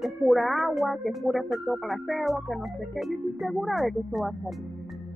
que es pura agua, que es puro efecto placebo, que no sé qué. Yo estoy segura de que eso va a salir.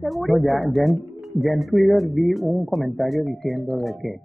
Seguro. ya, ya, ya en Twitter vi un comentario diciendo de que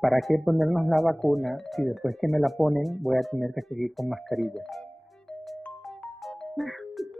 ¿Para qué ponernos la vacuna si después que me la ponen voy a tener que seguir con mascarilla?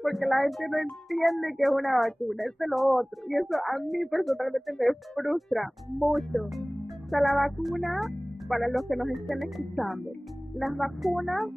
Porque la gente no entiende que es una vacuna, eso es lo otro. Y eso a mí personalmente me frustra mucho. O sea, la vacuna, para los que nos estén escuchando, las vacunas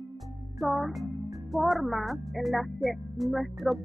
son formas en las que nuestro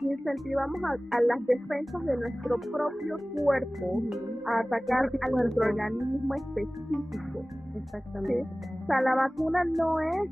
incentivamos a, las defensas de nuestro propio cuerpo a atacar a nuestro organismo específico. Exactamente. O sea, la vacuna no es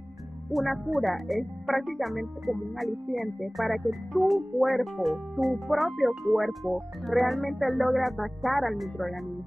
una cura, es prácticamente como un aliciente para que tu cuerpo, tu propio cuerpo, realmente logre atacar al microorganismo.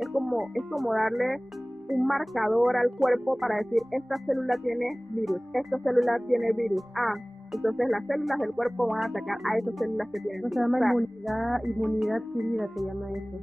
Es como, es como darle un marcador al cuerpo para decir esta célula tiene virus, esta célula tiene virus. Ah, entonces las células del cuerpo van a atacar a esas células que tienen. virus. se llama inmunidad, inmunidad adquirida, se llama eso.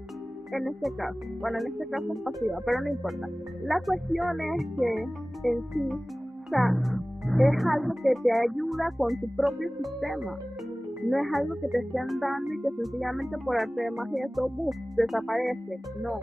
En este caso, bueno, en este caso es pasiva, pero no importa. La cuestión es que en sí, o sea, es algo que te ayuda con tu propio sistema. No es algo que te estén dando y que sencillamente por arte de magia eso desaparece. No,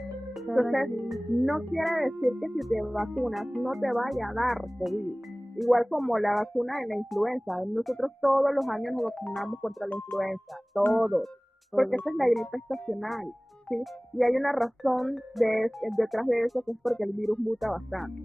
entonces, no quiere decir que si te vacunas no te vaya a dar COVID. Igual como la vacuna de la influenza. Nosotros todos los años nos vacunamos contra la influenza, todos. Porque esa es la gripe estacional. ¿sí? Y hay una razón de, detrás de eso que es porque el virus muta bastante.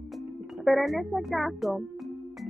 Pero en ese caso,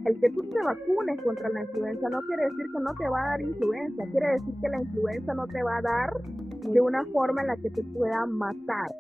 el que tú te vacunes contra la influenza no quiere decir que no te va a dar influenza, quiere decir que la influenza no te va a dar de una forma en la que te pueda matar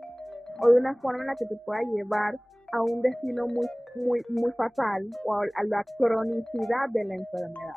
o de una forma en la que te pueda llevar a un destino muy, muy, muy fatal o a, la cronicidad de la enfermedad.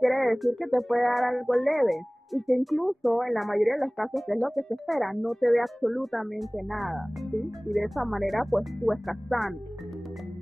Quiere decir que te puede dar algo leve y que incluso en la mayoría de los casos, que es lo que se espera, no te dé absolutamente nada, ¿sí? Y de esa manera, pues tú estás sano.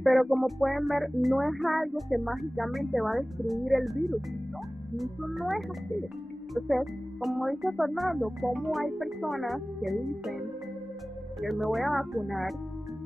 Pero como pueden ver, no es algo que mágicamente va a destruir el virus, ¿no? Eso no es así. Entonces, como dice Fernando, como hay personas que dicen que me voy a vacunar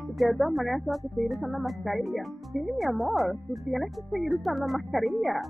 y que de todas maneras tengo que seguir usando mascarilla. Sí, mi amor, tú tienes que seguir usando mascarilla.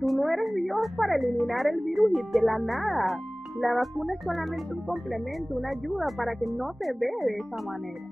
Tú no eres Dios para eliminar el virus y de la nada. La vacuna es solamente un complemento, una ayuda para que no te dé de esa manera.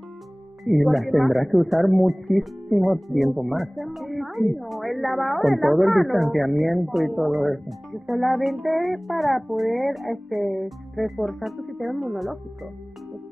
Y las tendrás que usar muchísimo tiempo más. El lavado Con todo el distanciamiento y todo eso. Solamente para poder este, reforzar tu sistema inmunológico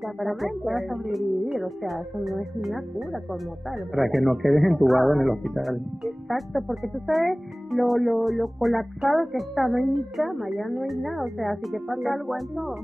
para que puedas sobrevivir, o sea, eso no es una cura como tal. Para que no quedes entubado en el hospital. Exacto, porque tú sabes lo, lo, lo colapsado que está, no hay ni cama, ya no hay nada, o sea, si te pasa algo en todo.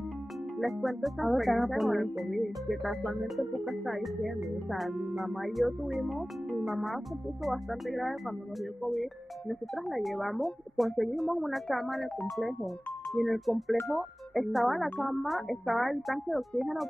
Les cuento esta experiencia con el COVID, que casualmente poca está diciendo, o sea, mi mamá y yo tuvimos, mi mamá se puso bastante grave cuando nos dio COVID, nosotras la llevamos, conseguimos una cama en el complejo, y en el complejo estaba la cama, estaba el tanque de oxígeno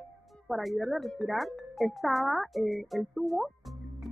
para ayudarle a respirar, estaba eh, el tubo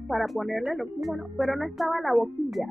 para ponerle el oxígeno, pero no estaba la boquilla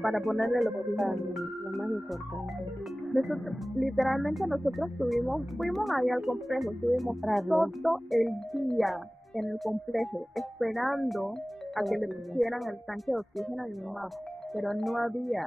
para ponerle el oxígeno. Lo más importante. Nosotros, literalmente nosotros estuvimos, fuimos ahí al complejo, estuvimos todo el día en el complejo esperando a que le pusieran el tanque de oxígeno a mi mamá, pero no había.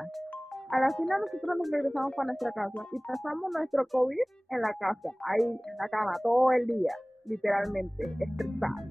A la final nosotros nos regresamos para nuestra casa y pasamos nuestro COVID en la casa, ahí en la cama, todo el día literalmente, estresado.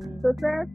Entonces,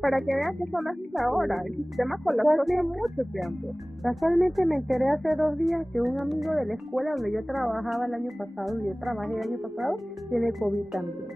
para que vean que eso no es ahora, el sistema colapsó hace mucho tiempo. Casualmente me enteré hace dos días que un amigo de la escuela donde yo trabajaba el año pasado, y yo trabajé el año pasado, tiene COVID también.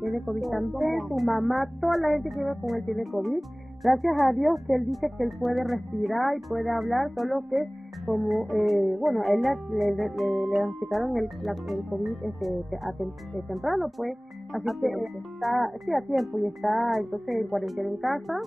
Tiene COVID también, su mamá, toda la gente que iba con él tiene COVID. Gracias a Dios que él dice que él puede respirar y puede hablar, solo que como, eh, bueno, él le, le, le, diagnosticaron el, el COVID este, a eh, temprano, pues, así que está, sí, a tiempo y está entonces en cuarentena en casa,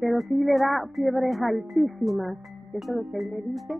pero sí le da fiebres altísimas, eso es lo que él me dice,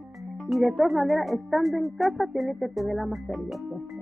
y de todas maneras, estando en casa, tiene que tener la mascarilla puesta.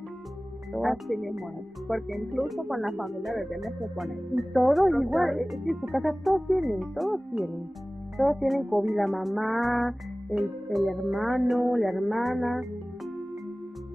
Así mismo porque incluso con la familia de bebés se ponen. Y todos igual, en su casa todos tienen, todos tienen, todos tienen COVID, la mamá, el, el hermano, la hermana.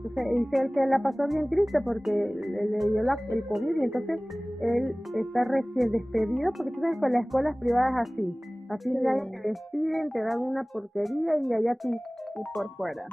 Entonces dice él que la pasó bien triste porque le, dio la, el COVID y entonces él está recién despedido porque tú sabes que las escuelas privadas así. Así sí. te despiden, te dan una porquería y allá tú y por fuera.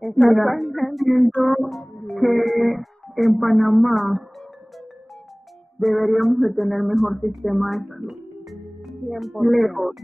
Mira, siento que en Panamá deberíamos de tener mejor sistema de salud. Lejos,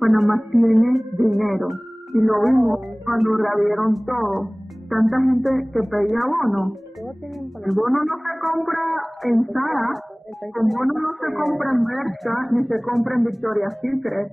Panamá tiene dinero y lo vimos cuando reabrieron todo. Tanta gente que pedía bono. El bono no se compra en Sara, el bono no se compra en Bersa, ni se compra en Victoria's Secret,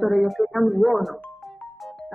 pero ellos querían bono.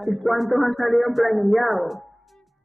¿Y cuántos han salido planillados?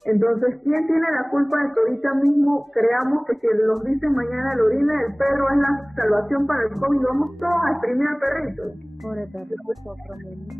Entonces, ¿quién tiene la culpa de que ahorita mismo creamos que si nos dicen mañana la orina del perro es la salvación para el COVID, vamos todos a exprimir al perrito? Pobre perro. Nosotros mismos.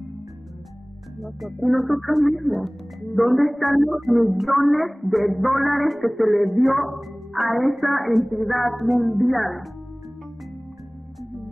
Nosotros. Y nosotros mismos. ¿Dónde están los millones de dólares que se le dio a esa entidad mundial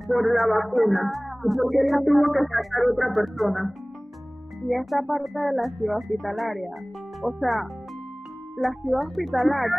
por la vacuna? ¿Y por qué la tuvo que sacar otra persona? Y esta parte de la ciudad hospitalaria. O sea, la ciudad hospitalaria.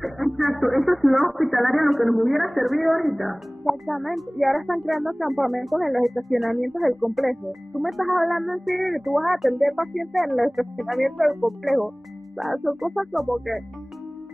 Exacto, esa ciudad hospitalaria lo que nos hubiera servido ahorita. Exactamente. Y ahora están creando campamentos en los estacionamientos del complejo. Tú me estás hablando en serio que tú vas a atender pacientes en los estacionamientos del complejo. O sea, son cosas como que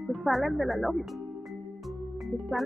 se salen de la lógica.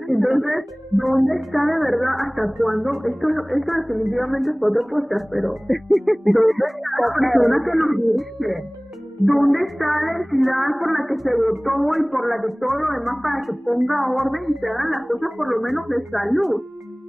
Entonces, ¿dónde está de verdad hasta cuándo? Esto, esto definitivamente es otro podcast, pero ¿dónde está la persona que nos dirige? ¿Dónde está la entidad por la que se votó y por la que todo lo demás para que ponga orden y se hagan las cosas por lo menos de salud?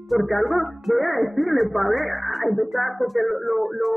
Porque algo voy a decirle para ver, a empezar, porque lo, lo, lo,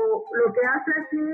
lo que hace aquí,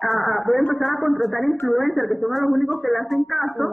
a, a- voy a empezar a contratar influencers, que son los únicos que le hacen caso,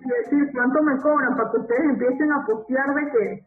y decir cuánto me cobran para que ustedes empiecen a postear de que,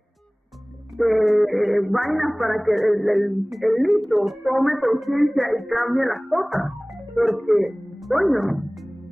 que eh, vainas para que el, el, el listo tome conciencia y cambie las cosas. Porque, coño,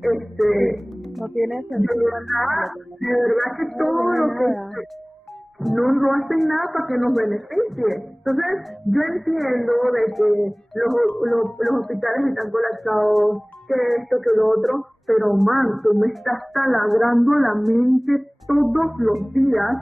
este, No tiene de sentido. verdad, de verdad que todo lo que no, no hacen nada para que nos beneficie. Entonces, yo entiendo de que los, los, los hospitales están colapsados, que esto, que lo otro, pero man, tú me estás taladrando la mente todos los días.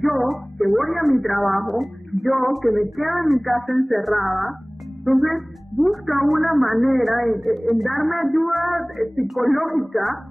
Yo, que voy a mi trabajo, yo, que me quedo en mi casa encerrada, entonces busca una manera en, en darme ayuda eh, psicológica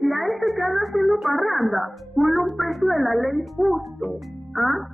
y a ese que anda haciendo parranda, ponle un peso de la ley justo. ¿ah?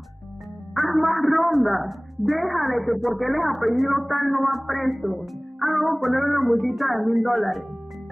Haz más rondas. Deja de que porque él es apellido tal no va preso. Ah, vamos a ponerle una multita de mil dólares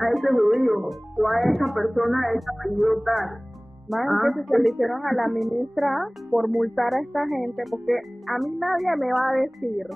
a ese judío o a esa persona de ese apellido tal. Más Ah. que se le hicieron a la ministra por multar a esta gente, porque a mí nadie me va a decir,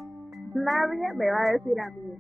nadie me va a decir a mí,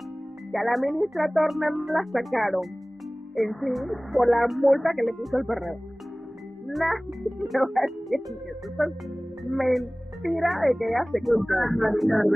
que a la ministra Turner la sacaron en sí por la multa que le puso el perreo. Nadie me va a decir eso. Es mentira de que ella se equivocó.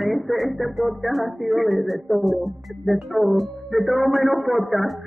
Este, este podcast ha sido de, de todo, de todo, de todo menos podcast.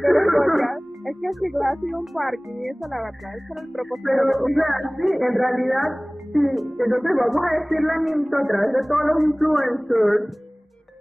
Es que si ha sido un parking eso la verdad, eso era el propósito. Pero, o sea, sí, en realidad, sí. Entonces vamos a decirle a Nimto a través de todos los influencers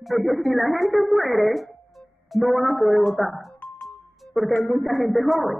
de que si la gente muere, no van a poder votar. Porque hay mucha gente joven.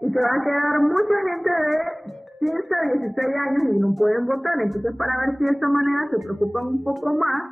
Y que va a quedar mucha gente de 15 a 16 años y no pueden votar. Entonces, para ver si de esa manera se preocupan un poco más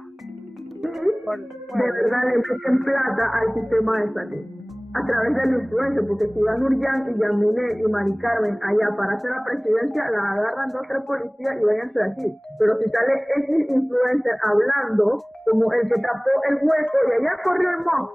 y de verdad le meten plata al sistema de salud a través del influencer, porque si van Urjan y Yamine y Mari Carmen allá para hacer la presidencia, la agarran dos tres policías y váyanse de aquí. Pero si sale X influencer hablando como el que tapó el hueco y allá corrió el mon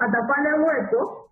a taparle el hueco,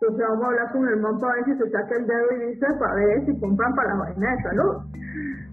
entonces vamos a hablar con el man para ver si se saca el dedo y dice para ver si compran para la vaina de salud.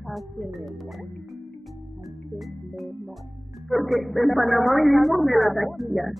Así mismo. Porque en Panamá vivimos de la taquilla.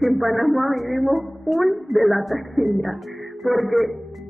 En Panamá vivimos full de la taquilla. Porque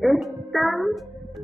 es tan,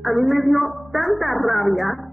a mí me dio tanta rabia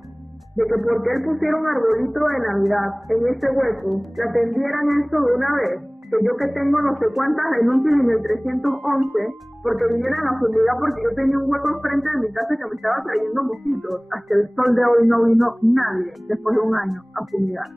de que porque él pusiera un arbolito de Navidad en ese hueco, le atendieran eso de una vez. Que yo que tengo no sé cuántas denuncias en el 311, porque vinieran a fumigar porque yo tenía un hueco enfrente de mi casa que me estaba trayendo mosquitos. Hasta el sol de hoy no vino nadie después de un año a fumigar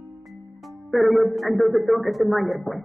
pero entonces tengo que ser mayor pues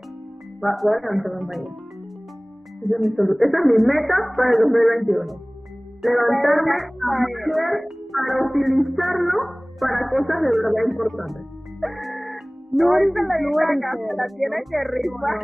Va- voy a mayor esa es mi esa es mi meta para el 2021 levantarme a mayor para utilizarlo para cosas de verdad importantes. No, esa la se la tiene que rifar.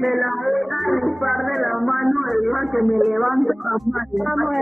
me la voy a rifar de la mano de Dios que me levanto a mayor Vamos, para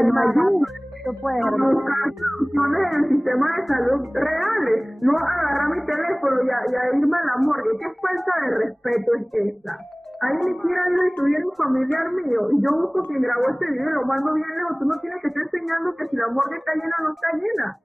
que puedes, a hermana. buscar soluciones en el sistema de salud reales, no agarrar mi teléfono y a, y a irme a la morgue. ¿Qué falta de respeto es esta? Ahí ni siquiera yo estuviera un familiar mío y yo busco quien grabó este video y lo mando bien lejos. Tú no tienes que estar enseñando que si la morgue está llena o no está llena.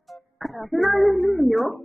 Aquí nadie es niño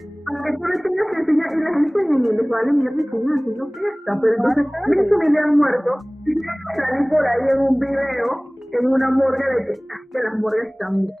¿A qué tú le tienes que enseñar? Y les enseñan y les vale mierda y siguen haciendo fiesta. Pero entonces, que le han muerto, y salen por ahí en un video, en una morgue de que, ah, que las morgues bien.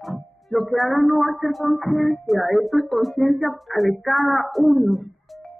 Lo que hagan no va conciencia, esto es conciencia de cada uno.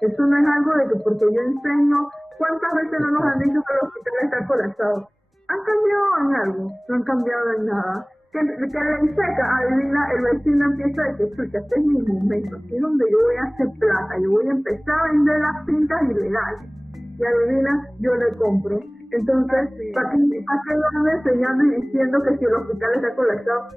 Eso no es algo de que porque yo enseño, ¿cuántas veces no nos han dicho que el hospital está colapsado? ¿Han cambiado en algo? No han cambiado en nada. Que, que la seca, adivina, el vecino empieza a decir, escucha, este es mi momento, aquí es donde yo voy a hacer plata, yo voy a empezar a vender las pintas ilegales. Y adivina, yo le compro. Entonces, ¿para qué, ¿para qué enseñando y diciendo que si el hospital está colapsado?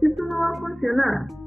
Eso no va a funcionar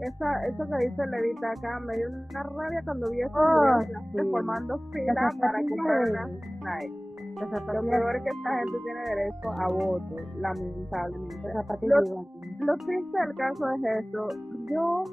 esa, eso que dice Levita acá me dio una rabia cuando vi a oh, formando filas para comprar una Lo peor es que esta gente tiene derecho a voto, lamentablemente. Lo, lo triste del caso es eso. Yo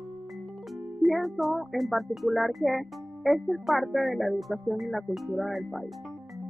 pienso en particular que esto es parte de la educación y la cultura del país.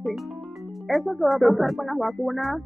Sí. Eso que va a pasar con las vacunas,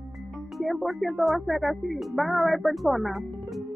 100% va a ser así. Van a haber personas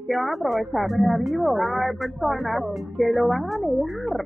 que van a aprovechar. Van a haber personas que lo van a negar.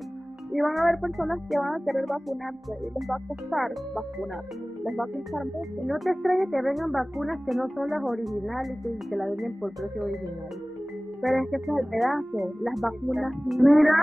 Y van a haber personas que van a querer vacunarse y les va a costar vacunar. Les va a costar mucho. No te extrañes que vengan vacunas que no son las originales y que la venden por precio original. Pero es que ese es el pedazo. Las vacunas. Mira,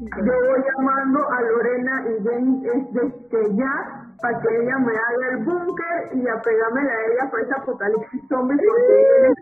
yo voy llamando a Lorena y Jen desde ya para que ella me haga el búnker y apegarme a ella por esa apocalipsis zombie porque ella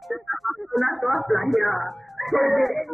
una toda plagiada. Porque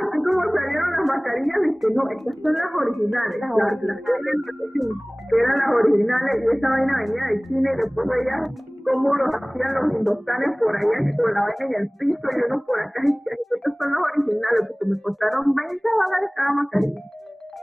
así como salieron las mascarillas, que no, estas son las originales, las, las, las que eran las originales y esa vaina venía de China y después veía cómo los hacían los indostanes por allá con la vaina en el piso y uno por acá y estas son las originales porque me costaron 20 dólares cada mascarilla.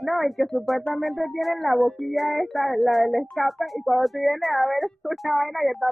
No, y que supuestamente tienen la boquilla esta, la del escape, y cuando tú vienes a ver una vaina ya está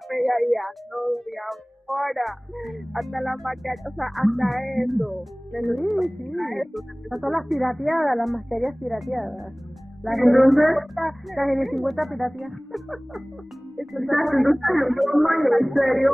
ya No, digamos, ahora, hasta la mascarilla, o sea, hasta eso. Sí, sí. Eso, son las pirateadas, las mascarillas pirateadas. Las entonces, las N50 pirateadas. Exacto, entonces, en serio,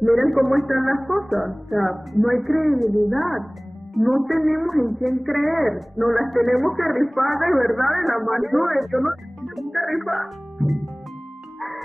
miren cómo están las cosas, o sea, no hay credibilidad no tenemos en quién creer, nos las tenemos que rifar de verdad de la mano de yo no tenemos que rifar.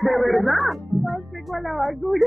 De verdad. No con la vacuna.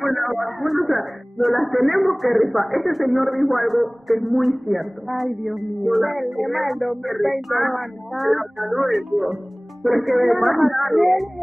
Con la vacuna, o sea, nos las tenemos que rifar. Este señor dijo algo que es muy cierto. Ay, Dios mío. El tema del 2020, Pero es que además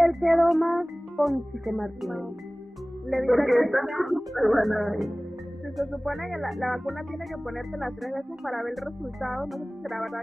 él quedó más con Chique Martínez. Le Porque esta no se supone que la, vacuna tiene que ponértela tres veces para ver el resultado, no sé si será verdad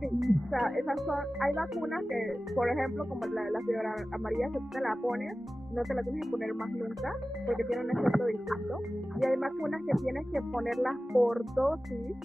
Sí, o sea, esas son, hay vacunas que, por ejemplo, como la, la fiebre amarilla, si te la pones, no te la tienes que poner más nunca, porque tiene un efecto distinto. Y hay vacunas que tienes que ponerlas por dosis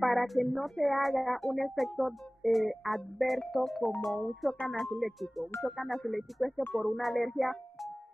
para que no te haga un efecto eh, adverso como un shock anafilético. Un shock anafilético es que por una alergia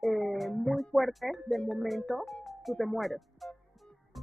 eh, muy fuerte del momento, tú te mueres.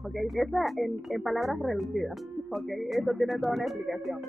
¿Ok? Eso en, en palabras reducidas, ¿ok? Eso tiene toda una explicación.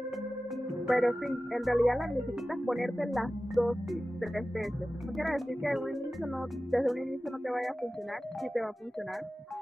Pero sí, en realidad la necesitas ponerte las dosis tres veces. No quiere decir que un inicio no, desde un inicio no te vaya a funcionar, sí te va a funcionar.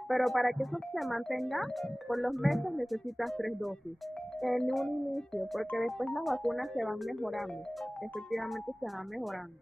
Pero para que eso se mantenga, por los meses necesitas tres dosis. En un inicio, porque después las vacunas se van mejorando. Efectivamente se van mejorando.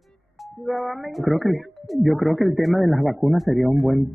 Yo creo que yo creo que el tema de las vacunas sería un buen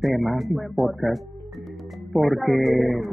tema, podcast, porque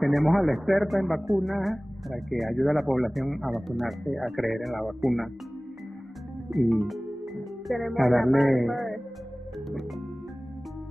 tenemos a la experta en vacunas para que ayude a la población a vacunarse, a creer en la vacuna y a darle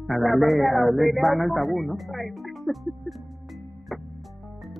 a darle, a darle van al tabú, ¿no?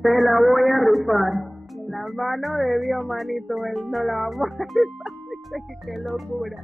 Te la voy a rifar. La mano de Dios, manito, no la vamos a rifar. Qué locura.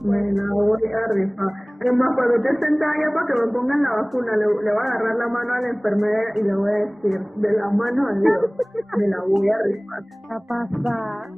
Me la voy a rifar. Es más, cuando esté sentada ya para que me pongan la vacuna, le, le voy a agarrar la mano a la enfermera y le voy a decir, de la mano a Dios, me la voy a rifar. A pasar.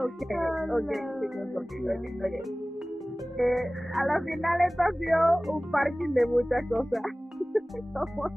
ok, ok, chicos, ok, ok, Eh, a la final esto ha sido un parking de muchas cosas. Como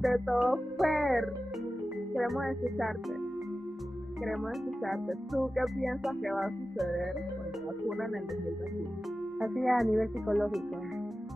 de todo, Fer. Queremos escucharte queremos escucharte. ¿Tú qué piensas que va a suceder con la vacuna en el 2021? Así a nivel psicológico.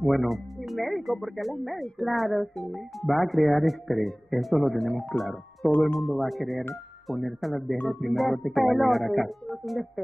Bueno, Y médico, porque él es médico. Claro, sí. va a crear estrés, eso lo tenemos claro. Todo el mundo va a querer ponérsela desde el primer bote que va a llegar acá.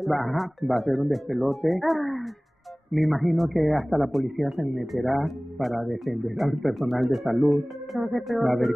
Va, ajá, va a ser un despelote. Ah, Me imagino que hasta la policía se meterá para defender al personal de salud. entonces peor Va a haber-.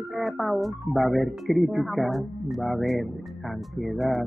Va a haber crítica, va a haber ansiedad,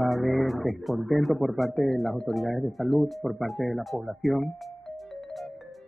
va a haber descontento por parte de las autoridades de salud, por parte de la población.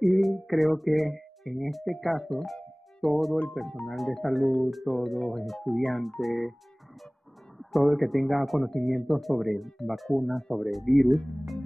Y creo que en este caso, todo el personal de salud, todos los estudiantes, todo el que tenga conocimiento sobre vacunas, sobre virus,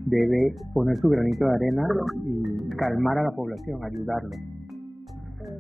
debe poner su granito de arena y calmar a la población, ayudarlo.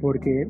Porque,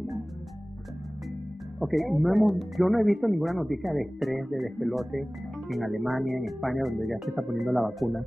ok, no hemos, yo no he visto ninguna noticia de estrés, de despelote en Alemania, en España, donde ya se está poniendo la vacuna,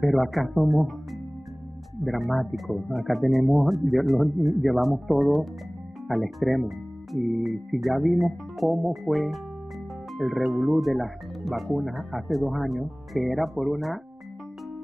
pero acá somos dramáticos, acá tenemos, lo- llevamos todo al extremo. Y si ya vimos cómo fue el revolú de las vacunas hace dos años, que era por una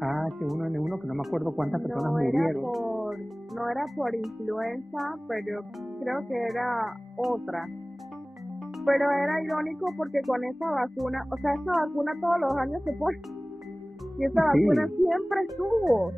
H1N1, que no me acuerdo cuántas personas no era murieron. por no era por influenza pero creo que era otra pero era irónico porque con esa vacuna o sea esa vacuna todos los años se pone y esa Sí. vacuna siempre estuvo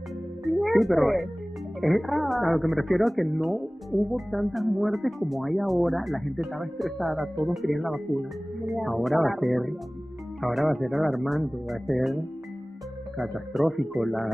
siempre Sí, pero es- Ah. a lo que me refiero a que no hubo tantas muertes como hay ahora, la gente estaba estresada, todos querían la vacuna. Ahora va a ser, ahora va a ser alarmante, va a ser catastrófico. La,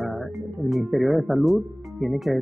el Ministerio de Salud tiene que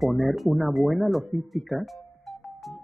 poner una buena logística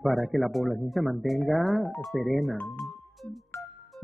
para que la población se mantenga serena.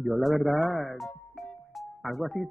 Yo la verdad, algo así,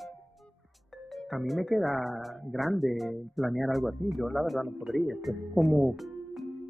a mí me queda grande planear algo así. Yo la verdad no podría. Es como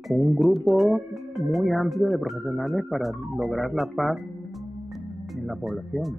un grupo muy amplio de profesionales para lograr la paz en la población.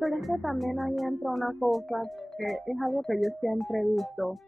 Pero es que también ahí entra una cosa que es algo que yo siempre he visto,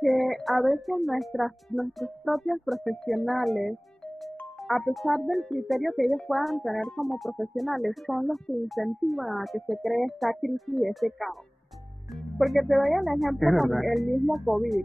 que a veces nuestras, nuestros propios profesionales, a pesar del criterio que ellos puedan tener como profesionales, son los que incentivan a que se cree esta crisis y ese caos. Porque te doy el ejemplo Es con verdad. el mismo COVID.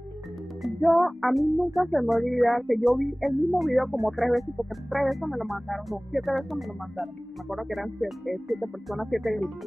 Yo, a mí nunca se me olvida que yo vi el mismo video como tres veces, porque tres veces me lo mandaron, no, siete veces me lo mandaron. Me acuerdo que eran siete, eh, siete personas, siete grupos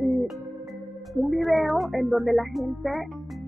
y un video en donde la gente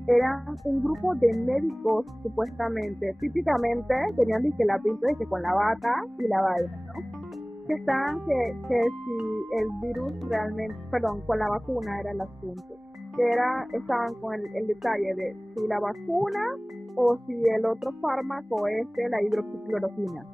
era un grupo de médicos supuestamente, típicamente tenían que la pinta de que con la bata y la vaina, ¿no? Que estaban que, que si el virus realmente, perdón, con la vacuna era el asunto, que era, estaban con el, el detalle de si la vacuna o si el otro fármaco este, la hidroxicloroquina.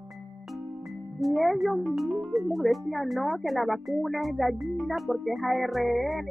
Y ellos mismos decían, no, que la vacuna es dañina porque es ARN.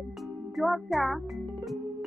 Yo acá,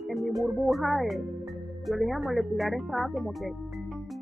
en mi burbuja de biología molecular, estaba como que,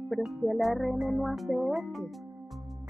pero si el ARN no hace eso.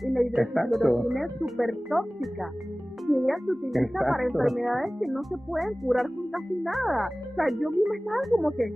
Y la hidroxicloroquina es súper tóxica. Y ella se utiliza para Exacto. enfermedades que no se pueden curar con casi nada. O sea, yo misma estaba como que,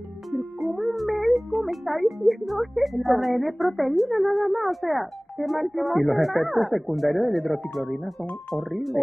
¿cómo un médico me está diciendo El esto? ARN es proteína nada más, o sea, qué mal que no Y los efectos nada. secundarios de la hidroxiclorina son horribles.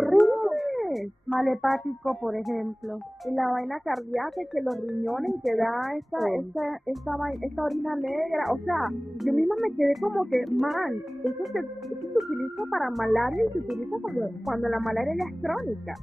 Mal hepático, por ejemplo. y la vaina cardíaca que los riñones que da esta, Sí. esta, esta, esta orina negra. O sea, yo misma me quedé como que, man, eso se, eso se utiliza para malaria y se utiliza cuando, cuando la malaria ya es crónica.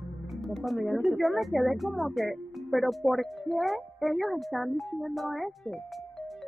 Entonces yo me quedé como que, pero ¿por qué ellos están diciendo eso?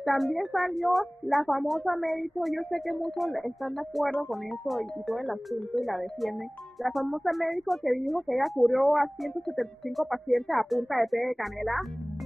También salió la famosa médico, yo sé que muchos están de acuerdo con eso y, y todo el asunto y la defienden. La famosa médico que dijo que ella curó a 175 pacientes a punta de té de canela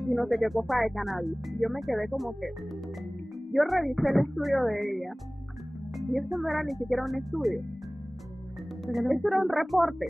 y no sé qué cosa de cannabis. Y yo me quedé como que, yo revisé el estudio de ella y eso no era ni siquiera un estudio, eso era un reporte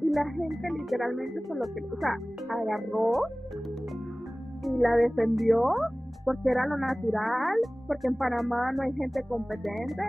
y la gente literalmente eso lo que, o sea, agarró y la defendió porque era lo natural, porque en Panamá no hay gente competente,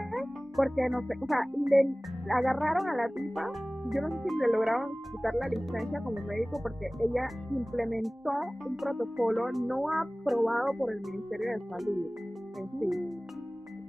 porque no sé, o sea, y le agarraron a la tipa, yo no sé si le lograron quitar la licencia como médico porque ella implementó un protocolo no aprobado por el Ministerio de Salud en sí.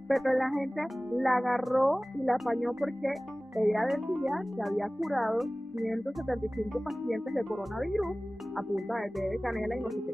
Pero la gente la agarró y la apañó porque ella decía que había curado 175 pacientes de coronavirus a punta de té de canela y no sé qué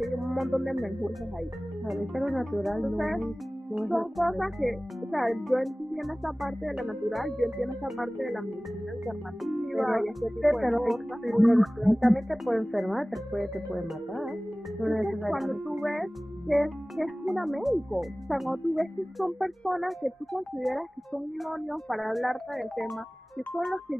Hay un montón de menjurjes ahí. A veces lo natural no son cosas que, o sea, yo entiendo esta parte de la natural, yo entiendo esta parte de la medicina alternativa pero, y este tipo pero, de cosas. Pero también te puede enfermar, te puede, te puede matar. No cuando tú ves que es, que es una médico, o sea, cuando tú ves que son personas que tú consideras que son idóneos para hablarte del tema, que son los que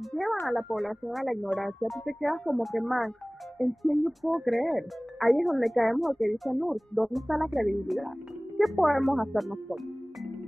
llevan a la población a la ignorancia, tú te quedas como que más, ¿en quién yo puedo creer? Ahí es donde caemos lo que dice Nur, ¿dónde está la credibilidad? ¿qué podemos hacer nosotros?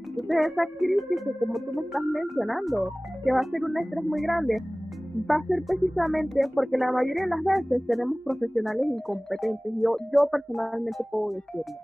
Entonces esa crisis que como tú me estás mencionando, que va a ser un estrés muy grande, va a ser precisamente porque la mayoría de las veces tenemos profesionales incompetentes. Yo, yo personalmente puedo decirlo.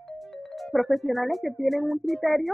Profesionales que tienen un criterio,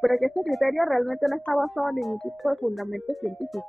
pero que ese criterio realmente no está basado en ningún tipo de fundamento científico.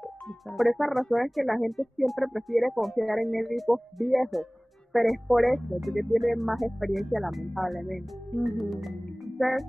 Por esa razón es que la gente siempre prefiere confiar en médicos viejos, pero es por eso, porque tienen más experiencia lamentablemente. Entonces,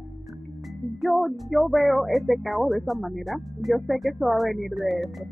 yo, yo veo este caos de esa manera, yo sé que eso va a venir de eso.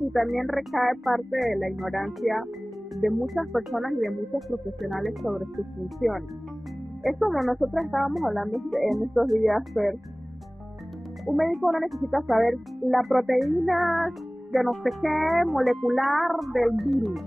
Y también recae parte de la ignorancia de muchas personas y de muchos profesionales sobre sus funciones. Es como nosotros estábamos hablando en estos días, Fer. Un médico no necesita saber la proteína de no sé qué molecular del virus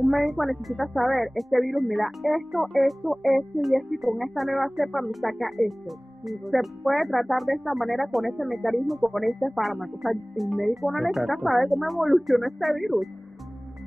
un médico necesita saber, este virus me da esto, esto, esto y esto, y con esta nueva cepa me saca esto. Se puede tratar de esta manera con este mecanismo, con este fármaco. O sea, el médico no necesita saber cómo evoluciona este virus.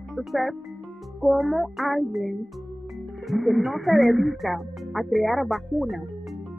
Entonces, ¿cómo alguien que no se dedica a crear vacunas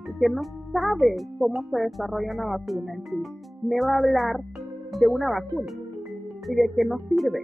y que no sabe cómo se desarrolla una vacuna en sí, me va a hablar de una vacuna y de que no sirve?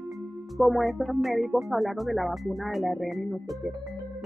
como esos médicos hablaron de la vacuna del ARN y no sé qué.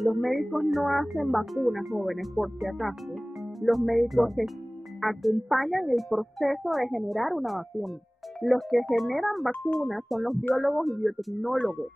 Los médicos no hacen vacunas jóvenes por si acaso. Los médicos acompañan el proceso de generar una vacuna. Los que generan vacunas son los biólogos y biotecnólogos.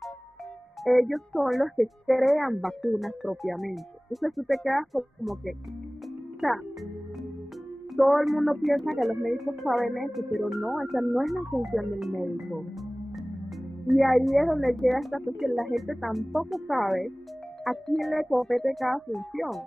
Ellos son los que crean vacunas propiamente. Entonces tú te quedas como que, o sea, todo el mundo piensa que los médicos saben eso, pero no, esa no es la función del médico. Y ahí es donde queda esta cuestión. La gente tampoco sabe a quién le compete cada función.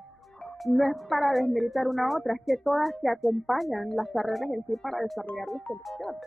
No es para desmeritar una otra, es que todas se acompañan las carreras en sí para desarrollar las soluciones.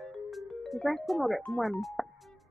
Entonces es como que, bueno,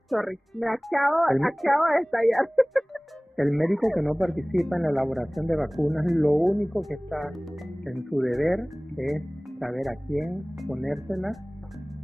sorry, me acabo, acabo de estallar. El médico que no participa en la elaboración de vacunas, lo único que está en su deber es saber a quién ponérselas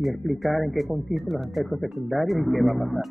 y explicar en qué consisten los efectos secundarios y qué va a pasar.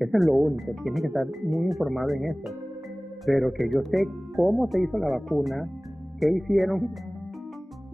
Eso es lo único, tienes que estar muy informado en eso. Pero que yo sé cómo se hizo la vacuna, qué hicieron.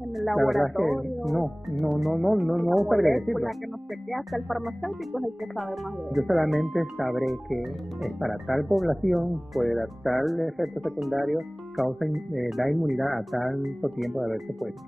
En el laboratorio. no, no, no, no, no, no sabré decirlo. que no sé qué, hasta el farmacéutico es el que sabe más de eso. Yo solamente sabré que es para tal población, puede dar tal efecto secundario, causa, eh, da inmunidad a tanto tiempo de haberse puesto.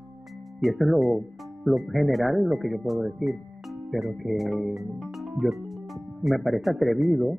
Y eso es lo, lo general, lo que yo puedo decir. Pero que yo me parece atrevido,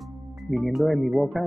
viniendo de mi boca,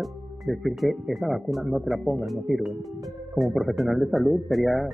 decir que esa vacuna no te la pongas, no sirve. Como profesional de salud sería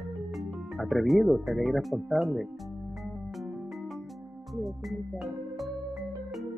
atrevido, sería irresponsable.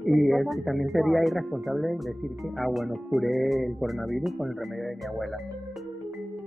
Y, también sería irresponsable decir que, ah, bueno, curé el coronavirus con el remedio de mi abuela.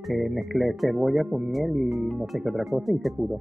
Eh, mezclé cebolla con miel y no sé qué otra cosa y se curó.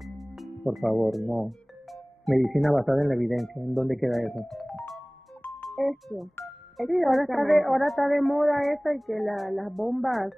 Por favor, no. Medicina basada en la evidencia, ¿en dónde queda eso? Eso. Sí, ahora está de, ahora está de moda eso y que la, las bombas,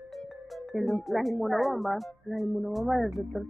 las inmunobombas, las inmunobombas del doctor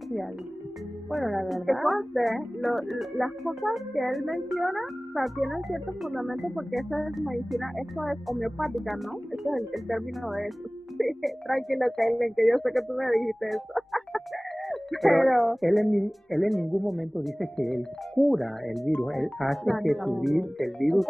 Bueno, la verdad. Que lo, las cosas que él menciona, o sea, tienen ciertos fundamentos porque esa es medicina, eso es homeopática, ¿no? Ese es el, el término de eso. Tranquilo, Kailen, que yo sé que tú me dijiste eso. Pero, él, en, él en ningún momento dice que él cura el virus, él hace que, tu el virus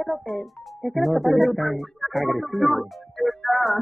es que no sea tan agresivo.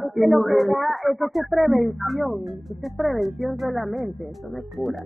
Es que lo que da es que es prevención, eso es prevención solamente, eso no es cura.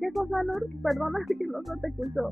¿Qué cosa, Nur? Perdona que no se te escuchó.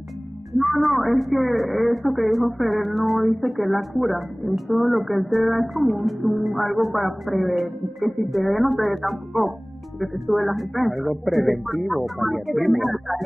No, no, es que eso que dijo Fer, no dice que la cura, eso lo que él te da es como un, algo para prever, que si te ve no te ve tampoco que te sube las defensas. Algo preventivo, paliativo.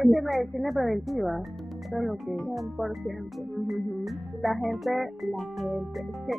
Es medicina preventiva. Eso es lo que... 100%. La gente, la gente, es que,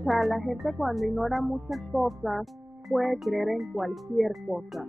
o sea, la gente cuando ignora muchas cosas puede creer en cualquier cosa.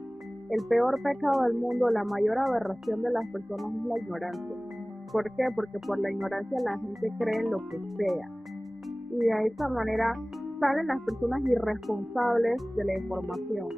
El peor pecado del mundo, la mayor aberración de las personas es la ignorancia. ¿Por qué? Porque por la ignorancia la gente cree en lo que sea. Y de esa manera salen las personas irresponsables de la información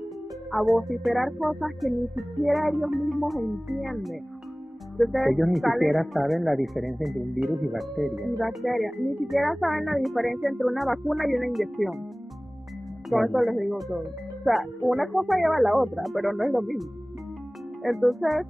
a vociferar cosas que ni siquiera ellos mismos entienden. Ellos ni siquiera saben la diferencia entre un virus y bacteria. Y bacteria. Ni siquiera saben la diferencia entre una vacuna y una inyección. Con eso les digo todo. O sea, una cosa lleva a la otra, pero no es lo mismo. Entonces,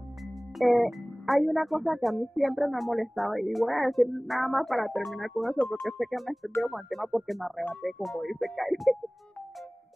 eh, hay una cosa que a mí siempre me ha molestado y voy a decir nada más para terminar con eso porque sé que me he extendido con el tema porque me arrebaté, como dice Kylie.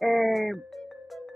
eh,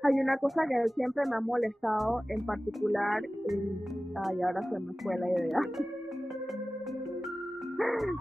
hay una cosa que siempre me ha molestado en particular y ay ahora se me fue la idea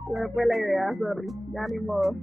se me fue la idea sorry ya ni modo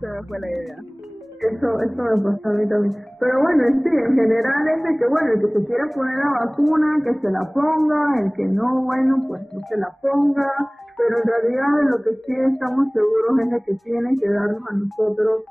se me fue la idea eso, eso me pasa a mí también. Pero bueno, sí, en general es de que, bueno, el que se quiera poner la vacuna, que se la ponga, el que no, bueno, pues no se la ponga. Pero en realidad de lo que sí estamos seguros es de que tienen que darnos a nosotros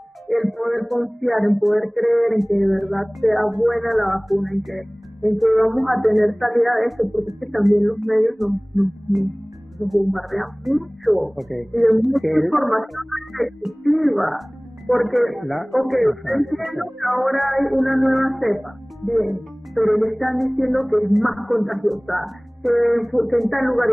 el poder confiar, en poder creer en que de verdad sea buena la vacuna, en que, en que vamos a tener salida de eso, porque es que también los medios nos, nos, nos, bombardean mucho. Y de mucha información excesiva porque, ok, entiendo que ahora hay una nueva cepa, bien, pero me están diciendo que es más contagiosa, que, en tal lugar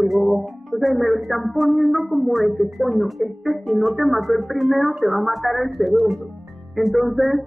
llegó. Entonces me lo están poniendo como de que, coño, este si no te mató el primero, te va a matar el segundo. Entonces,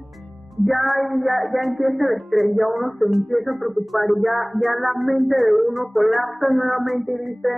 ya, ya, ya empieza el estrés, ya uno se empieza a preocupar ya, ya la mente de uno colapsa nuevamente y dice,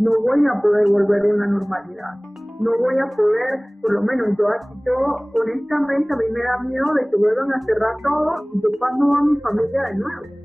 no voy a poder volver a una normalidad no voy a poder, por lo menos yo, yo honestamente a mí me da miedo de que vuelvan a cerrar todo y yo cuando a mi familia de nuevo.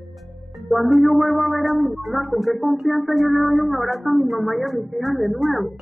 Cuando yo vuelvo a ver a mi mamá, con qué confianza yo le doy un abrazo a mi mamá y a mis hijas de nuevo.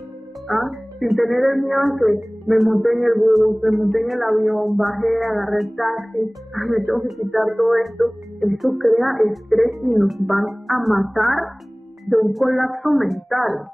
¿Ah? Sin tener el miedo de que me monté en el bus, me monté en el avión, bajé, agarré el taxi, me tengo que quitar todo esto. Eso crea estrés y nos van a matar de un colapso mental.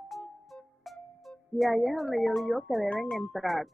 Y ahí es donde yo digo que deben entrar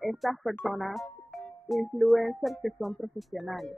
estas personas, influencers que son profesionales.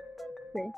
¿sí?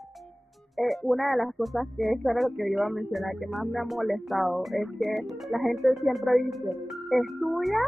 Eh, una de las cosas que eso era lo que iba a mencionar, que más me ha molestado, es que la gente siempre dice, estudia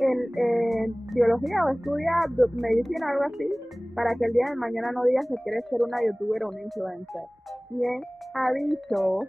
en, biología o estudia medicina o algo así, para que el día de mañana no digas que quieres ser una youtuber o una influencer. ¿Quién ha dicho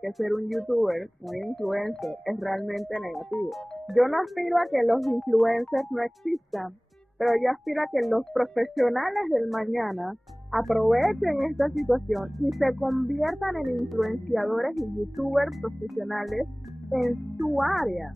que ser un youtuber, un influencer, es realmente negativo? yo no aspiro a que los influencers no existan, pero yo aspiro a que los profesionales del mañana aprovechen esta situación y se conviertan en influenciadores y youtubers profesionales en su área.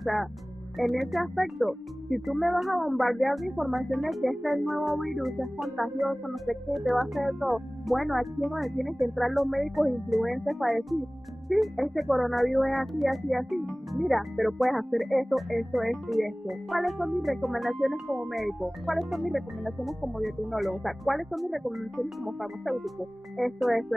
O sea, en ese aspecto, si tú me vas a bombardear de información de que este nuevo virus es contagioso, no sé qué, te va a hacer todo, bueno, aquí es donde tienen que entrar los médicos e influencers para decir, sí, este coronavirus es así, así, así. Mira, pero puedes hacer eso, eso, esto y esto. ¿Cuáles son mis recomendaciones como médico? ¿Cuáles son mis recomendaciones como biotecnólogo? O sea, ¿cuáles son mis recomendaciones como farmacéutico? Esto, esto,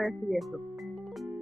esto y esto.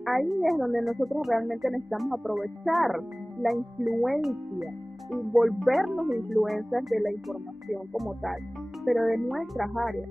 Ahí es donde nosotros realmente necesitamos aprovechar la influencia y volvernos influencers de la información como tal, pero de nuestras áreas.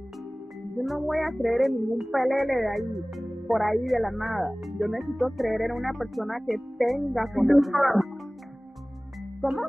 Yo no voy a creer en ningún PLL de ahí, por ahí de la nada. Yo necesito creer en una persona que tenga conocimiento. ¿Cómo?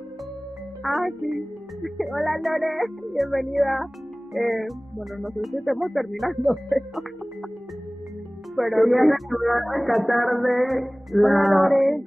Ah, sí. Hola Lore, bienvenida. Eh, bueno, no sé si estamos terminando, pero... pero Quería esta tarde Hola Lore,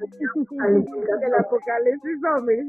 el apocalipsis zombies.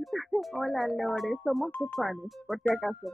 Hola Lore, somos tus fans, por si acaso.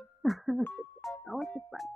Somos tus fans.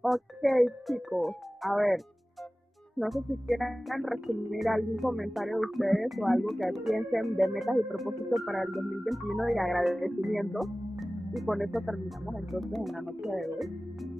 Ok, chicos, a ver, no sé si quieran resumir algún comentario de ustedes o algo que piensen de metas y propósitos para el 2021 y agradecimiento. Y con eso terminamos entonces en la noche de hoy.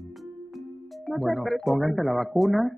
bueno, pónganse la vacuna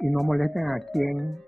y no molesten a quien,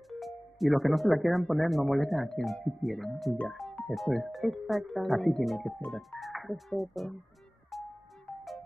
y los que no se la quieran poner, no molesten a quien sí quieren, y ya. Eso es. Exactamente. Así tiene que ser. Respeto.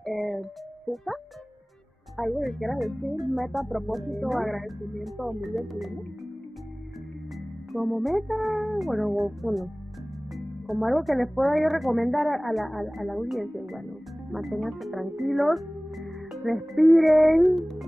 Eh, ¿Algo que quieras decir? Meta, propósito, agradecimiento 2021. Como meta, bueno, bueno, como algo que les puedo yo recomendar a la, a, la audiencia, bueno, manténganse tranquilos, respiren,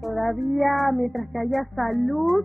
todavía mientras que haya salud,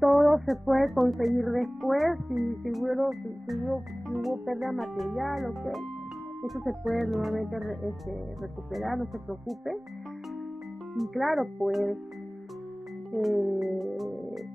todo se puede conseguir después, si, si, hubo, si, hubo, pérdida material o qué, eso se puede nuevamente este, recuperar, no se preocupe. Y claro, pues eh,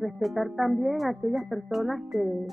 respetar también a aquellas personas que,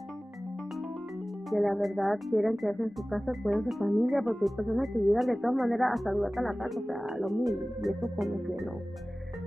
que la verdad quieren quedarse en su casa, cuiden su familia, porque hay personas que llegan de todas maneras a saludarte a la casa, o sea, lo mismo, y eso como que no.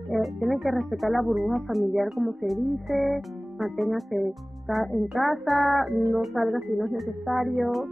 Eh, tienen que respetar la burbuja familiar, como se dice, manténgase en casa, no salga si no es necesario,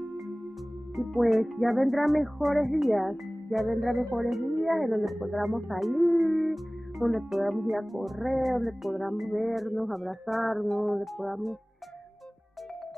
y pues ya vendrán mejores días, ya vendrán mejores días en donde podamos salir, donde podamos ir a correr, donde podamos vernos, abrazarnos, donde podamos...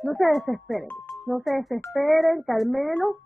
No se desesperen, no se desesperen, que al menos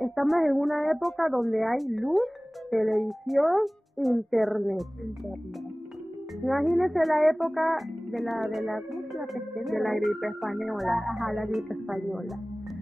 estamos en una época donde hay luz, televisión, internet. Imagínense la época de la de la, de la gripe española. Ajá, la gripe española.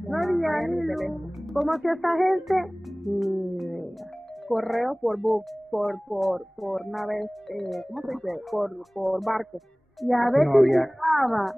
No había ni luz. ¿Cómo hacía esa gente? Ni idea. Correo por book por por por naves eh, cómo se dice por por barcos y a veces no había,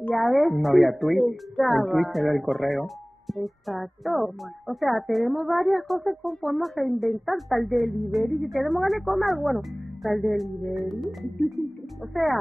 y a veces no había tweet el tweet era el correo. Exacto. O sea tenemos varias cosas con formas de inventar tal delivery si tenemos ganas de comer bueno tal delivery. O sea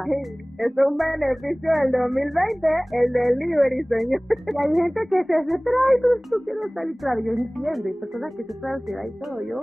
es un beneficio del 2020 el delivery señor. y hay gente que se desespera ay tú, tú quieres salir claro yo entiendo hay personas que se ansiedad y todo yo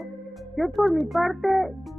yo por mi parte,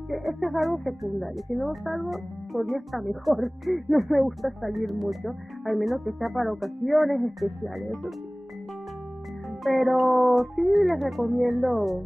esto es algo secundario. Si no salgo, podría estar mejor. No me gusta salir mucho, al menos que sea para ocasiones especiales. Pero sí les recomiendo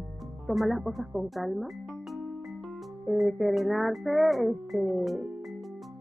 tomar las cosas con calma, eh, serenarse, este,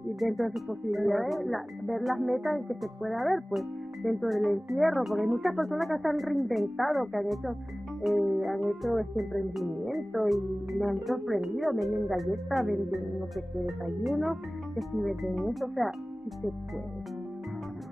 dentro de sus posibilidades, ver las metas que se pueda ver, pues dentro del encierro, porque hay muchas personas que se han reinventado, que han hecho eh, han hecho este emprendimiento y me han sorprendido, venden galletas, venden no sé qué desayuno, que si venden eso, o sea, si se puede.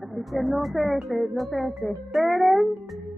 Así que no se, no se desesperen,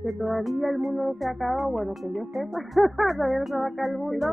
que todavía el mundo no se acaba, bueno, que yo sepa, todavía no se va a acabar el mundo.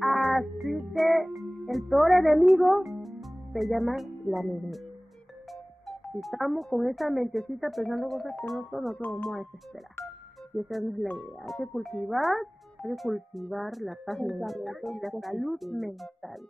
Así que el peor enemigo se llama la mente. Si estamos con esa mentecita pensando cosas que no son, nosotros vamos a desesperar. Y esa no es la idea. Hay que cultivar, hay que cultivar la paz mental y la salud mental.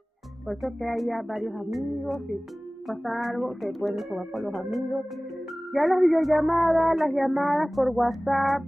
Por eso que haya varios amigos, si pasa algo, se pueden jugar con los amigos. Ya las videollamadas, las llamadas por WhatsApp,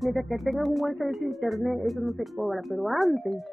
mientras que tengan un buen servicio de internet, eso no se cobra. Pero antes,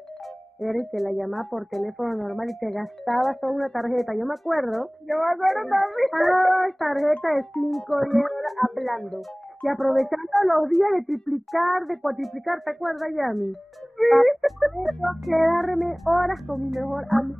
era que la llamaba por teléfono normal y te gastabas toda una tarjeta. Yo me acuerdo. Yo me acuerdo también. Ah, tarjeta de 5 10 horas hablando y aprovechando los días de triplicar, de cuatriplicar, ¿te acuerdas, Yami? Sí. Para quedarme horas con mi mejor amiga.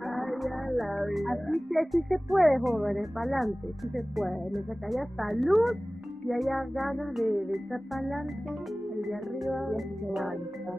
Ay, ya la vida. Así que sí se puede, jóvenes, para adelante, sí se puede. Me haya salud y haya ganas de, de echar para adelante, el de arriba, y el de arriba.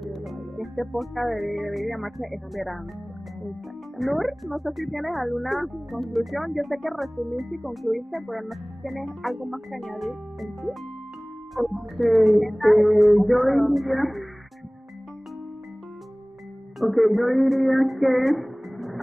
De. Este podcast debería llamarse Esperanza. Nur, no sé si tienes alguna conclusión. Yo sé que resumiste y concluiste, pero no sé si tienes algo más que añadir en sí. Okay, eh, yo diría, okay, yo diría que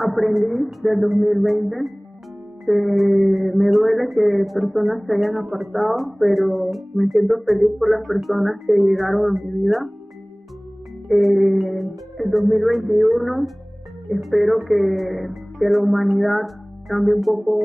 aprendí del 2020 que me duele que personas se hayan apartado, pero me siento feliz por las personas que llegaron a mi vida. Eh, el 2021 espero que, la humanidad cambie un poco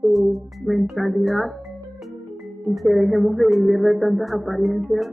su mentalidad y que dejemos de vivir de tantas apariencias,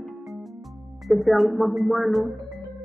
que seamos más humanos,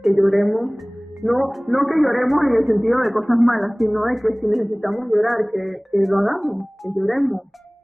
que lloremos, no, no que lloremos en el sentido de cosas malas, sino de que si necesitamos llorar, que, lo hagamos, que lloremos,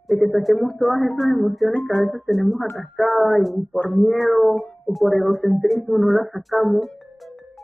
de que saquemos todas esas emociones que a veces tenemos atascadas y por miedo o por egocentrismo no las sacamos.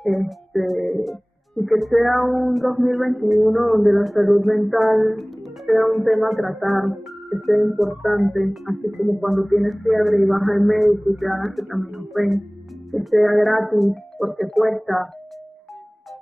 Este, y que sea un 2021 donde la salud mental sea un tema a tratar, que sea importante, así como cuando tienes fiebre y vas al médico y te dan acetaminofén, que sea gratis porque cuesta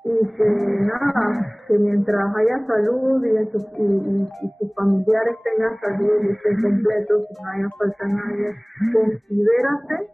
y que nada, que mientras haya salud y, sus familiares tengan salud y estén completos, que no haya falta nadie, considérate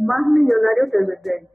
más millonario que el bebé.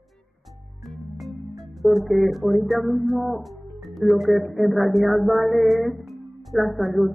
Porque ahorita mismo lo que en realidad vale es la salud.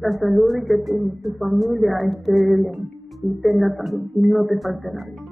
La salud y que tu, tu familia esté bien y tenga salud y no te falte nadie.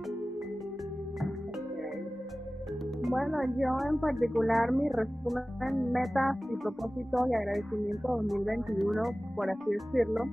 Bueno, yo en particular mi resumen, metas y propósitos y agradecimiento 2021, por así decirlo.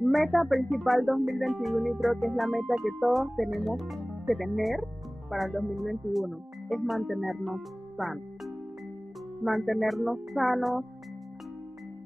Meta principal 2021 y creo que es la meta que todos tenemos que tener para el 2021, es mantenernos sanos. Mantenernos sanos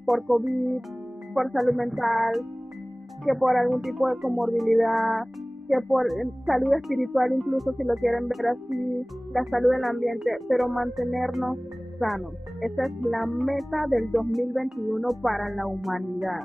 por COVID, por salud mental, que por algún tipo de comorbilidad, que por salud espiritual incluso si lo quieren ver así, la salud del ambiente, pero mantenernos sanos. Esa es la meta del 2021 para la humanidad.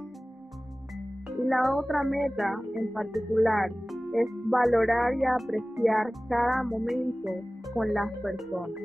Y la otra meta en particular es valorar y apreciar cada momento con las personas.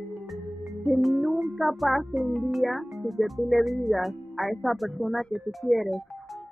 Que nunca pase un día sin que tú le digas a esa persona que tú quieres,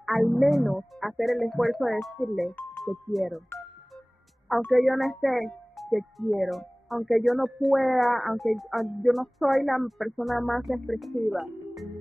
al menos hacer el esfuerzo de decirle, te quiero aunque yo no esté, te quiero, aunque yo no pueda, aunque yo no soy la persona más expresiva,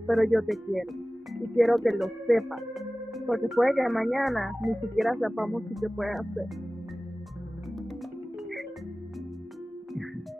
pero yo te quiero y quiero que lo sepas, porque puede que mañana ni siquiera sepamos si te puede hacer.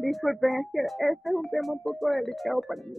Disculpen, es que este es un tema un poco delicado para mí.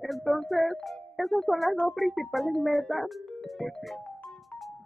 Entonces, esas son las dos principales metas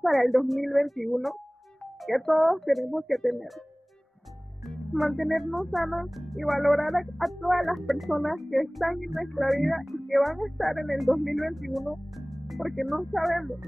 para el 2021 que todos tenemos que tener. Mantenernos sanos y valorar a, todas las personas que están en nuestra vida y que van a estar en el 2021 porque no sabemos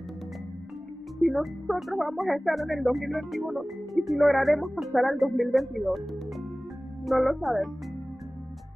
si nosotros vamos a estar en el 2021 y si lograremos pasar al 2022. No lo sabemos.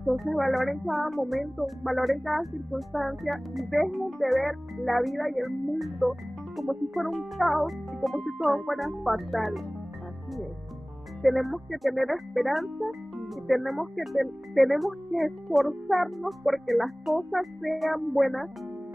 Entonces valoren cada momento, valoren cada circunstancia y dejen de ver la vida y el mundo como si fuera un caos y como si todo fuera fatal. Así es. Tenemos que tener esperanza y tenemos que, tenemos que esforzarnos porque las cosas sean buenas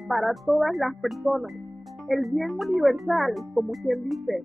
para todas las personas. El bien universal, como quien dice.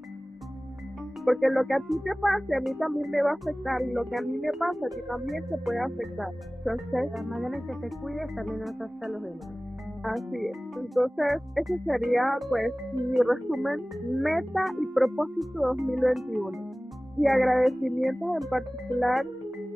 Porque lo que a ti te pase, a mí también me va a afectar. Y lo que a mí me pasa, a ti también te puede afectar. Entonces, la manera en que te cuides también afecta a los demás. Así es. Entonces, ese sería pues mi resumen, meta y propósito 2021. Y agradecimientos en particular,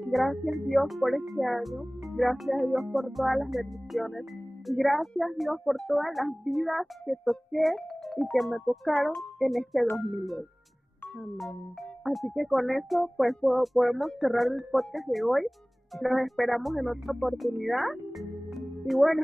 gracias Dios por este año, gracias Dios por todas las bendiciones y gracias Dios por todas las vidas que toqué y que me tocaron en este 2020. Así que con eso pues podemos cerrar el podcast de hoy. Los esperamos en otra oportunidad. Y bueno,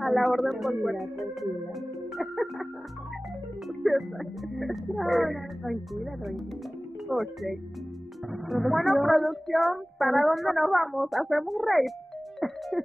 a la orden por fuera. Tranquila. tranquila, tranquila. Ok. Bueno, producción, ¿para dónde nos vamos? ¿Hacemos raid?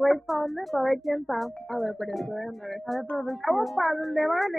¿Raid para dónde? Para ver quién está. A ver, pero eso déjame ver. A ver, producción. Vamos para dónde van?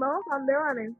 ¿No? ¿Para dónde van?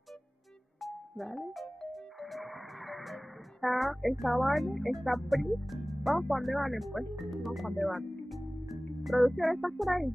Vale. Está, está Vane, está Pri. Vamos para dónde van, pues. Vamos para van. Producción, ¿estás por ahí?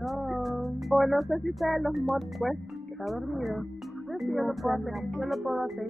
No. o no sé si sea los mods, pues. Está dormido. Yo sí, yo lo puedo hacer. Yo lo puedo hacer.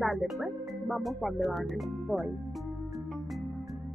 Dale, pues. Vamos cuando van. Voy.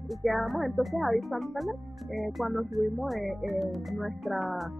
Y quedamos entonces avisándoles eh, cuando subimos eh, eh, nuestra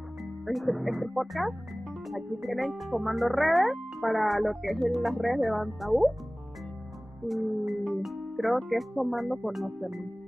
este, este, podcast. Aquí tienen comando redes para lo que es las redes de Bantabú. Y creo que es comando por conocernos.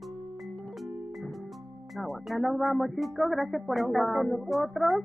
Ah, ya nos vamos chicos, gracias por estar con nosotros.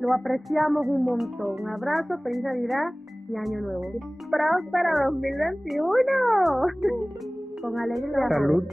Lo apreciamos un montón. Un abrazo, feliz Navidad y Año Nuevo. ¡Próspero 2021! con alegría. Salud,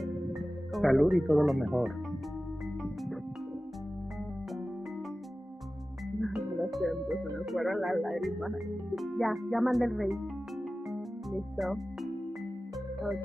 salud y todo lo mejor. Lo siento, se me fueron las lágrimas. Ya, ya mandé el rey. Listo. episode.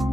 Yay!